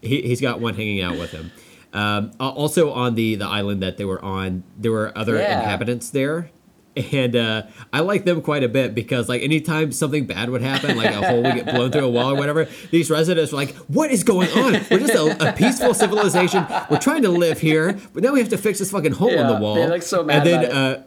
he he's got one hanging out with him. Um, also on the the island that they were on, there were other Yeah. inhabitants there. And uh, I like them quite a bit because, like, anytime something bad would happen, like a hole would get blown through a wall or whatever, these residents were like, "What is going on? We're just a, a peaceful civilization. We're trying to live here, but now we have to fix this fucking hole in the wall." they look so mad And then, uh,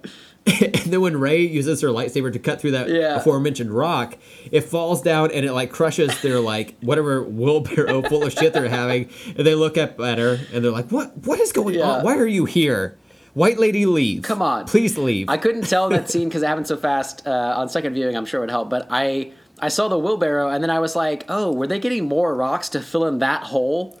and then when Rey uses her lightsaber to cut through that Yeah. aforementioned rock, it falls down and it like crushes their like whatever wheelbarrow full of shit they're having. And they look up at her and they're like, "What? What is going Yeah. on? Why are you here? White lady, leave. Come on. please leave. I couldn't tell that scene because it happened so fast uh, on second viewing. I'm sure it would help, but I I saw the wheelbarrow and then I was like, oh, were they getting more rocks to fill in that hole?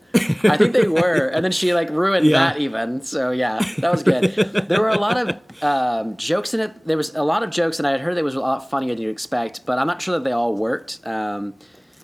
I think they were, and then she like ruined Yeah. that even. So yeah, that was good. there were a lot of um, jokes in it. There was a lot of jokes, and I had heard there was a lot funnier than you'd expect, but I'm not sure that they all worked. Um,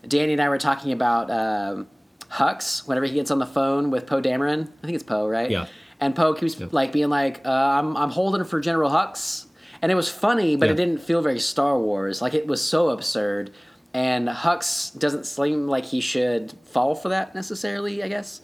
Danny and I were talking about um, Hux whenever he gets on the phone with Poe Dameron. I think it's Poe, right? Yeah. And Poe keeps like being like, uh, "I'm I'm holding for General Hux," and it was funny, but it didn't feel very Star Wars. Like it was so absurd, and Hux doesn't seem like he should fall for that necessarily. I guess,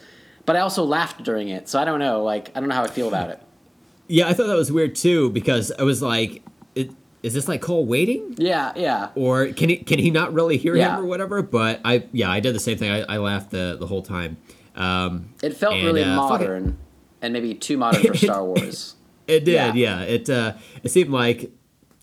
but I also laughed during it, so I don't know. Like I don't know how I feel about it. yeah, I thought that was weird too because I was like, it, "Is this like Cole waiting?" Yeah, yeah, or can he can he not really hear Yeah. him or whatever? But I yeah, I did the same thing. I, I laughed the the whole time. Um, it felt And, really uh, modern, and maybe too modern for Star Wars. it did, Yeah. yeah. It uh, it seemed like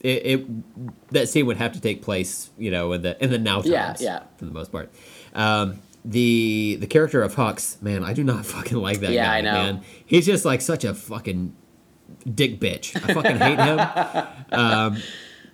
it, it that scene would have to take place, you know, in the in the now times. Yeah, yeah. For the most part, um, the the character of Hux, man, I do not fucking like that Yeah, guy. I know. Man, he's just like such a fucking dick bitch. I fucking hate him. Um,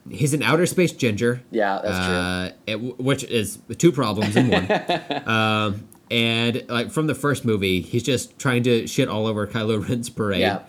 he's an outer space ginger. Yeah, that's true. uh, it, which is two problems in one. um, and like from the first movie, he's just trying to shit all over Kylo Ren's parade. Yeah,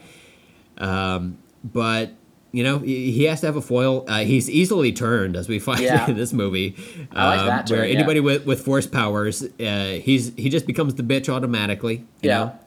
Um, But you know, he has to have a foil. Uh, he's easily turned, as we find Yeah. in this movie. I like um, that Where turn, yeah. anybody with, with force powers, uh, he's he just becomes the bitch automatically. You yeah. Know?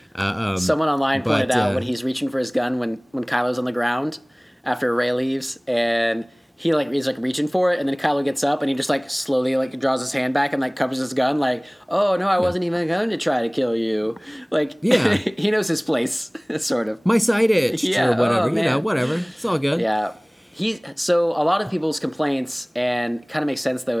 Uh, um, Someone online pointed but, out uh, when he's reaching for his gun when when Kylo's on the ground after Rey leaves, and he like he's like reaching for it, and then Kylo gets up and he just like slowly like draws his hand back and like covers his gun, like, oh no, I wasn't even going to try to kill you. Like, Yeah. he knows his place, sort of. My side itched Yeah, or whatever. oh, you know, whatever. It's all good. Yeah. He so a lot of people's complaints and kind of makes sense though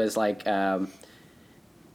is like um,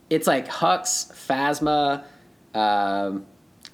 it's like Hux, Phasma, um,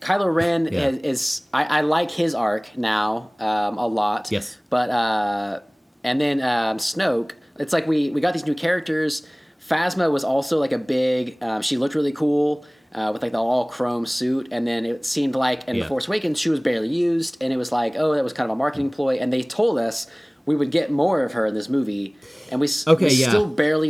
Kylo Ren Yeah. is, is I, I like his arc now um, a lot. Yes. But uh, and then um, Snoke, it's like we we got these new characters. Phasma was also like a big. Um, she looked really cool. Uh, with like the all chrome suit, and then it seemed like in Yeah. the Force Awakens she was barely used, and it was like, oh, that was kind of a marketing ploy. And they told us we would get more of her in this movie, and we, Okay, we yeah. still barely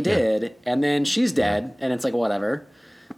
did. And then she's dead, and it's like whatever.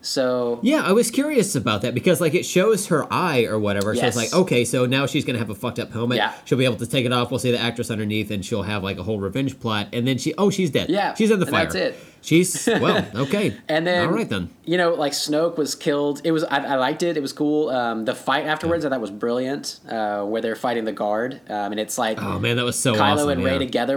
So Yeah, I was curious about that because like it shows her eye or whatever. So Yes. it's like, okay, so now she's gonna have a fucked up helmet. Yeah. She'll be able to take it off. We'll see the actress underneath, and she'll have like a whole revenge plot. And then she, oh, she's dead. Yeah, she's in the fire. that's it. She's well, okay. And then, all right then. you know, like Snoke was killed. It was I, I liked it. It was cool. Um, the fight afterwards, I thought was brilliant. Uh, where they're fighting the guard, um, and it's like Oh man, that was so Kylo awesome. and Rey together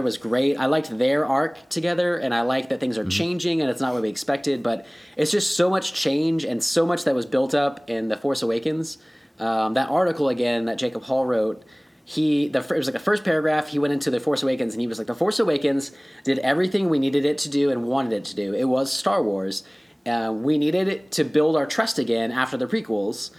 was great. I liked their arc together, and I like that things Mm-hmm. are changing, and it's not what we expected. But it's just so much change and so much that was built up in the Force Awakens. Um, that article again that Jacob Hall wrote. He the it was like the first paragraph. He went into the Force Awakens, and he was like, "The Force Awakens did everything we needed it to do and wanted it to do. It was Star Wars. Uh, we needed it to build our trust again after the prequels."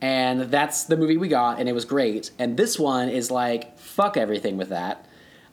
And that's the movie we got, and it was great. And this one is like, fuck everything with that.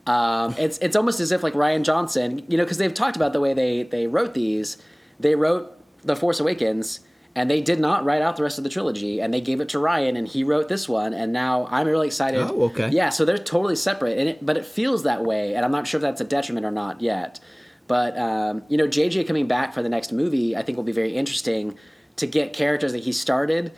Um, it's it's almost as if like Rian Johnson, you know, because they've talked about the way they they wrote these. They wrote The Force Awakens, and they did not write out the rest of the trilogy, and they gave it to Rian, and he wrote this one, and now I'm really excited. Oh, okay. Yeah, so they're totally separate, and it, but it feels that way, and I'm not sure if that's a detriment or not yet. But um, you know, JJ coming back for the next movie, I think will be very interesting to get characters that he started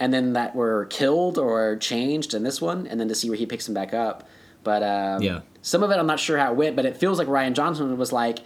and then that were killed or changed in this one, and then to see where he picks them back up. But um, Yeah. some of it I'm not sure how it went, but it feels like Rian Johnson was like,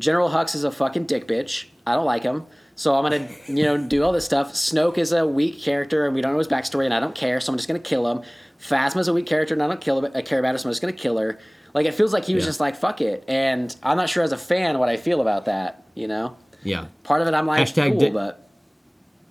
General Hux is a fucking dick bitch. I don't like him. So I'm gonna, you know, do all this stuff. Snoke is a weak character, and we don't know his backstory, and I don't care. So I'm just gonna kill him. Phasma's a weak character, and I don't kill. I care about her, so I'm just gonna kill her. Like it feels like he was Yeah. just like fuck it, and I'm not sure as a fan what I feel about that. You know, Yeah. part of it I'm like Hashtag cool, dick- but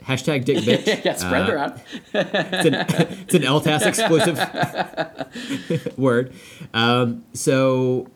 Hashtag dick bitch. yeah, spread Uh, around. it's an, it's an LTAS exclusive word. Um, so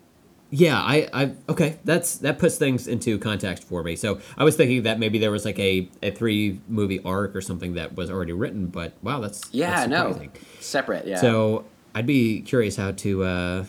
yeah, I, I okay, that's that puts things into context for me. So I was thinking that maybe there was like a, a three movie arc or something that was already written, but wow, that's Yeah, that's no, separate. Yeah. So I'd be curious how to uh,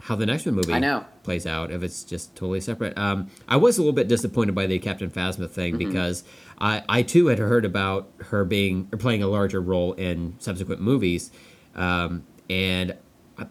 how the next one movie I know. plays out if it's just totally separate. Um, I was a little bit disappointed by the Captain Phasma thing Mm-hmm. because I, I too had heard about her being or playing a larger role in subsequent movies. um, and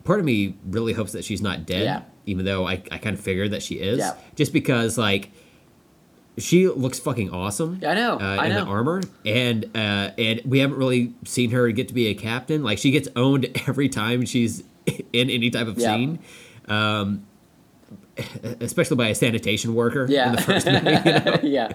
part of me really hopes that she's not dead, Yeah. Even though I, I kind of figured that she is, Yeah. just because like she looks fucking awesome. I know, uh, I in the armor, and uh, and we haven't really seen her get to be a captain. Like she gets owned every time she's in any type of Yeah. scene. Um, especially by a sanitation worker Yeah. in the first movie. You know? yeah.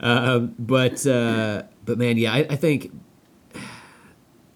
Um, but uh, but man, yeah, I, I think.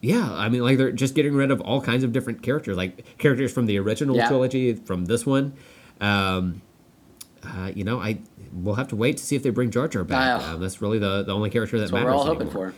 Yeah, I mean, like they're just getting rid of all kinds of different characters, like characters from the original Yeah. trilogy, from this one. Um, uh, you know, I we'll have to wait to see if they bring Jar Jar back. Um, that's really the, the only character that That's what matters. we're all hoping for.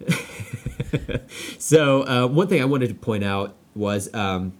So uh, one thing I wanted to point out was um,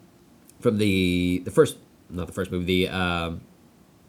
from the the first, not the first movie, the um,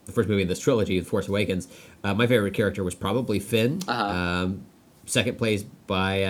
the first movie in this trilogy, The Force Awakens. Uh, my favorite character was probably Finn. Uh-huh. Um, second place by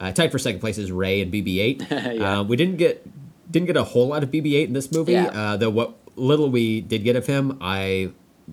uh, tied for second place is Rey and BB-8. Yeah. uh, we didn't get didn't get a whole lot of BB-8 in this movie. Yeah. Uh, though what little we did get of him, I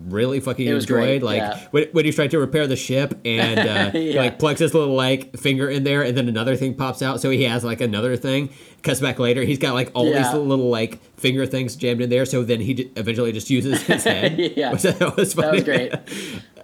really fucking enjoyed. great, Like yeah. when, when he's trying to repair the ship and uh, Yeah. like plugs his little like finger in there, and then another thing pops out. So he has like another thing. Cuts back later, he's got like all Yeah. these little like finger things jammed in there. So then he eventually just uses his head. Yeah. thought was That was great.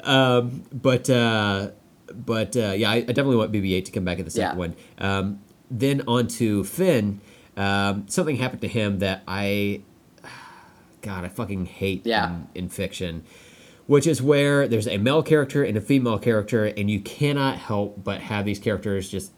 But uh, but uh, yeah, I, I definitely want BB-8 to come back in the second Yeah. one. Um, then on to Finn. Um, something happened to him that I, God, I fucking hate Yeah. in, in fiction, which is where there's a male character and a female character, and you cannot help but have these characters just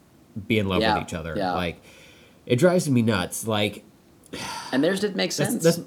be in love Yeah, with each other. yeah. Like, it drives me nuts. Like, And theirs didn't make sense. that's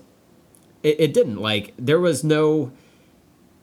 it, it didn't like there was no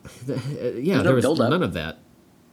uh, yeah no there was none of that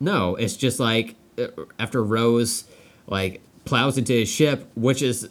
no it's just like uh, after rose like plows into his ship which is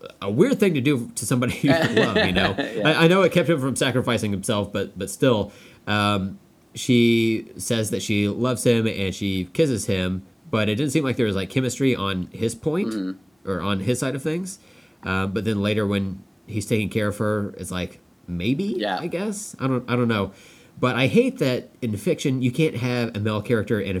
a weird thing to do to somebody you love you know? I, I know it kept him from sacrificing himself but but still um, she says that she loves him and she kisses him but it didn't seem like there was like chemistry on his point Mm-hmm. or on his side of things. Uh, but then later when he's taking care of her it's like maybe Yeah. i guess? I don't i don't know but i hate that in fiction you can't have a male character and a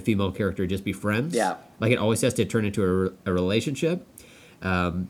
female character just be friends Yeah. like it always has to turn into a, a relationship um,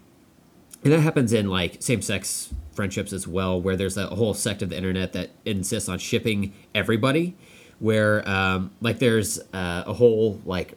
and that happens in like same-sex friendships as well where there's a whole sect of the internet that insists on shipping everybody where um, like there's uh, a whole like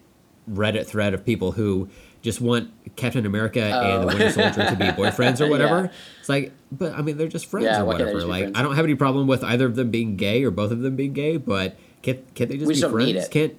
reddit thread of people who just want captain america and the winter soldier to be boyfriends or whatever Oh. Yeah. it's like but i mean they're just friends Yeah, or why can't they whatever like i don't have any problem with either of them being gay or both of them being gay but can't, can't they just We be just friends it. can't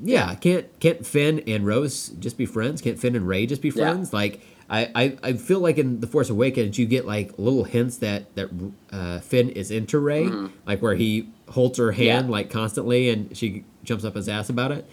yeah, can't can't Finn and Rose just be friends? Can't Finn and Rey just be Yeah. friends? Like I, I, I feel like in the Force Awakens you get like little hints that that uh, Finn is into Rey, like where he holds her hand Mm-hmm. Yeah. like constantly and she jumps up his ass about it.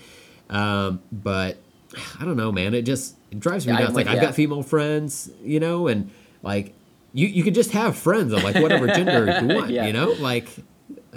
Um, but I don't know, man. It just it drives me Yeah, nuts. Like with I've got female friends, you know, and like you you could just have friends of like whatever gender you want, Yeah. you know, like.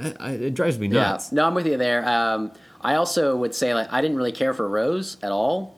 I, I, it drives me nuts. Yeah. No, I'm with you there. Um, I also would say like I didn't really care for Rose at all.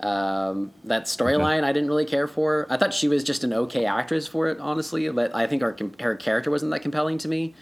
Um, that storyline I didn't really care for. I thought she was just an okay actress for it, honestly. But I think her her character wasn't that compelling to me.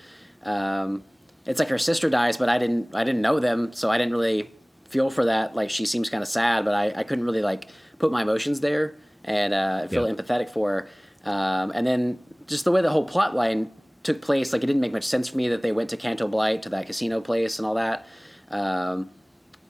Um, it's like her sister dies, but I didn't I didn't know them, so I didn't really feel for that. Like she seems kind of sad, but I, I couldn't really like put my emotions there and uh, feel Yeah. empathetic for her. Um, and then just the way the whole plot line took place, like it didn't make much sense for me that they went to Canto Bight to that casino place and all that. Um,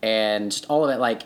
and just all of it, like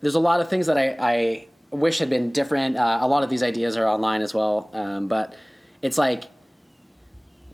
there's a lot of things that I, I wish had been different. Uh, a lot of these ideas are online as well, um, but it's like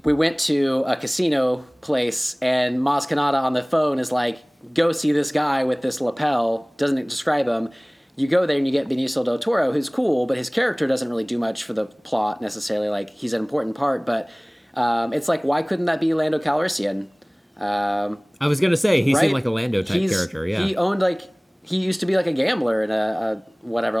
we went to a casino place and Maz Kanata on the phone is like, go see this guy with this lapel, doesn't describe him. You go there and you get Benicio del Toro, who's cool, but his character doesn't really do much for the plot necessarily. Like, he's an important part, but um, it's like, why couldn't that be Lando Calrissian? Um, I was gonna say he right? seemed like a Lando type He's- character. Yeah, He owned like he used to be like a gambler and a, a whatever.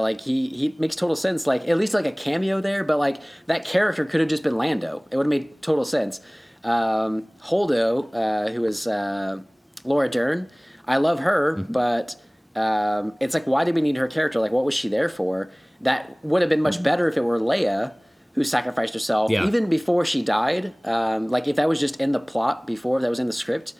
Like he he makes total sense. Like at least like a cameo there, but like that character could have just been Lando. It would have made total sense. Um, Holdo, uh, who is uh, Laura Dern, I love her, Mm-hmm. but um, it's like why did we need her character? Like what was she there for? That would have been much better if it were Leia who sacrificed herself Yeah. even before she died. Um, like if that was just in the plot before, if that was in the script,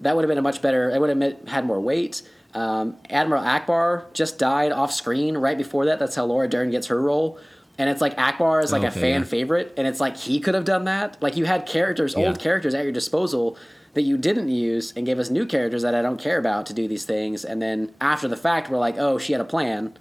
that would have been a much better. It would have had more weight. Um, Admiral Ackbar just died off screen right before that. That's how Laura Dern gets her role. and it's like Ackbar is like a fan yeah. favorite, and it's like he could have done that. Like you had characters, Yeah. old characters at your disposal that you didn't use, and gave us new characters that I don't care about to do these things, and then after the fact, we're like, oh, she had a plan,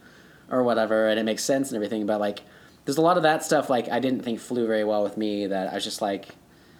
or whatever, and it makes sense and everything. But like, there's a lot of that stuff like I didn't think flew very well with me. That I was just like,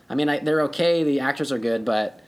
I mean, I, they're okay, the actors are good, but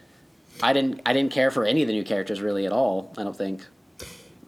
I didn't I didn't care for any of the new characters really at all. I don't think.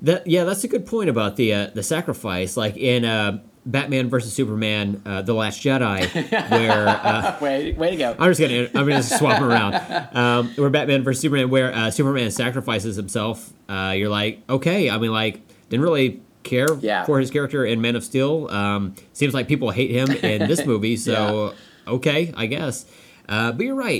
That yeah, that's a good point about the uh, the sacrifice. Like in uh, Batman versus Superman: uh, The Last Jedi, where uh, Way way to go. I'm just gonna I'm gonna swap them around. Um, where Batman versus Superman, where uh, Superman sacrifices himself. Uh, you're like, okay. I mean, like, didn't really care Yeah. for his character in Man of Steel. Um, seems like people hate him in this movie. So okay, I guess. Uh, but you're right.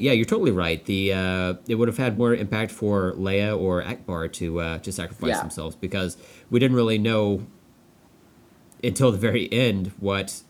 Yeah, you're totally right. The uh, it would have had more impact for Leia or Ackbar to uh, to sacrifice Yeah. themselves because we didn't really know until the very end what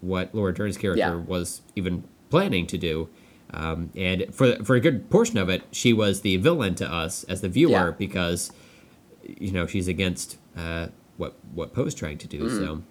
what Laura Dern's character Yeah. was even planning to do. Um, and for for a good portion of it, she was the villain to us as the viewer Yeah. because you know she's against uh, what what Poe's trying to do. So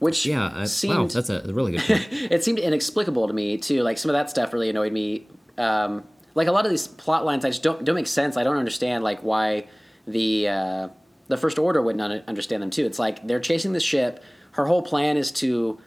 Which yeah, uh, wow, that's a really good point. it seemed inexplicable to me too. Like some of that stuff really annoyed me. Um, like a lot of these plot lines, I just don't don't make sense. I don't understand like why the uh, the First Order wouldn't un- understand them too. It's like they're chasing the ship. Her whole plan is to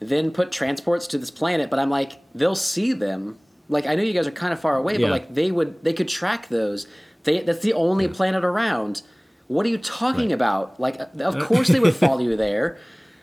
then put transports to this planet. But I'm like, they'll see them. Like I know you guys are kind of far away, Yeah. but like they would they could track those. They that's the only planet around. What are you talking Right. about? Like, of course they would follow you there.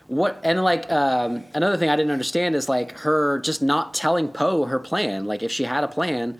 What and like um, another thing I didn't understand is like her just not telling Poe her plan. Like if she had a plan,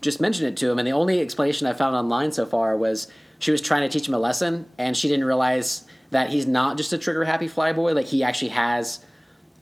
just mention it to him. And the only explanation I found online so far was she was trying to teach him a lesson, and she didn't realize that he's not just a trigger happy flyboy. Like he actually has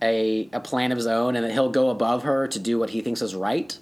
a a plan of his own, and that he'll go above her to do what he thinks is right,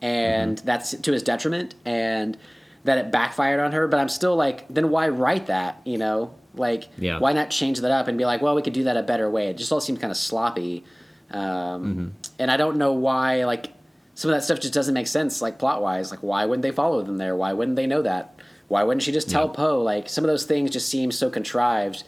and that's to his detriment, and that it backfired on her. But I'm still like, then why write that? You know, like Yeah. why not change that up and be like, well, we could do that a better way. It just all seems kind of sloppy, um, and I don't know why. Like some of that stuff just doesn't make sense, like plot wise. Like why wouldn't they follow them there? Why wouldn't they know that? Why wouldn't she just tell Yeah. Poe? Like some of those things just seem so contrived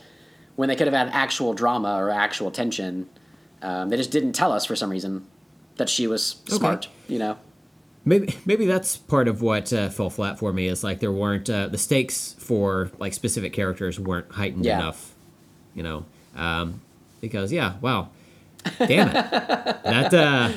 when they could have had actual drama or actual tension. Um, they just didn't tell us for some reason that she was Okay. smart. You know. Maybe maybe that's part of what uh, fell flat for me is like there weren't uh, the stakes for like specific characters weren't heightened Yeah. enough, you know, um, because yeah, wow, damn it, that uh,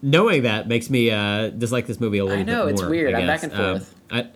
knowing that makes me uh, dislike this movie a little bit more. I know, bit it's weird. I'm back and forth. Um, I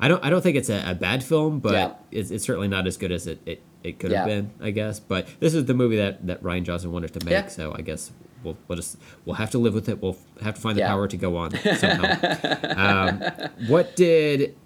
I don't I don't think it's a, a bad film, but Yeah. it's, it's certainly not as good as it, it, it could Yeah. have been, I guess. But this is the movie that, that Rian Johnson wanted to make, Yeah. so I guess we'll we'll just we'll have to live with it. We'll have to find the power to go on somehow. um, what did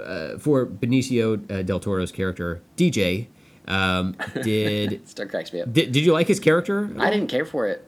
uh, for Benicio uh, del Toro's character DJ? Um, did, Still cracks me up. did did you like his character? I didn't care for it,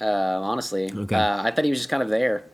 uh, honestly. Okay. Uh, I thought he was just kind of there.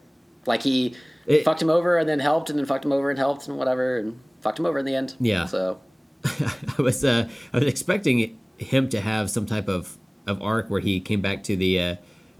Like he It- fucked him over and then helped and then fucked him over and helped and whatever and fucked him over in the end. Yeah. So I was uh, I was expecting him to have some type of, of arc where he came back to the uh,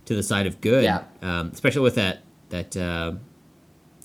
to the side of good. Yeah. Um, especially with that that uh,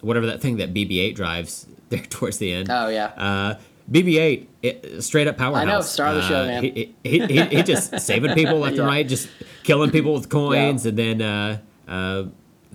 whatever that thing that BB-8 drives there towards the end. Oh, yeah. Uh, BB-8, it, straight up powerhouse. I know, star of the show, Uh, man. He, he, he, he just saving people left Yeah. and right, just killing people with coins, and then uh, uh,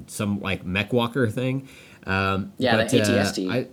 some like mech walker thing. Um, Yeah, but, the uh, I,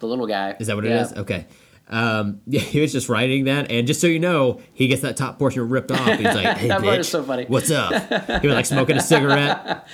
the little guy. is that what Yeah. it is? Okay. Um, yeah, he was just writing that, and just so you know, he gets that top portion ripped off. He's like, "Hey, That part is bitch, so funny. What's up?" He was like smoking a cigarette.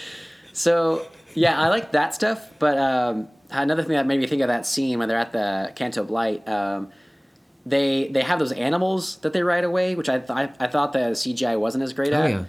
So yeah, I like that stuff. But um, another thing that made me think of that scene when they're at the Canto Bight, um, they they have those animals that they ride away, which I th- I, I thought the CGI wasn't as great Oh, at. yeah.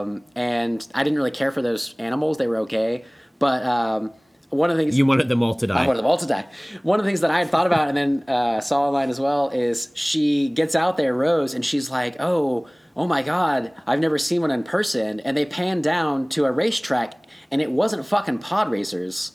Um, and I didn't really care for those animals; they were okay. But um, one of the things You wanted them all to die. I wanted them all to die. One of the things that I had thought about and then uh, saw online as well is she gets out there, Rose, and she's like, "Oh, oh my God, I've never seen one in person." And they pan down to a racetrack, and it wasn't fucking pod racers.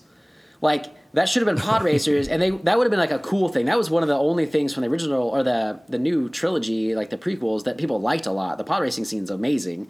Like that should have been pod racers, and they that would have been like a cool thing. That was one of the only things from the original or the the new trilogy, like the prequels, that people liked a lot. The pod racing scene's amazing.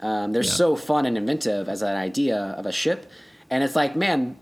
Um, they're Yeah. so fun and inventive as an idea of a ship, and it's like, man,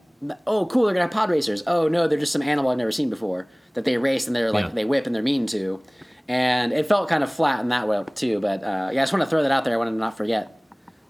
oh cool, they're gonna have pod racers. Oh no, they're just some animal I've never seen before that they race and they're like Yeah. they whip and they're mean to. and it felt kind of flat in that way too. But uh, yeah, I just want to throw that out there. I wanted to not forget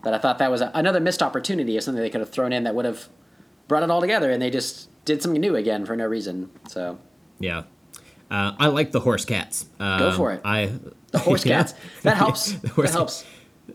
that I thought that was a, another missed opportunity of something they could have thrown in that would have brought it all together, and they just did something new again for no reason. So Yeah. Uh, I like the horse cats. Um, Go for it. I the horse cats that helps. The horse that helps.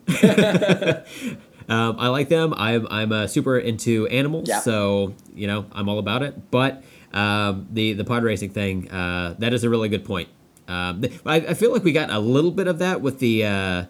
Um, I like them. I'm I'm uh, super into animals, Yeah. so you know I'm all about it. But um, the the pod racing thing, uh, that is a really good point. Um, I, I feel like we got a little bit of that with the uh,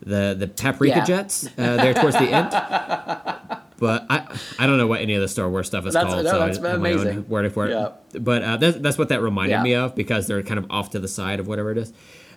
the the paprika Yeah. jets uh, there towards the end. But I I don't know what any of the Star Wars stuff is That's- called, no, so that's I have my own amazing. wording for it. Yeah. But uh, that's that's what that reminded me of because they're kind of off to the side of whatever it is.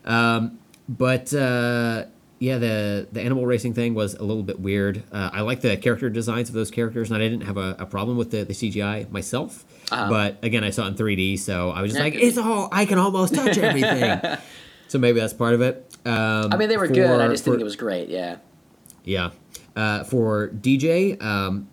Um, but uh, yeah, the the animal racing thing was a little bit weird. Uh, I like the character designs of those characters, and I didn't have a, a problem with the, the CGI myself. Uh-huh. But again, I saw it in 3D, so I was just like, it's all I can almost touch everything. so maybe that's part of it. Um, I mean, they were good. I for- just think it was great. Yeah. yeah. Uh, for DJ, um,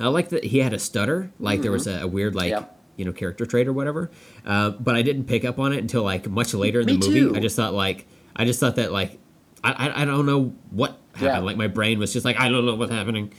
I like that he had a stutter. Like there was a, a weird like Mm-hmm. Yep. you know character trait or whatever. Uh, but I didn't pick up on it until like much later in the Me movie. too. I just thought like I just thought that like I I, I don't know what happened. Yeah. Like my brain was just like I don't know what's happening.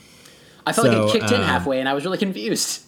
I felt like it kicked in um, halfway, and I was really confused.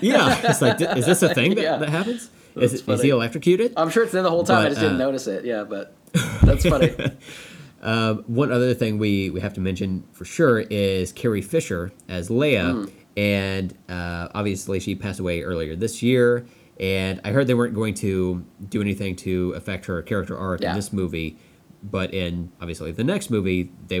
Yeah, it's like is this a thing that, Yeah. that happens? Is, is he electrocuted? I'm sure it's there the whole time. I But, just didn't uh, notice it. Yeah, but that's funny. One other thing we, we have to mention for sure is Carrie Fisher as Leia, Hmm. and uh, obviously she passed away earlier this year. And I heard they weren't going to do anything to affect her character arc Yeah. in this movie, but in obviously the next movie they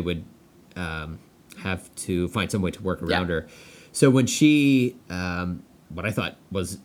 would um, have to find some way to work around Yeah. her. So when she, um, what I thought was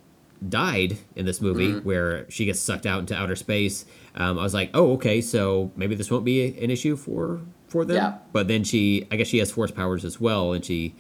died in this movie, Mm-hmm. where she gets sucked out into outer space, um, I was like, oh, okay, so maybe this won't be an issue for for them. Yeah. But then she, I guess she has force powers as well, and she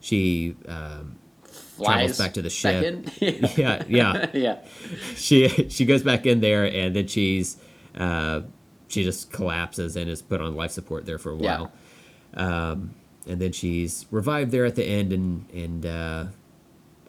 she um, Flies back to the ship. yeah yeah yeah. she she goes back in there and then she's uh, she just collapses and is put on life support there for a Yeah. while. Um, and then she's revived there at the end and and uh,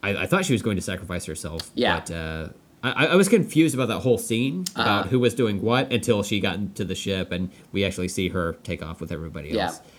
I, I thought she was going to sacrifice herself. Yeah. But uh, I, I was confused about that whole scene about Uh-huh. who was doing what until she got into the ship and we actually see her take off with everybody else. Yeah.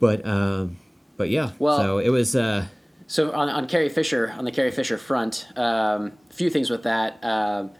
But um, but yeah. Well- so it was uh, So on, on Carrie Fisher, on the Carrie Fisher front, um, a few things with that. Um,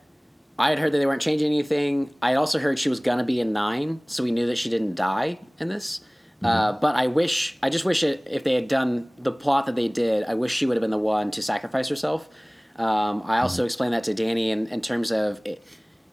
I had heard that they weren't changing anything. I had also heard she was gonna be in nine, so we knew that she didn't die in this. Uh, but I wish, I just wish it, if they had done the plot that they did, I wish she would have been the one to sacrifice herself. Um, I also explained that to Danny in, in terms of it,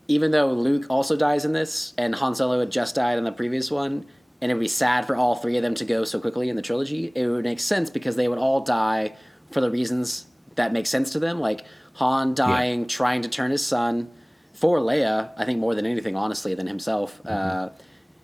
even though Luke also dies in this, and Han Solo had just died in the previous one, and it would be sad for all three of them to go so quickly in the trilogy, it would make sense because they would all die for the reasons that make sense to them, like Han dying, trying to turn his son for Leia, I think more than anything, honestly, than himself, uh,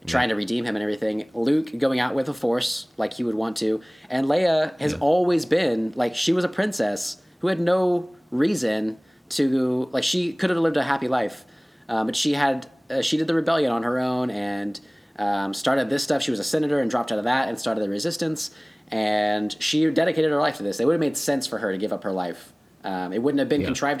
trying to redeem him and everything. Luke going out with a force like he would want to, and Leia has Yeah. always been like she was a princess who had no reason to like she could have lived a happy life, um, but she had uh, she did the rebellion on her own and um, started this stuff. She was a senator and dropped out of that and started the resistance. And she dedicated her life to this. It would have made sense for her to give up her life. Um, it wouldn't have been Yeah. contrived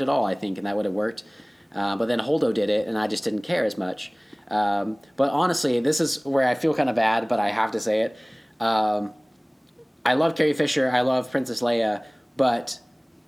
at all, I think, and that would have worked. Uh, but then Holdo did it, and I just didn't care as much. Um, but honestly, this is where I feel kind of bad, but I have to say it. Um, I love Carrie Fisher. I love Princess Leia, but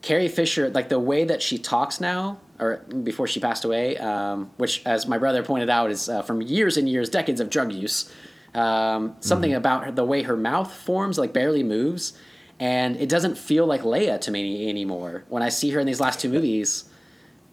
Carrie Fisher, like the way that she talks now, or before she passed away, um, which, as my brother pointed out, is uh, from years and years, decades of drug use. Um, something about her, the way her mouth forms, like barely moves, and it doesn't feel like Leia to me anymore. When I see her in these last two movies,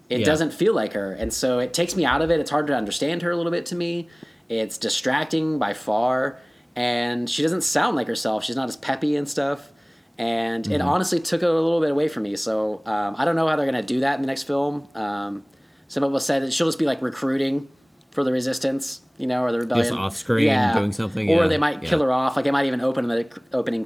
it Yeah. doesn't feel like her, and so it takes me out of it. It's hard to understand her a little bit to me. It's distracting by far, and she doesn't sound like herself. She's not as peppy and stuff, and it honestly took it a little bit away from me. So um, I don't know how they're gonna do that in the next film. Um, some people said that she'll just be like recruiting for the resistance, you know, or the rebellion. Just off screen doing something, or yeah, they might yeah. kill her off. Like it might even open in the opening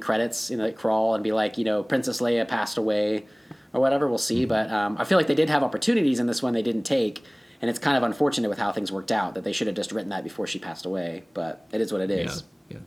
credits, you know, like crawl and be like, you know, Princess Leia passed away, or whatever. We'll see. But um, I feel like they did have opportunities in this one they didn't take, and it's kind of unfortunate with how things worked out that they should have just written that before she passed away. But it is what it is. Yeah,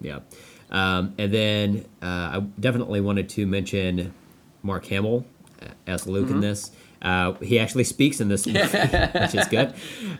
yeah, yeah. Um, and then uh, I definitely wanted to mention Mark Hamill uh, as Luke Mm-hmm. in this. Uh, he actually speaks in this movie, which is good.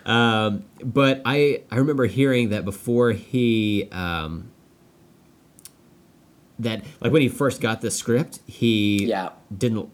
Um, but I I remember hearing that before he um, that like when he first got the script, he Yeah. didn't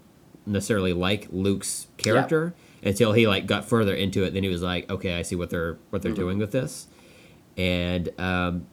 necessarily like Luke's character until he like got further into it. Then he was like, okay, I see what they're what they're doing with this, and um,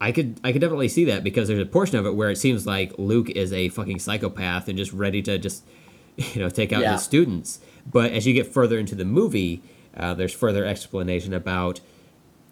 I could I could definitely see that because there's a portion of it where it seems like Luke is a fucking psychopath and just ready to just you know take out Yeah. his students. But as you get further into the movie, uh, there's further explanation about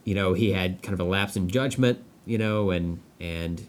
you know he had kind of a lapse in judgment, you know, and and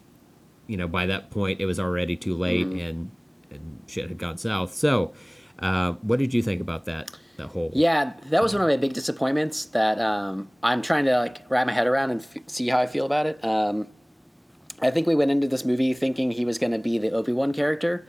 you know by that point it was already too late Mm-hmm. and and shit had gone south. So, uh, what did you think about that that whole? Yeah, that was one of my big disappointments that um, I'm trying to like wrap my head around and f- see how I feel about it. Um, I think we went into this movie thinking he was going to be the Obi Wan character,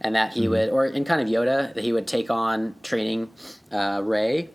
and that he would, or in kind of Yoda, that he would take on training uh, Rey.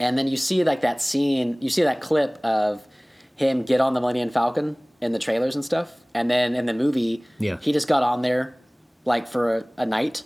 And then you see like that scene, you see that clip of him get on the Millennium Falcon in the trailers and stuff, and then in the movie, Yeah. he just got on there like for a, a night,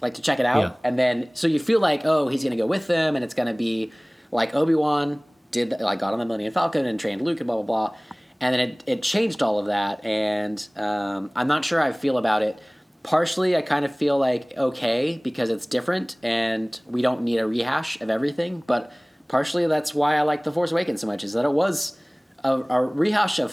like to check it out, Yeah. and then so you feel like oh he's gonna go with them, and it's gonna be like Obi Wan did like got on the Millennium Falcon and trained Luke and blah blah blah, and then it it changed all of that, and um, I'm not sure I feel about it. Partially, I kind of feel like okay because it's different and we don't need a rehash of everything, but partially that's why I like The Force Awakens so much is that it was a, a rehash of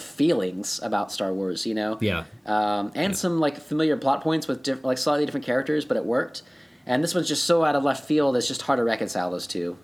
feelings about Star Wars, you know Yeah. um, and some like familiar plot points with diff- like slightly different characters, but it worked. And this one's just so out of left field; it's just hard to reconcile those two.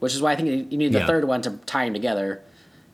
Which is why I think you- need the Yeah. third one to tie them together,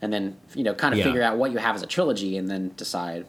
and then you know kind of Yeah. figure out what you have as a trilogy, and then decide.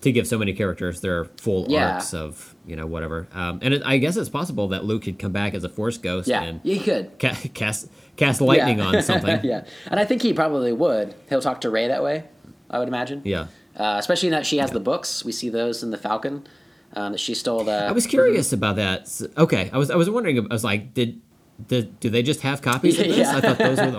to give so many characters their full Yeah. arcs of you know whatever. Um, and it, I guess it's possible that Luke could come back as a Force ghost Yeah, and you could ca- cast cast lightning Yeah. on something. yeah, and I think he probably would. He'll talk to Rey that way. I would imagine. Yeah. Uh, especially that she has the books. We see those in the Falcon. Um, that she stole the. I was curious about that. Okay, I was I was wondering. I was like, did. Did, do they just have copies of this? Yeah. I thought those were the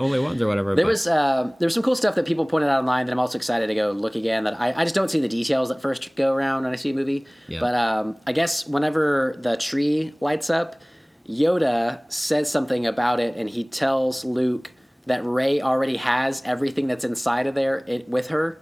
only ones or whatever. There but- was uh, there was some cool stuff that people pointed out online that I'm also excited to go look again. That I, I just don't see the details that first go around when I see a movie. Yeah. But um, I guess whenever the tree lights up, Yoda says something about it, and he tells Luke that Rey already has everything that's inside of there it, with her,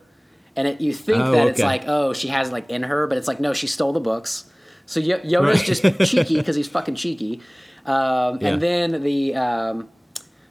and it, you think Oh, that it's like oh she has it like in her, but it's like no she stole the books. So Yo- Yoda's just cheeky because he's fucking cheeky. Um, Yeah. And then the um,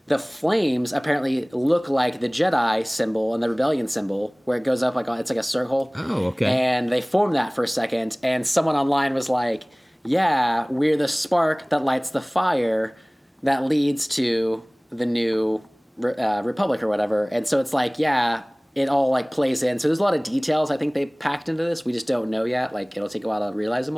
the flames apparently look like the Jedi symbol and the rebellion symbol, where it goes up like it's like a circle. Oh, okay. And they form that for a second, and someone online was like, "Yeah, we're the spark that lights the fire that leads to the new uh, republic or whatever." And so it's like, yeah, it all like plays in. So there's a lot of details I think they packed into this. We just don't know yet. Like it'll take a while to realize them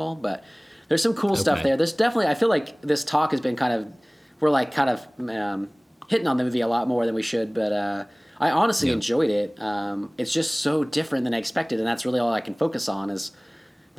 all, but there's some cool stuff there. There's definitely I feel like this talk has been kind of we're like kind of um, hitting on the movie a lot more than we should, but uh, I honestly Yeah. enjoyed it. Um, it's just so different than I expected, and that's really all I can focus on is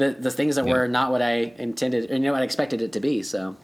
the the things that Yeah. were not what I intended or you know what I expected it to be. So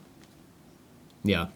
Yeah.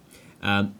Um,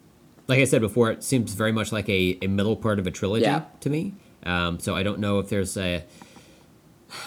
like I said before, it seems very much like a, a middle part of a trilogy Yeah. to me. Um, so I don't know if there's a.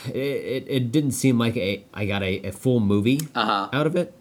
It, it, it didn't seem like a I got a, a full movie Uh-huh. out of it.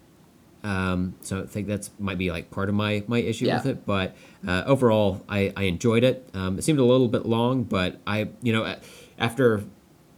Um, so I think that's might be like part of my, my issue Yeah. with it. But uh, overall, I, I enjoyed it. Um, it seemed a little bit long, but I you know after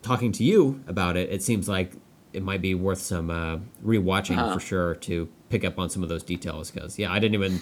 talking to you about it, it seems like it might be worth some uh, rewatching Uh-huh. for sure to pick up on some of those details. Because yeah, I didn't even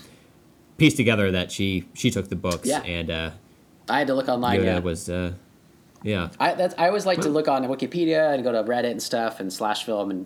piece together that she she took the books Yeah. and uh, I had to look online. Yoda yeah, was uh, yeah I that's I always like to look on Wikipedia and go to Reddit and stuff and slash film and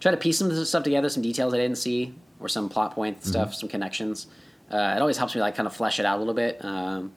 try to piece some stuff together, some details I didn't see or some plot point stuff, some connections. Uh, it always helps me like kind of flesh it out a little bit. Um,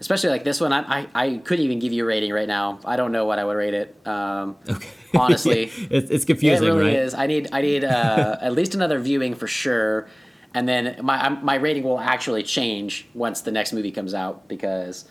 especially like this one, I, I I couldn't even give you a rating right now. I don't know what I would rate it. Um, okay Honestly. it's, it's confusing it really right is. I need I need uh, at least another viewing for sure, and then my my rating will actually change once the next movie comes out because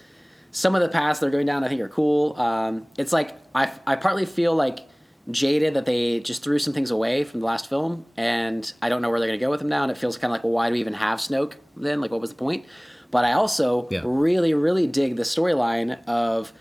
some of the paths they're going down I think are cool. Um, it's like I I partly feel like jaded that they just threw some things away from the last film, and I don't know where they're going to go with them now, and it feels kind of like well why do we even have Snoke then? Like what was the point? But I also Yeah. really really dig the storyline of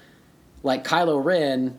like Kylo Ren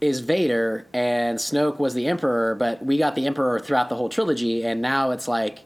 is Vader and Snoke was the Emperor, but we got the Emperor throughout the whole trilogy, and now it's like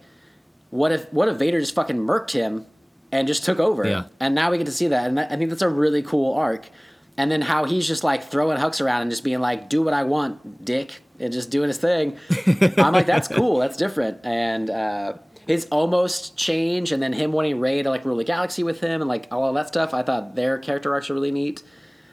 what if what if Vader just fucking murked him and just took over? Yeah. And now we get to see that, and that, I think that's a really cool arc. And then how he's just like throwing Hux around and just being like, "Do what I want, dick," and just doing his thing. I'm like, that's cool. That's different. And uh, his almost change, and then him wanting Rey to like rule the galaxy with him, and like all that stuff. I thought their character arcs are really neat.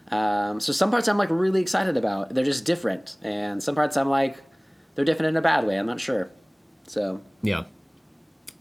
Um, so some parts I'm like really excited about. They're just different, and some parts I'm like, they're different in a bad way. I'm not sure. So Yeah.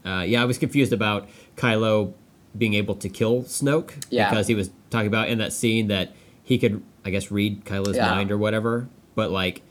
Uh, yeah, I was confused about Kylo being able to kill Snoke Yeah. because he was talking about in that scene that he could, I guess, read Kylo's Yeah. mind or whatever. But like,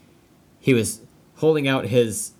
he was holding out his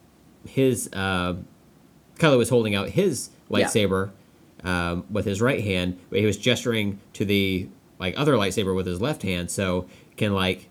his uh, Kylo was holding out his Yeah. lightsaber um, with his right hand, but he was gesturing to the like other lightsaber with his left hand. So can like.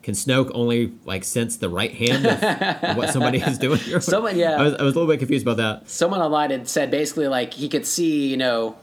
Can Snoke only like sense the right hand of what somebody is doing? Someone- yeah. I was, I was a little bit confused about that. someone online had said basically like he could see, you know,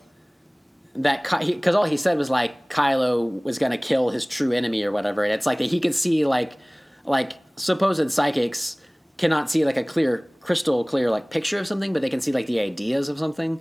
that because all he said was like Kylo was gonna kill his true enemy or whatever, and it's like that he could see like like supposed psychics cannot see like a clear crystal clear like picture of something, but they can see like the ideas of something.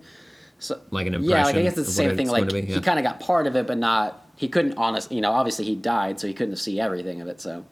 So like an impression. yeah, like I guess it's the same thing. Like be, he kind of got part of it, but not. He couldn't honest. You know, obviously he died, so he couldn't see everything of it. So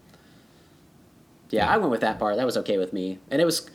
yeah, I went with that part. That was okay with me, and it was.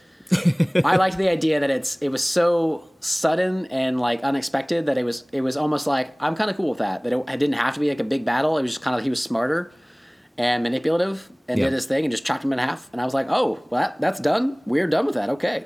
I liked the idea that it's it was so sudden and like unexpected that it was it was almost like I'm kind of cool with that that it, it didn't have to be like a big battle. It was just kind of he was smarter and manipulative and Yeah. did his thing and just chopped him in half. And I was like, oh, well, that, that's done. We're done with that. Okay,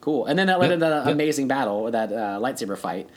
cool. And then that led Yep, into that yep. amazing battle, with that uh, lightsaber fight,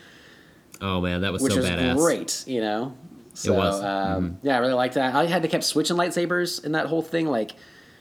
oh man, that was which so was badass. great. You know, so was. Um, yeah, I really liked that. I had to keep switching lightsabers in that whole thing. Like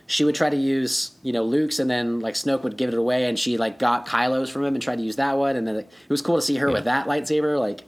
she would try to use you know Luke's, and then like Snoke would give it away, and she like got Kylo's from him and tried to use that one, and then like, it was cool to see her Yeah. with that lightsaber, like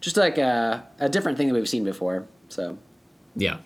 just like a, a different thing that we've seen before. So Yeah,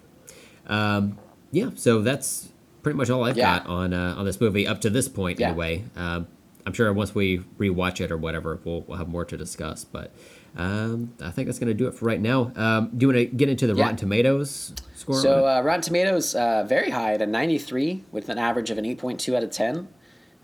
um, yeah. So that's pretty much all I've Yeah. got on uh, on this movie up to this point. Yeah. Anyway, um, I'm sure once we rewatch it or whatever, we'll we'll have more to discuss. But um, I think that's going to do it for right now. Um, do you want to get into the Yeah. Rotten Tomatoes score? So uh, Rotten Tomatoes uh, very high at a 93 with an average of an 8.2 out of 10.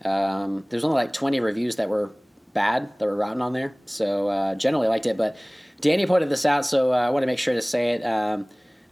Um, there's only like 20 reviews that were bad that were rotten on there, so uh, generally liked it. But Danny pointed this out, so uh, I want to make sure to say it.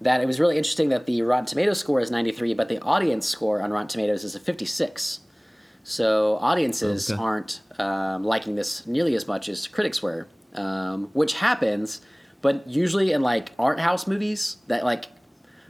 That it was really interesting that the Rotten Tomatoes score is 93, but the audience score on Rotten Tomatoes is a 56. So audiences Okay. aren't um, liking this nearly as much as critics were, um, which happens, but usually in like art house movies that like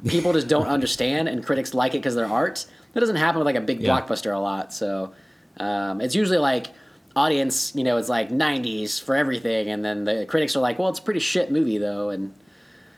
people just don't understand and critics like it because they're art. That doesn't happen with like a big Yeah. blockbuster a lot. So um, it's usually like audience, you know, it's like 90s for everything, and then the critics are like, well, it's a pretty shit movie though, and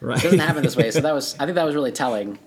right. it doesn't happen this way. So that was, I think that was really telling.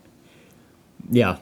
Yeah.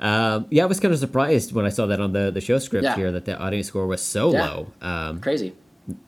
Um, yeah, I was kind of surprised when I saw that on the, the show script Yeah. here that the audience score was so Yeah. low. Um, Crazy.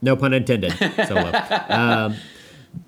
no pun intended. So low. um,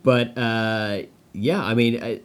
but uh, yeah, I mean, I,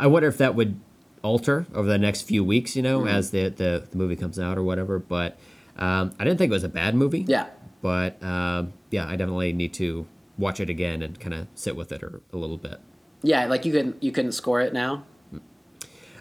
I wonder if that would alter over the next few weeks, you know, Mm-hmm. as the, the the movie comes out or whatever. But um, I didn't think it was a bad movie. Yeah. But um, yeah, I definitely need to watch it again and kind of sit with it a, a little bit. Yeah, like you couldn't you couldn't score it now.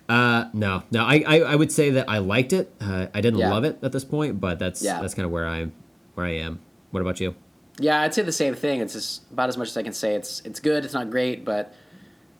Uh, no, no, I, I, I would say that I liked it. Uh, I didn't Yeah. love it at this point, but that's Yeah. that's kind of where I'm where I am. What about you? Yeah, I'd say the same thing. It's just about as much as I can say. It's it's good. It's not great, but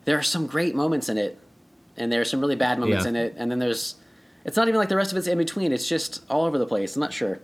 there are some great moments in it, and there are some really bad moments Yeah. in it, and then there's. It's not even like the rest of it's in between. It's just all over the place. I'm not sure.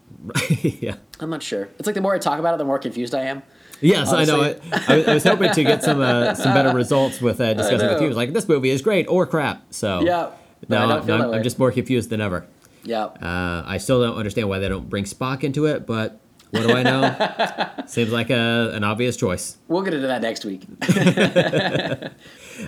yeah. I'm not sure. It's like the more I talk about it, the more confused I am. Yes, I know. I, I was- hoping to get some uh, some better results with uh, discussing with you. Like this movie is great or crap. So Yeah, but no, no I'm. I'm just more confused than ever. Yeah. Uh, I still don't understand why they don't bring Spock into it, but what do I know? Seems like a, an obvious choice. We'll get into that next week.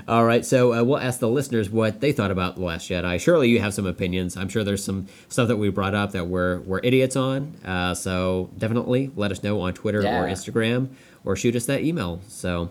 All right, so uh, we'll ask the listeners what they thought about The Last Jedi. Surely you have some opinions. I'm sure there's some stuff that we brought up that we're, we're idiots on. Uh, so definitely let us know on Twitter Yeah. or Instagram or shoot us that email. So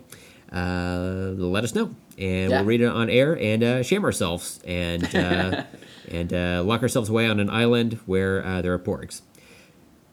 uh, let us know. And Yeah. we'll read it on air and uh, shame ourselves and, uh, and uh, lock ourselves away on an island where uh, there are porgs.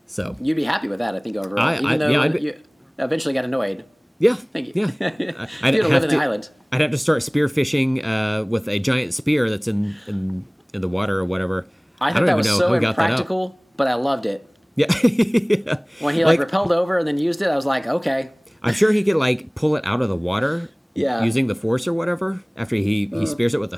So, You'd be happy with that, I think, overall. I- Even I- though yeah, be- you eventually got annoyed. yeah. Thank you. Yeah. had to live in an island. I'd have to start spearfishing uh, with a giant spear that's in, in in the water or whatever. I thought don't that was so who got that up. impractical, but I loved it. Yeah. yeah. When he like, repelled over and then used it, I was like, okay. I'm sure he could like pull it out of the water Yeah. using the force or whatever after he, he spears it with the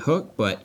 hook, but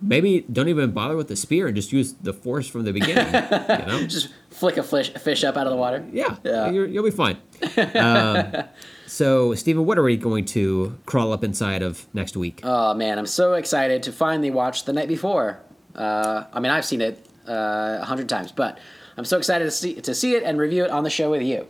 maybe don't even bother with the spear and just use the force from the beginning. you know? Just flick a fish, a fish up out of the water. Yeah, Yeah. You're, you'll be fine. um, so, Stephen, what are we going to crawl up inside of next week? Oh man, I'm so excited to finally watch The Night Before. Uh, I mean, I've seen it uh, a hundred times, but I'm so excited to see to see it and review it on the show with you.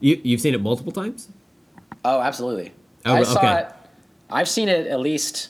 you, you've seen it multiple times? Oh, absolutely. Oh, I saw okay. it. I've seen it at least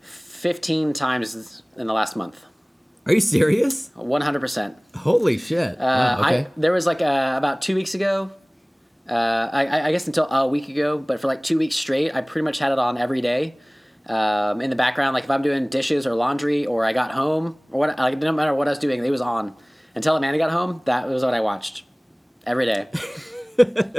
15 times in the last month. Are you serious? 100%. Holy shit. Uh, okay. I there was like uh about two weeks ago. Uh, I- I, I guess until a week ago, but for like two weeks straight, I pretty much had it on every day, um, in the background. Like if I'm doing dishes or laundry, or I got home, or what, like no matter what I was doing, it was on until Amanda got home. That was what I watched every day,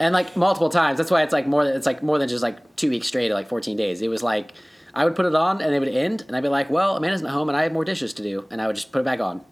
and like multiple times. That's why it's like more than it's like more than just like two weeks straight or like 14 days. It was like I would put it on and it would end, and I'd be like, well, Amanda's not home, and I have more dishes to do, and I would just put it back on.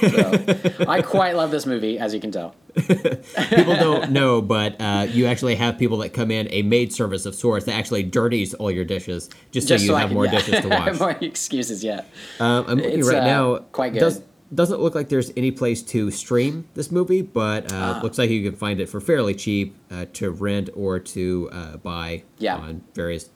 So, I quite love this movie, as you can tell. people don't know, but uh, you actually have people that come in a maid service of sorts that actually dirties all your dishes just, Just so you so have can- more yeah. dishes to wash. more excuses, yeah. Um, I'm looking It's, right uh, now. quite good. Does, doesn't look like there's any place to stream this movie, but uh, Ah. looks like you can find it for fairly cheap uh, to rent or to uh, buy Yeah. on various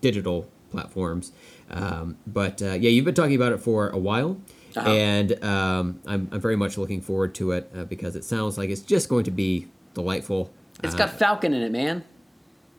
digital platforms. Um, but uh, yeah, you've been talking about it for a while. Uh-huh. And um, I'm, I'm very much looking forward to it uh, because it sounds like it's just going to be delightful. It's Uh, got Falcon in it, man.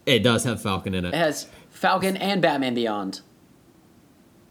it does have Falcon in it. It has Falcon and Batman Beyond.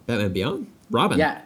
Batman Beyond? Robin. Yeah.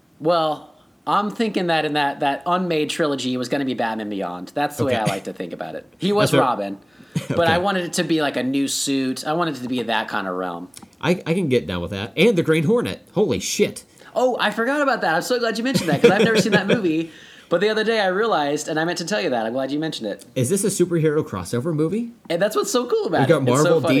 Well, I'm thinking that in that that unmade trilogy was going to be Batman Beyond. That's the way I like to think about it. He was Robin, but Okay. I wanted it to be like a new suit. I wanted it to be that kind of realm. I, I can get down with that. And the Green Hornet. Holy shit. Oh, I forgot about that. I'm so glad you mentioned that because I've never seen that movie. But the other day I realized, and I meant to tell you that. I'm glad you mentioned it. Is this a superhero crossover movie? And that's what's so cool about We it. got It's so Marvel, funny.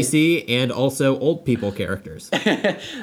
DC, and also old people characters.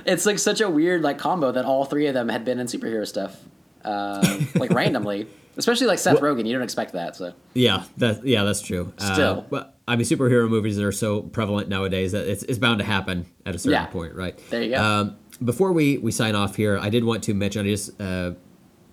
It's like such a weird like combo that all three of them had been in superhero stuff, um, like randomly. Especially like Seth Rogen, you don't expect that. So yeah, that yeah, that's true. Uh, Still. but I mean, superhero movies are so prevalent nowadays that it's, it's bound to happen at a certain Yeah. point, right? There you go. Um, before we, we sign off here, I did want to mention. I just uh,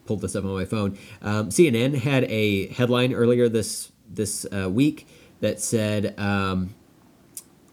pulled this up on my phone. Um, CNN had a headline earlier this this uh, week that said, um,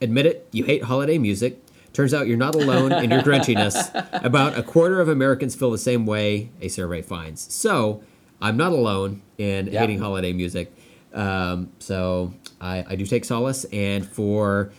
"Admit it, you hate holiday music." Turns out you're not alone in your grinchiness. About a quarter of Americans feel the same way, a survey finds. So, I'm not alone in Yeah. hating holiday music. Um, so, I, I do take solace. And for,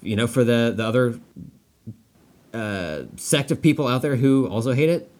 you know, for the, the other uh, sect of people out there who also hate it,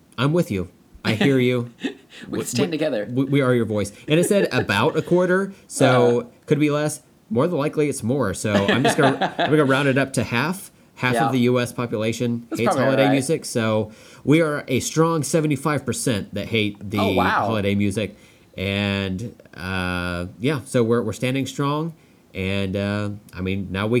I'm with you. I hear you. we stand together. we, we are your voice. And it said about a quarter, so Uh. could be less. More than likely, it's more. So I'm just gonna I'm gonna round it up to half. Half Yeah. of the U.S. population hates holiday right. music. So we are a strong 75 percent that hate the Oh, wow. holiday music, and uh, yeah, so we're we're standing strong. And uh, I mean, now we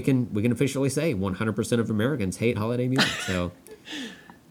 can we can officially say 100 percent of Americans hate holiday music. So.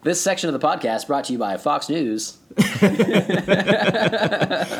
This section of the podcast brought to you by Fox News.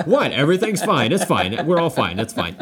What? Everything's fine. It's fine. We're all fine. It's fine.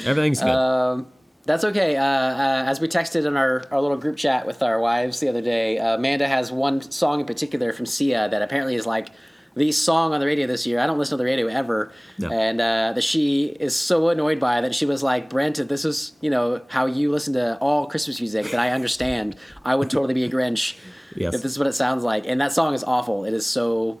Everything's good. That's okay. Uh, uh, as we texted in our, our little group chat with our wives the other day, uh, Amanda has one song in particular from Sia that apparently is like the song on the radio this year. I don't listen to the radio ever, No. and uh, that she is so annoyed by that she was like, "Brent, if this is you know how you listen to all Christmas music, that I understand. I would totally be a Grinch." Yes. If this is what it sounds like, and that song is awful. It is so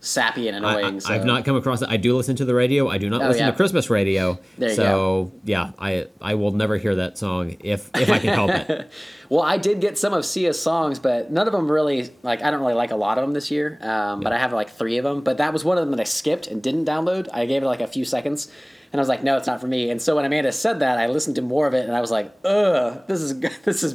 sappy and I, annoying. so. have not come across it. I do listen to the radio. I do not Oh, listen yeah. to Christmas radio. There you so yeah, I I will never hear that song if if I can help it. Well, I did get some of Sia's songs, but none of them really like. I don't really like a lot of them this year. Um, But I have like three of them. But that was one of them that I skipped and didn't download. I gave it like a few seconds, and I was like, "No, it's not for me." And so when Amanda said that, I listened to more of it, and I was like, "Ugh, this is this is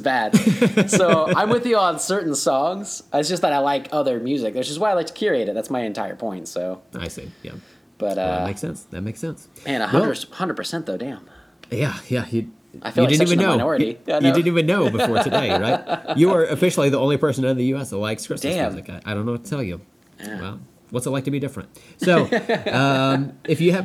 bad." so I'm with you on certain songs. It's just that I like other music, which is why I like to curate it. That's my entire point. So, I see. Yeah, but Well, that uh, makes sense. That makes sense. man, Well, hundred percent though. Damn. yeah, yeah. You, I feel you like didn't even a know. minority. You, you didn't even know before today, right? You are officially the only person in the U.S. that likes Christmas Damn. music. I, I don't know what to tell you. Yeah. Well, what's it like to be different? So, um, if you have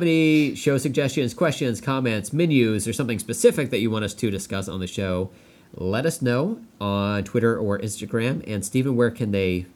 any show suggestions, questions, comments, menus, or something specific that you want us to discuss on the show, let us know on Twitter or Instagram. And Stephen, where can they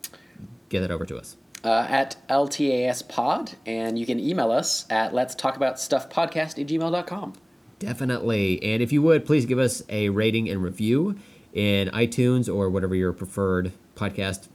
get that over to us? uh, at LTAS Pod, and you can email us at let's talk about stuff podcast at gmail.com. Definitely. And if you would, please give us a rating and review in iTunes or whatever your preferred podcast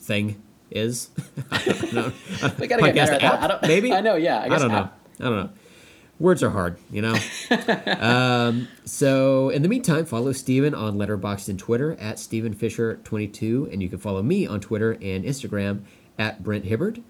thing is. I don't know. We gotta get better at that. app, I don't- maybe? I know, yeah, I guess don't know. I don't know. Words are hard, you know? um, so, in the meantime, follow Steven on Letterboxd and Twitter at Steven Fisher22. And you can follow me on Twitter and Instagram at Brent Hibbard.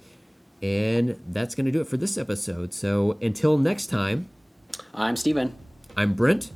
And that's going to do it for this episode. So, until next time, I'm Steven. I'm Brent.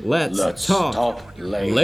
Let's, Let's talk, talk later.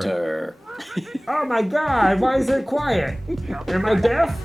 later. Oh my god, why is it quiet? Am I deaf?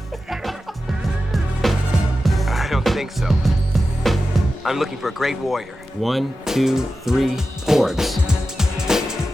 I don't think so. I'm looking for a great warrior. One, two, three, porgs.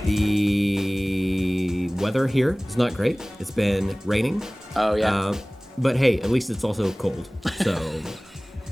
The weather here is not great. It's been raining. Oh, yeah. Uh, but hey, at least it's also cold. So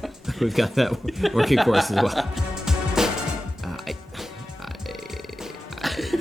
we've got that working for us as well.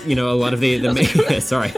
You know, a lot of the, the sorry,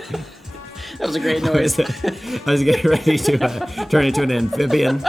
that was a great I was, noise. I was getting ready to uh, turn into an amphibian.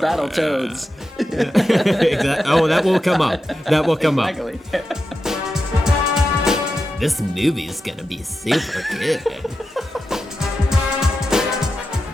Battle toads. Exact- Oh, that will come up. That will come up. Exactly. This movie's gonna be super good.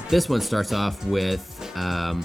this one starts off with um,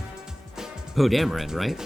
Poe Dameron, right?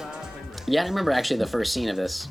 Yeah, I remember actually the first scene of this.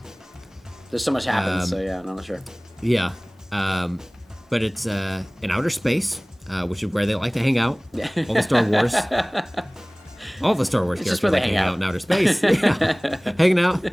There's so much happens, Um, so yeah, I'm not sure. Yeah. Um, but it's uh, in outer space, uh, which is where they like to hang out. Yeah. All the Star Wars. All the Star Wars It's characters just where they like hang out. out in outer space. Yeah. Hanging out.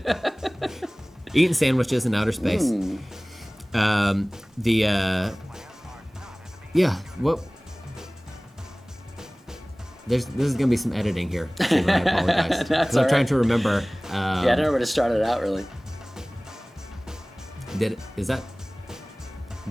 Eating sandwiches in outer space. Hmm. Um, the uh, yeah, what there's this is gonna be some editing here. I apologize. That's 'Cause I'm all trying to remember. Um, yeah, I don't know where to start it out really. Did it, is that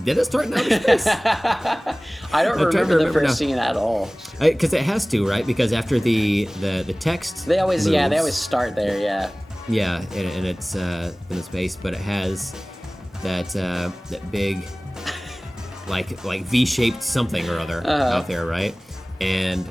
did it start in outer space? I don't I'm remember the first scene at all. Because it has to, right? Because after the the the text, They always, yeah, they always start there. Yeah, yeah, and, and it's uh, in the space, but it has that uh, that big like like V-shaped something or other Uh-huh. out there, right? And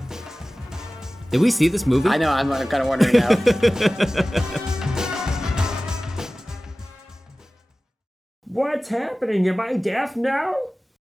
did we see this movie? I know. I'm kind of wondering now. What's happening? Am I deaf now?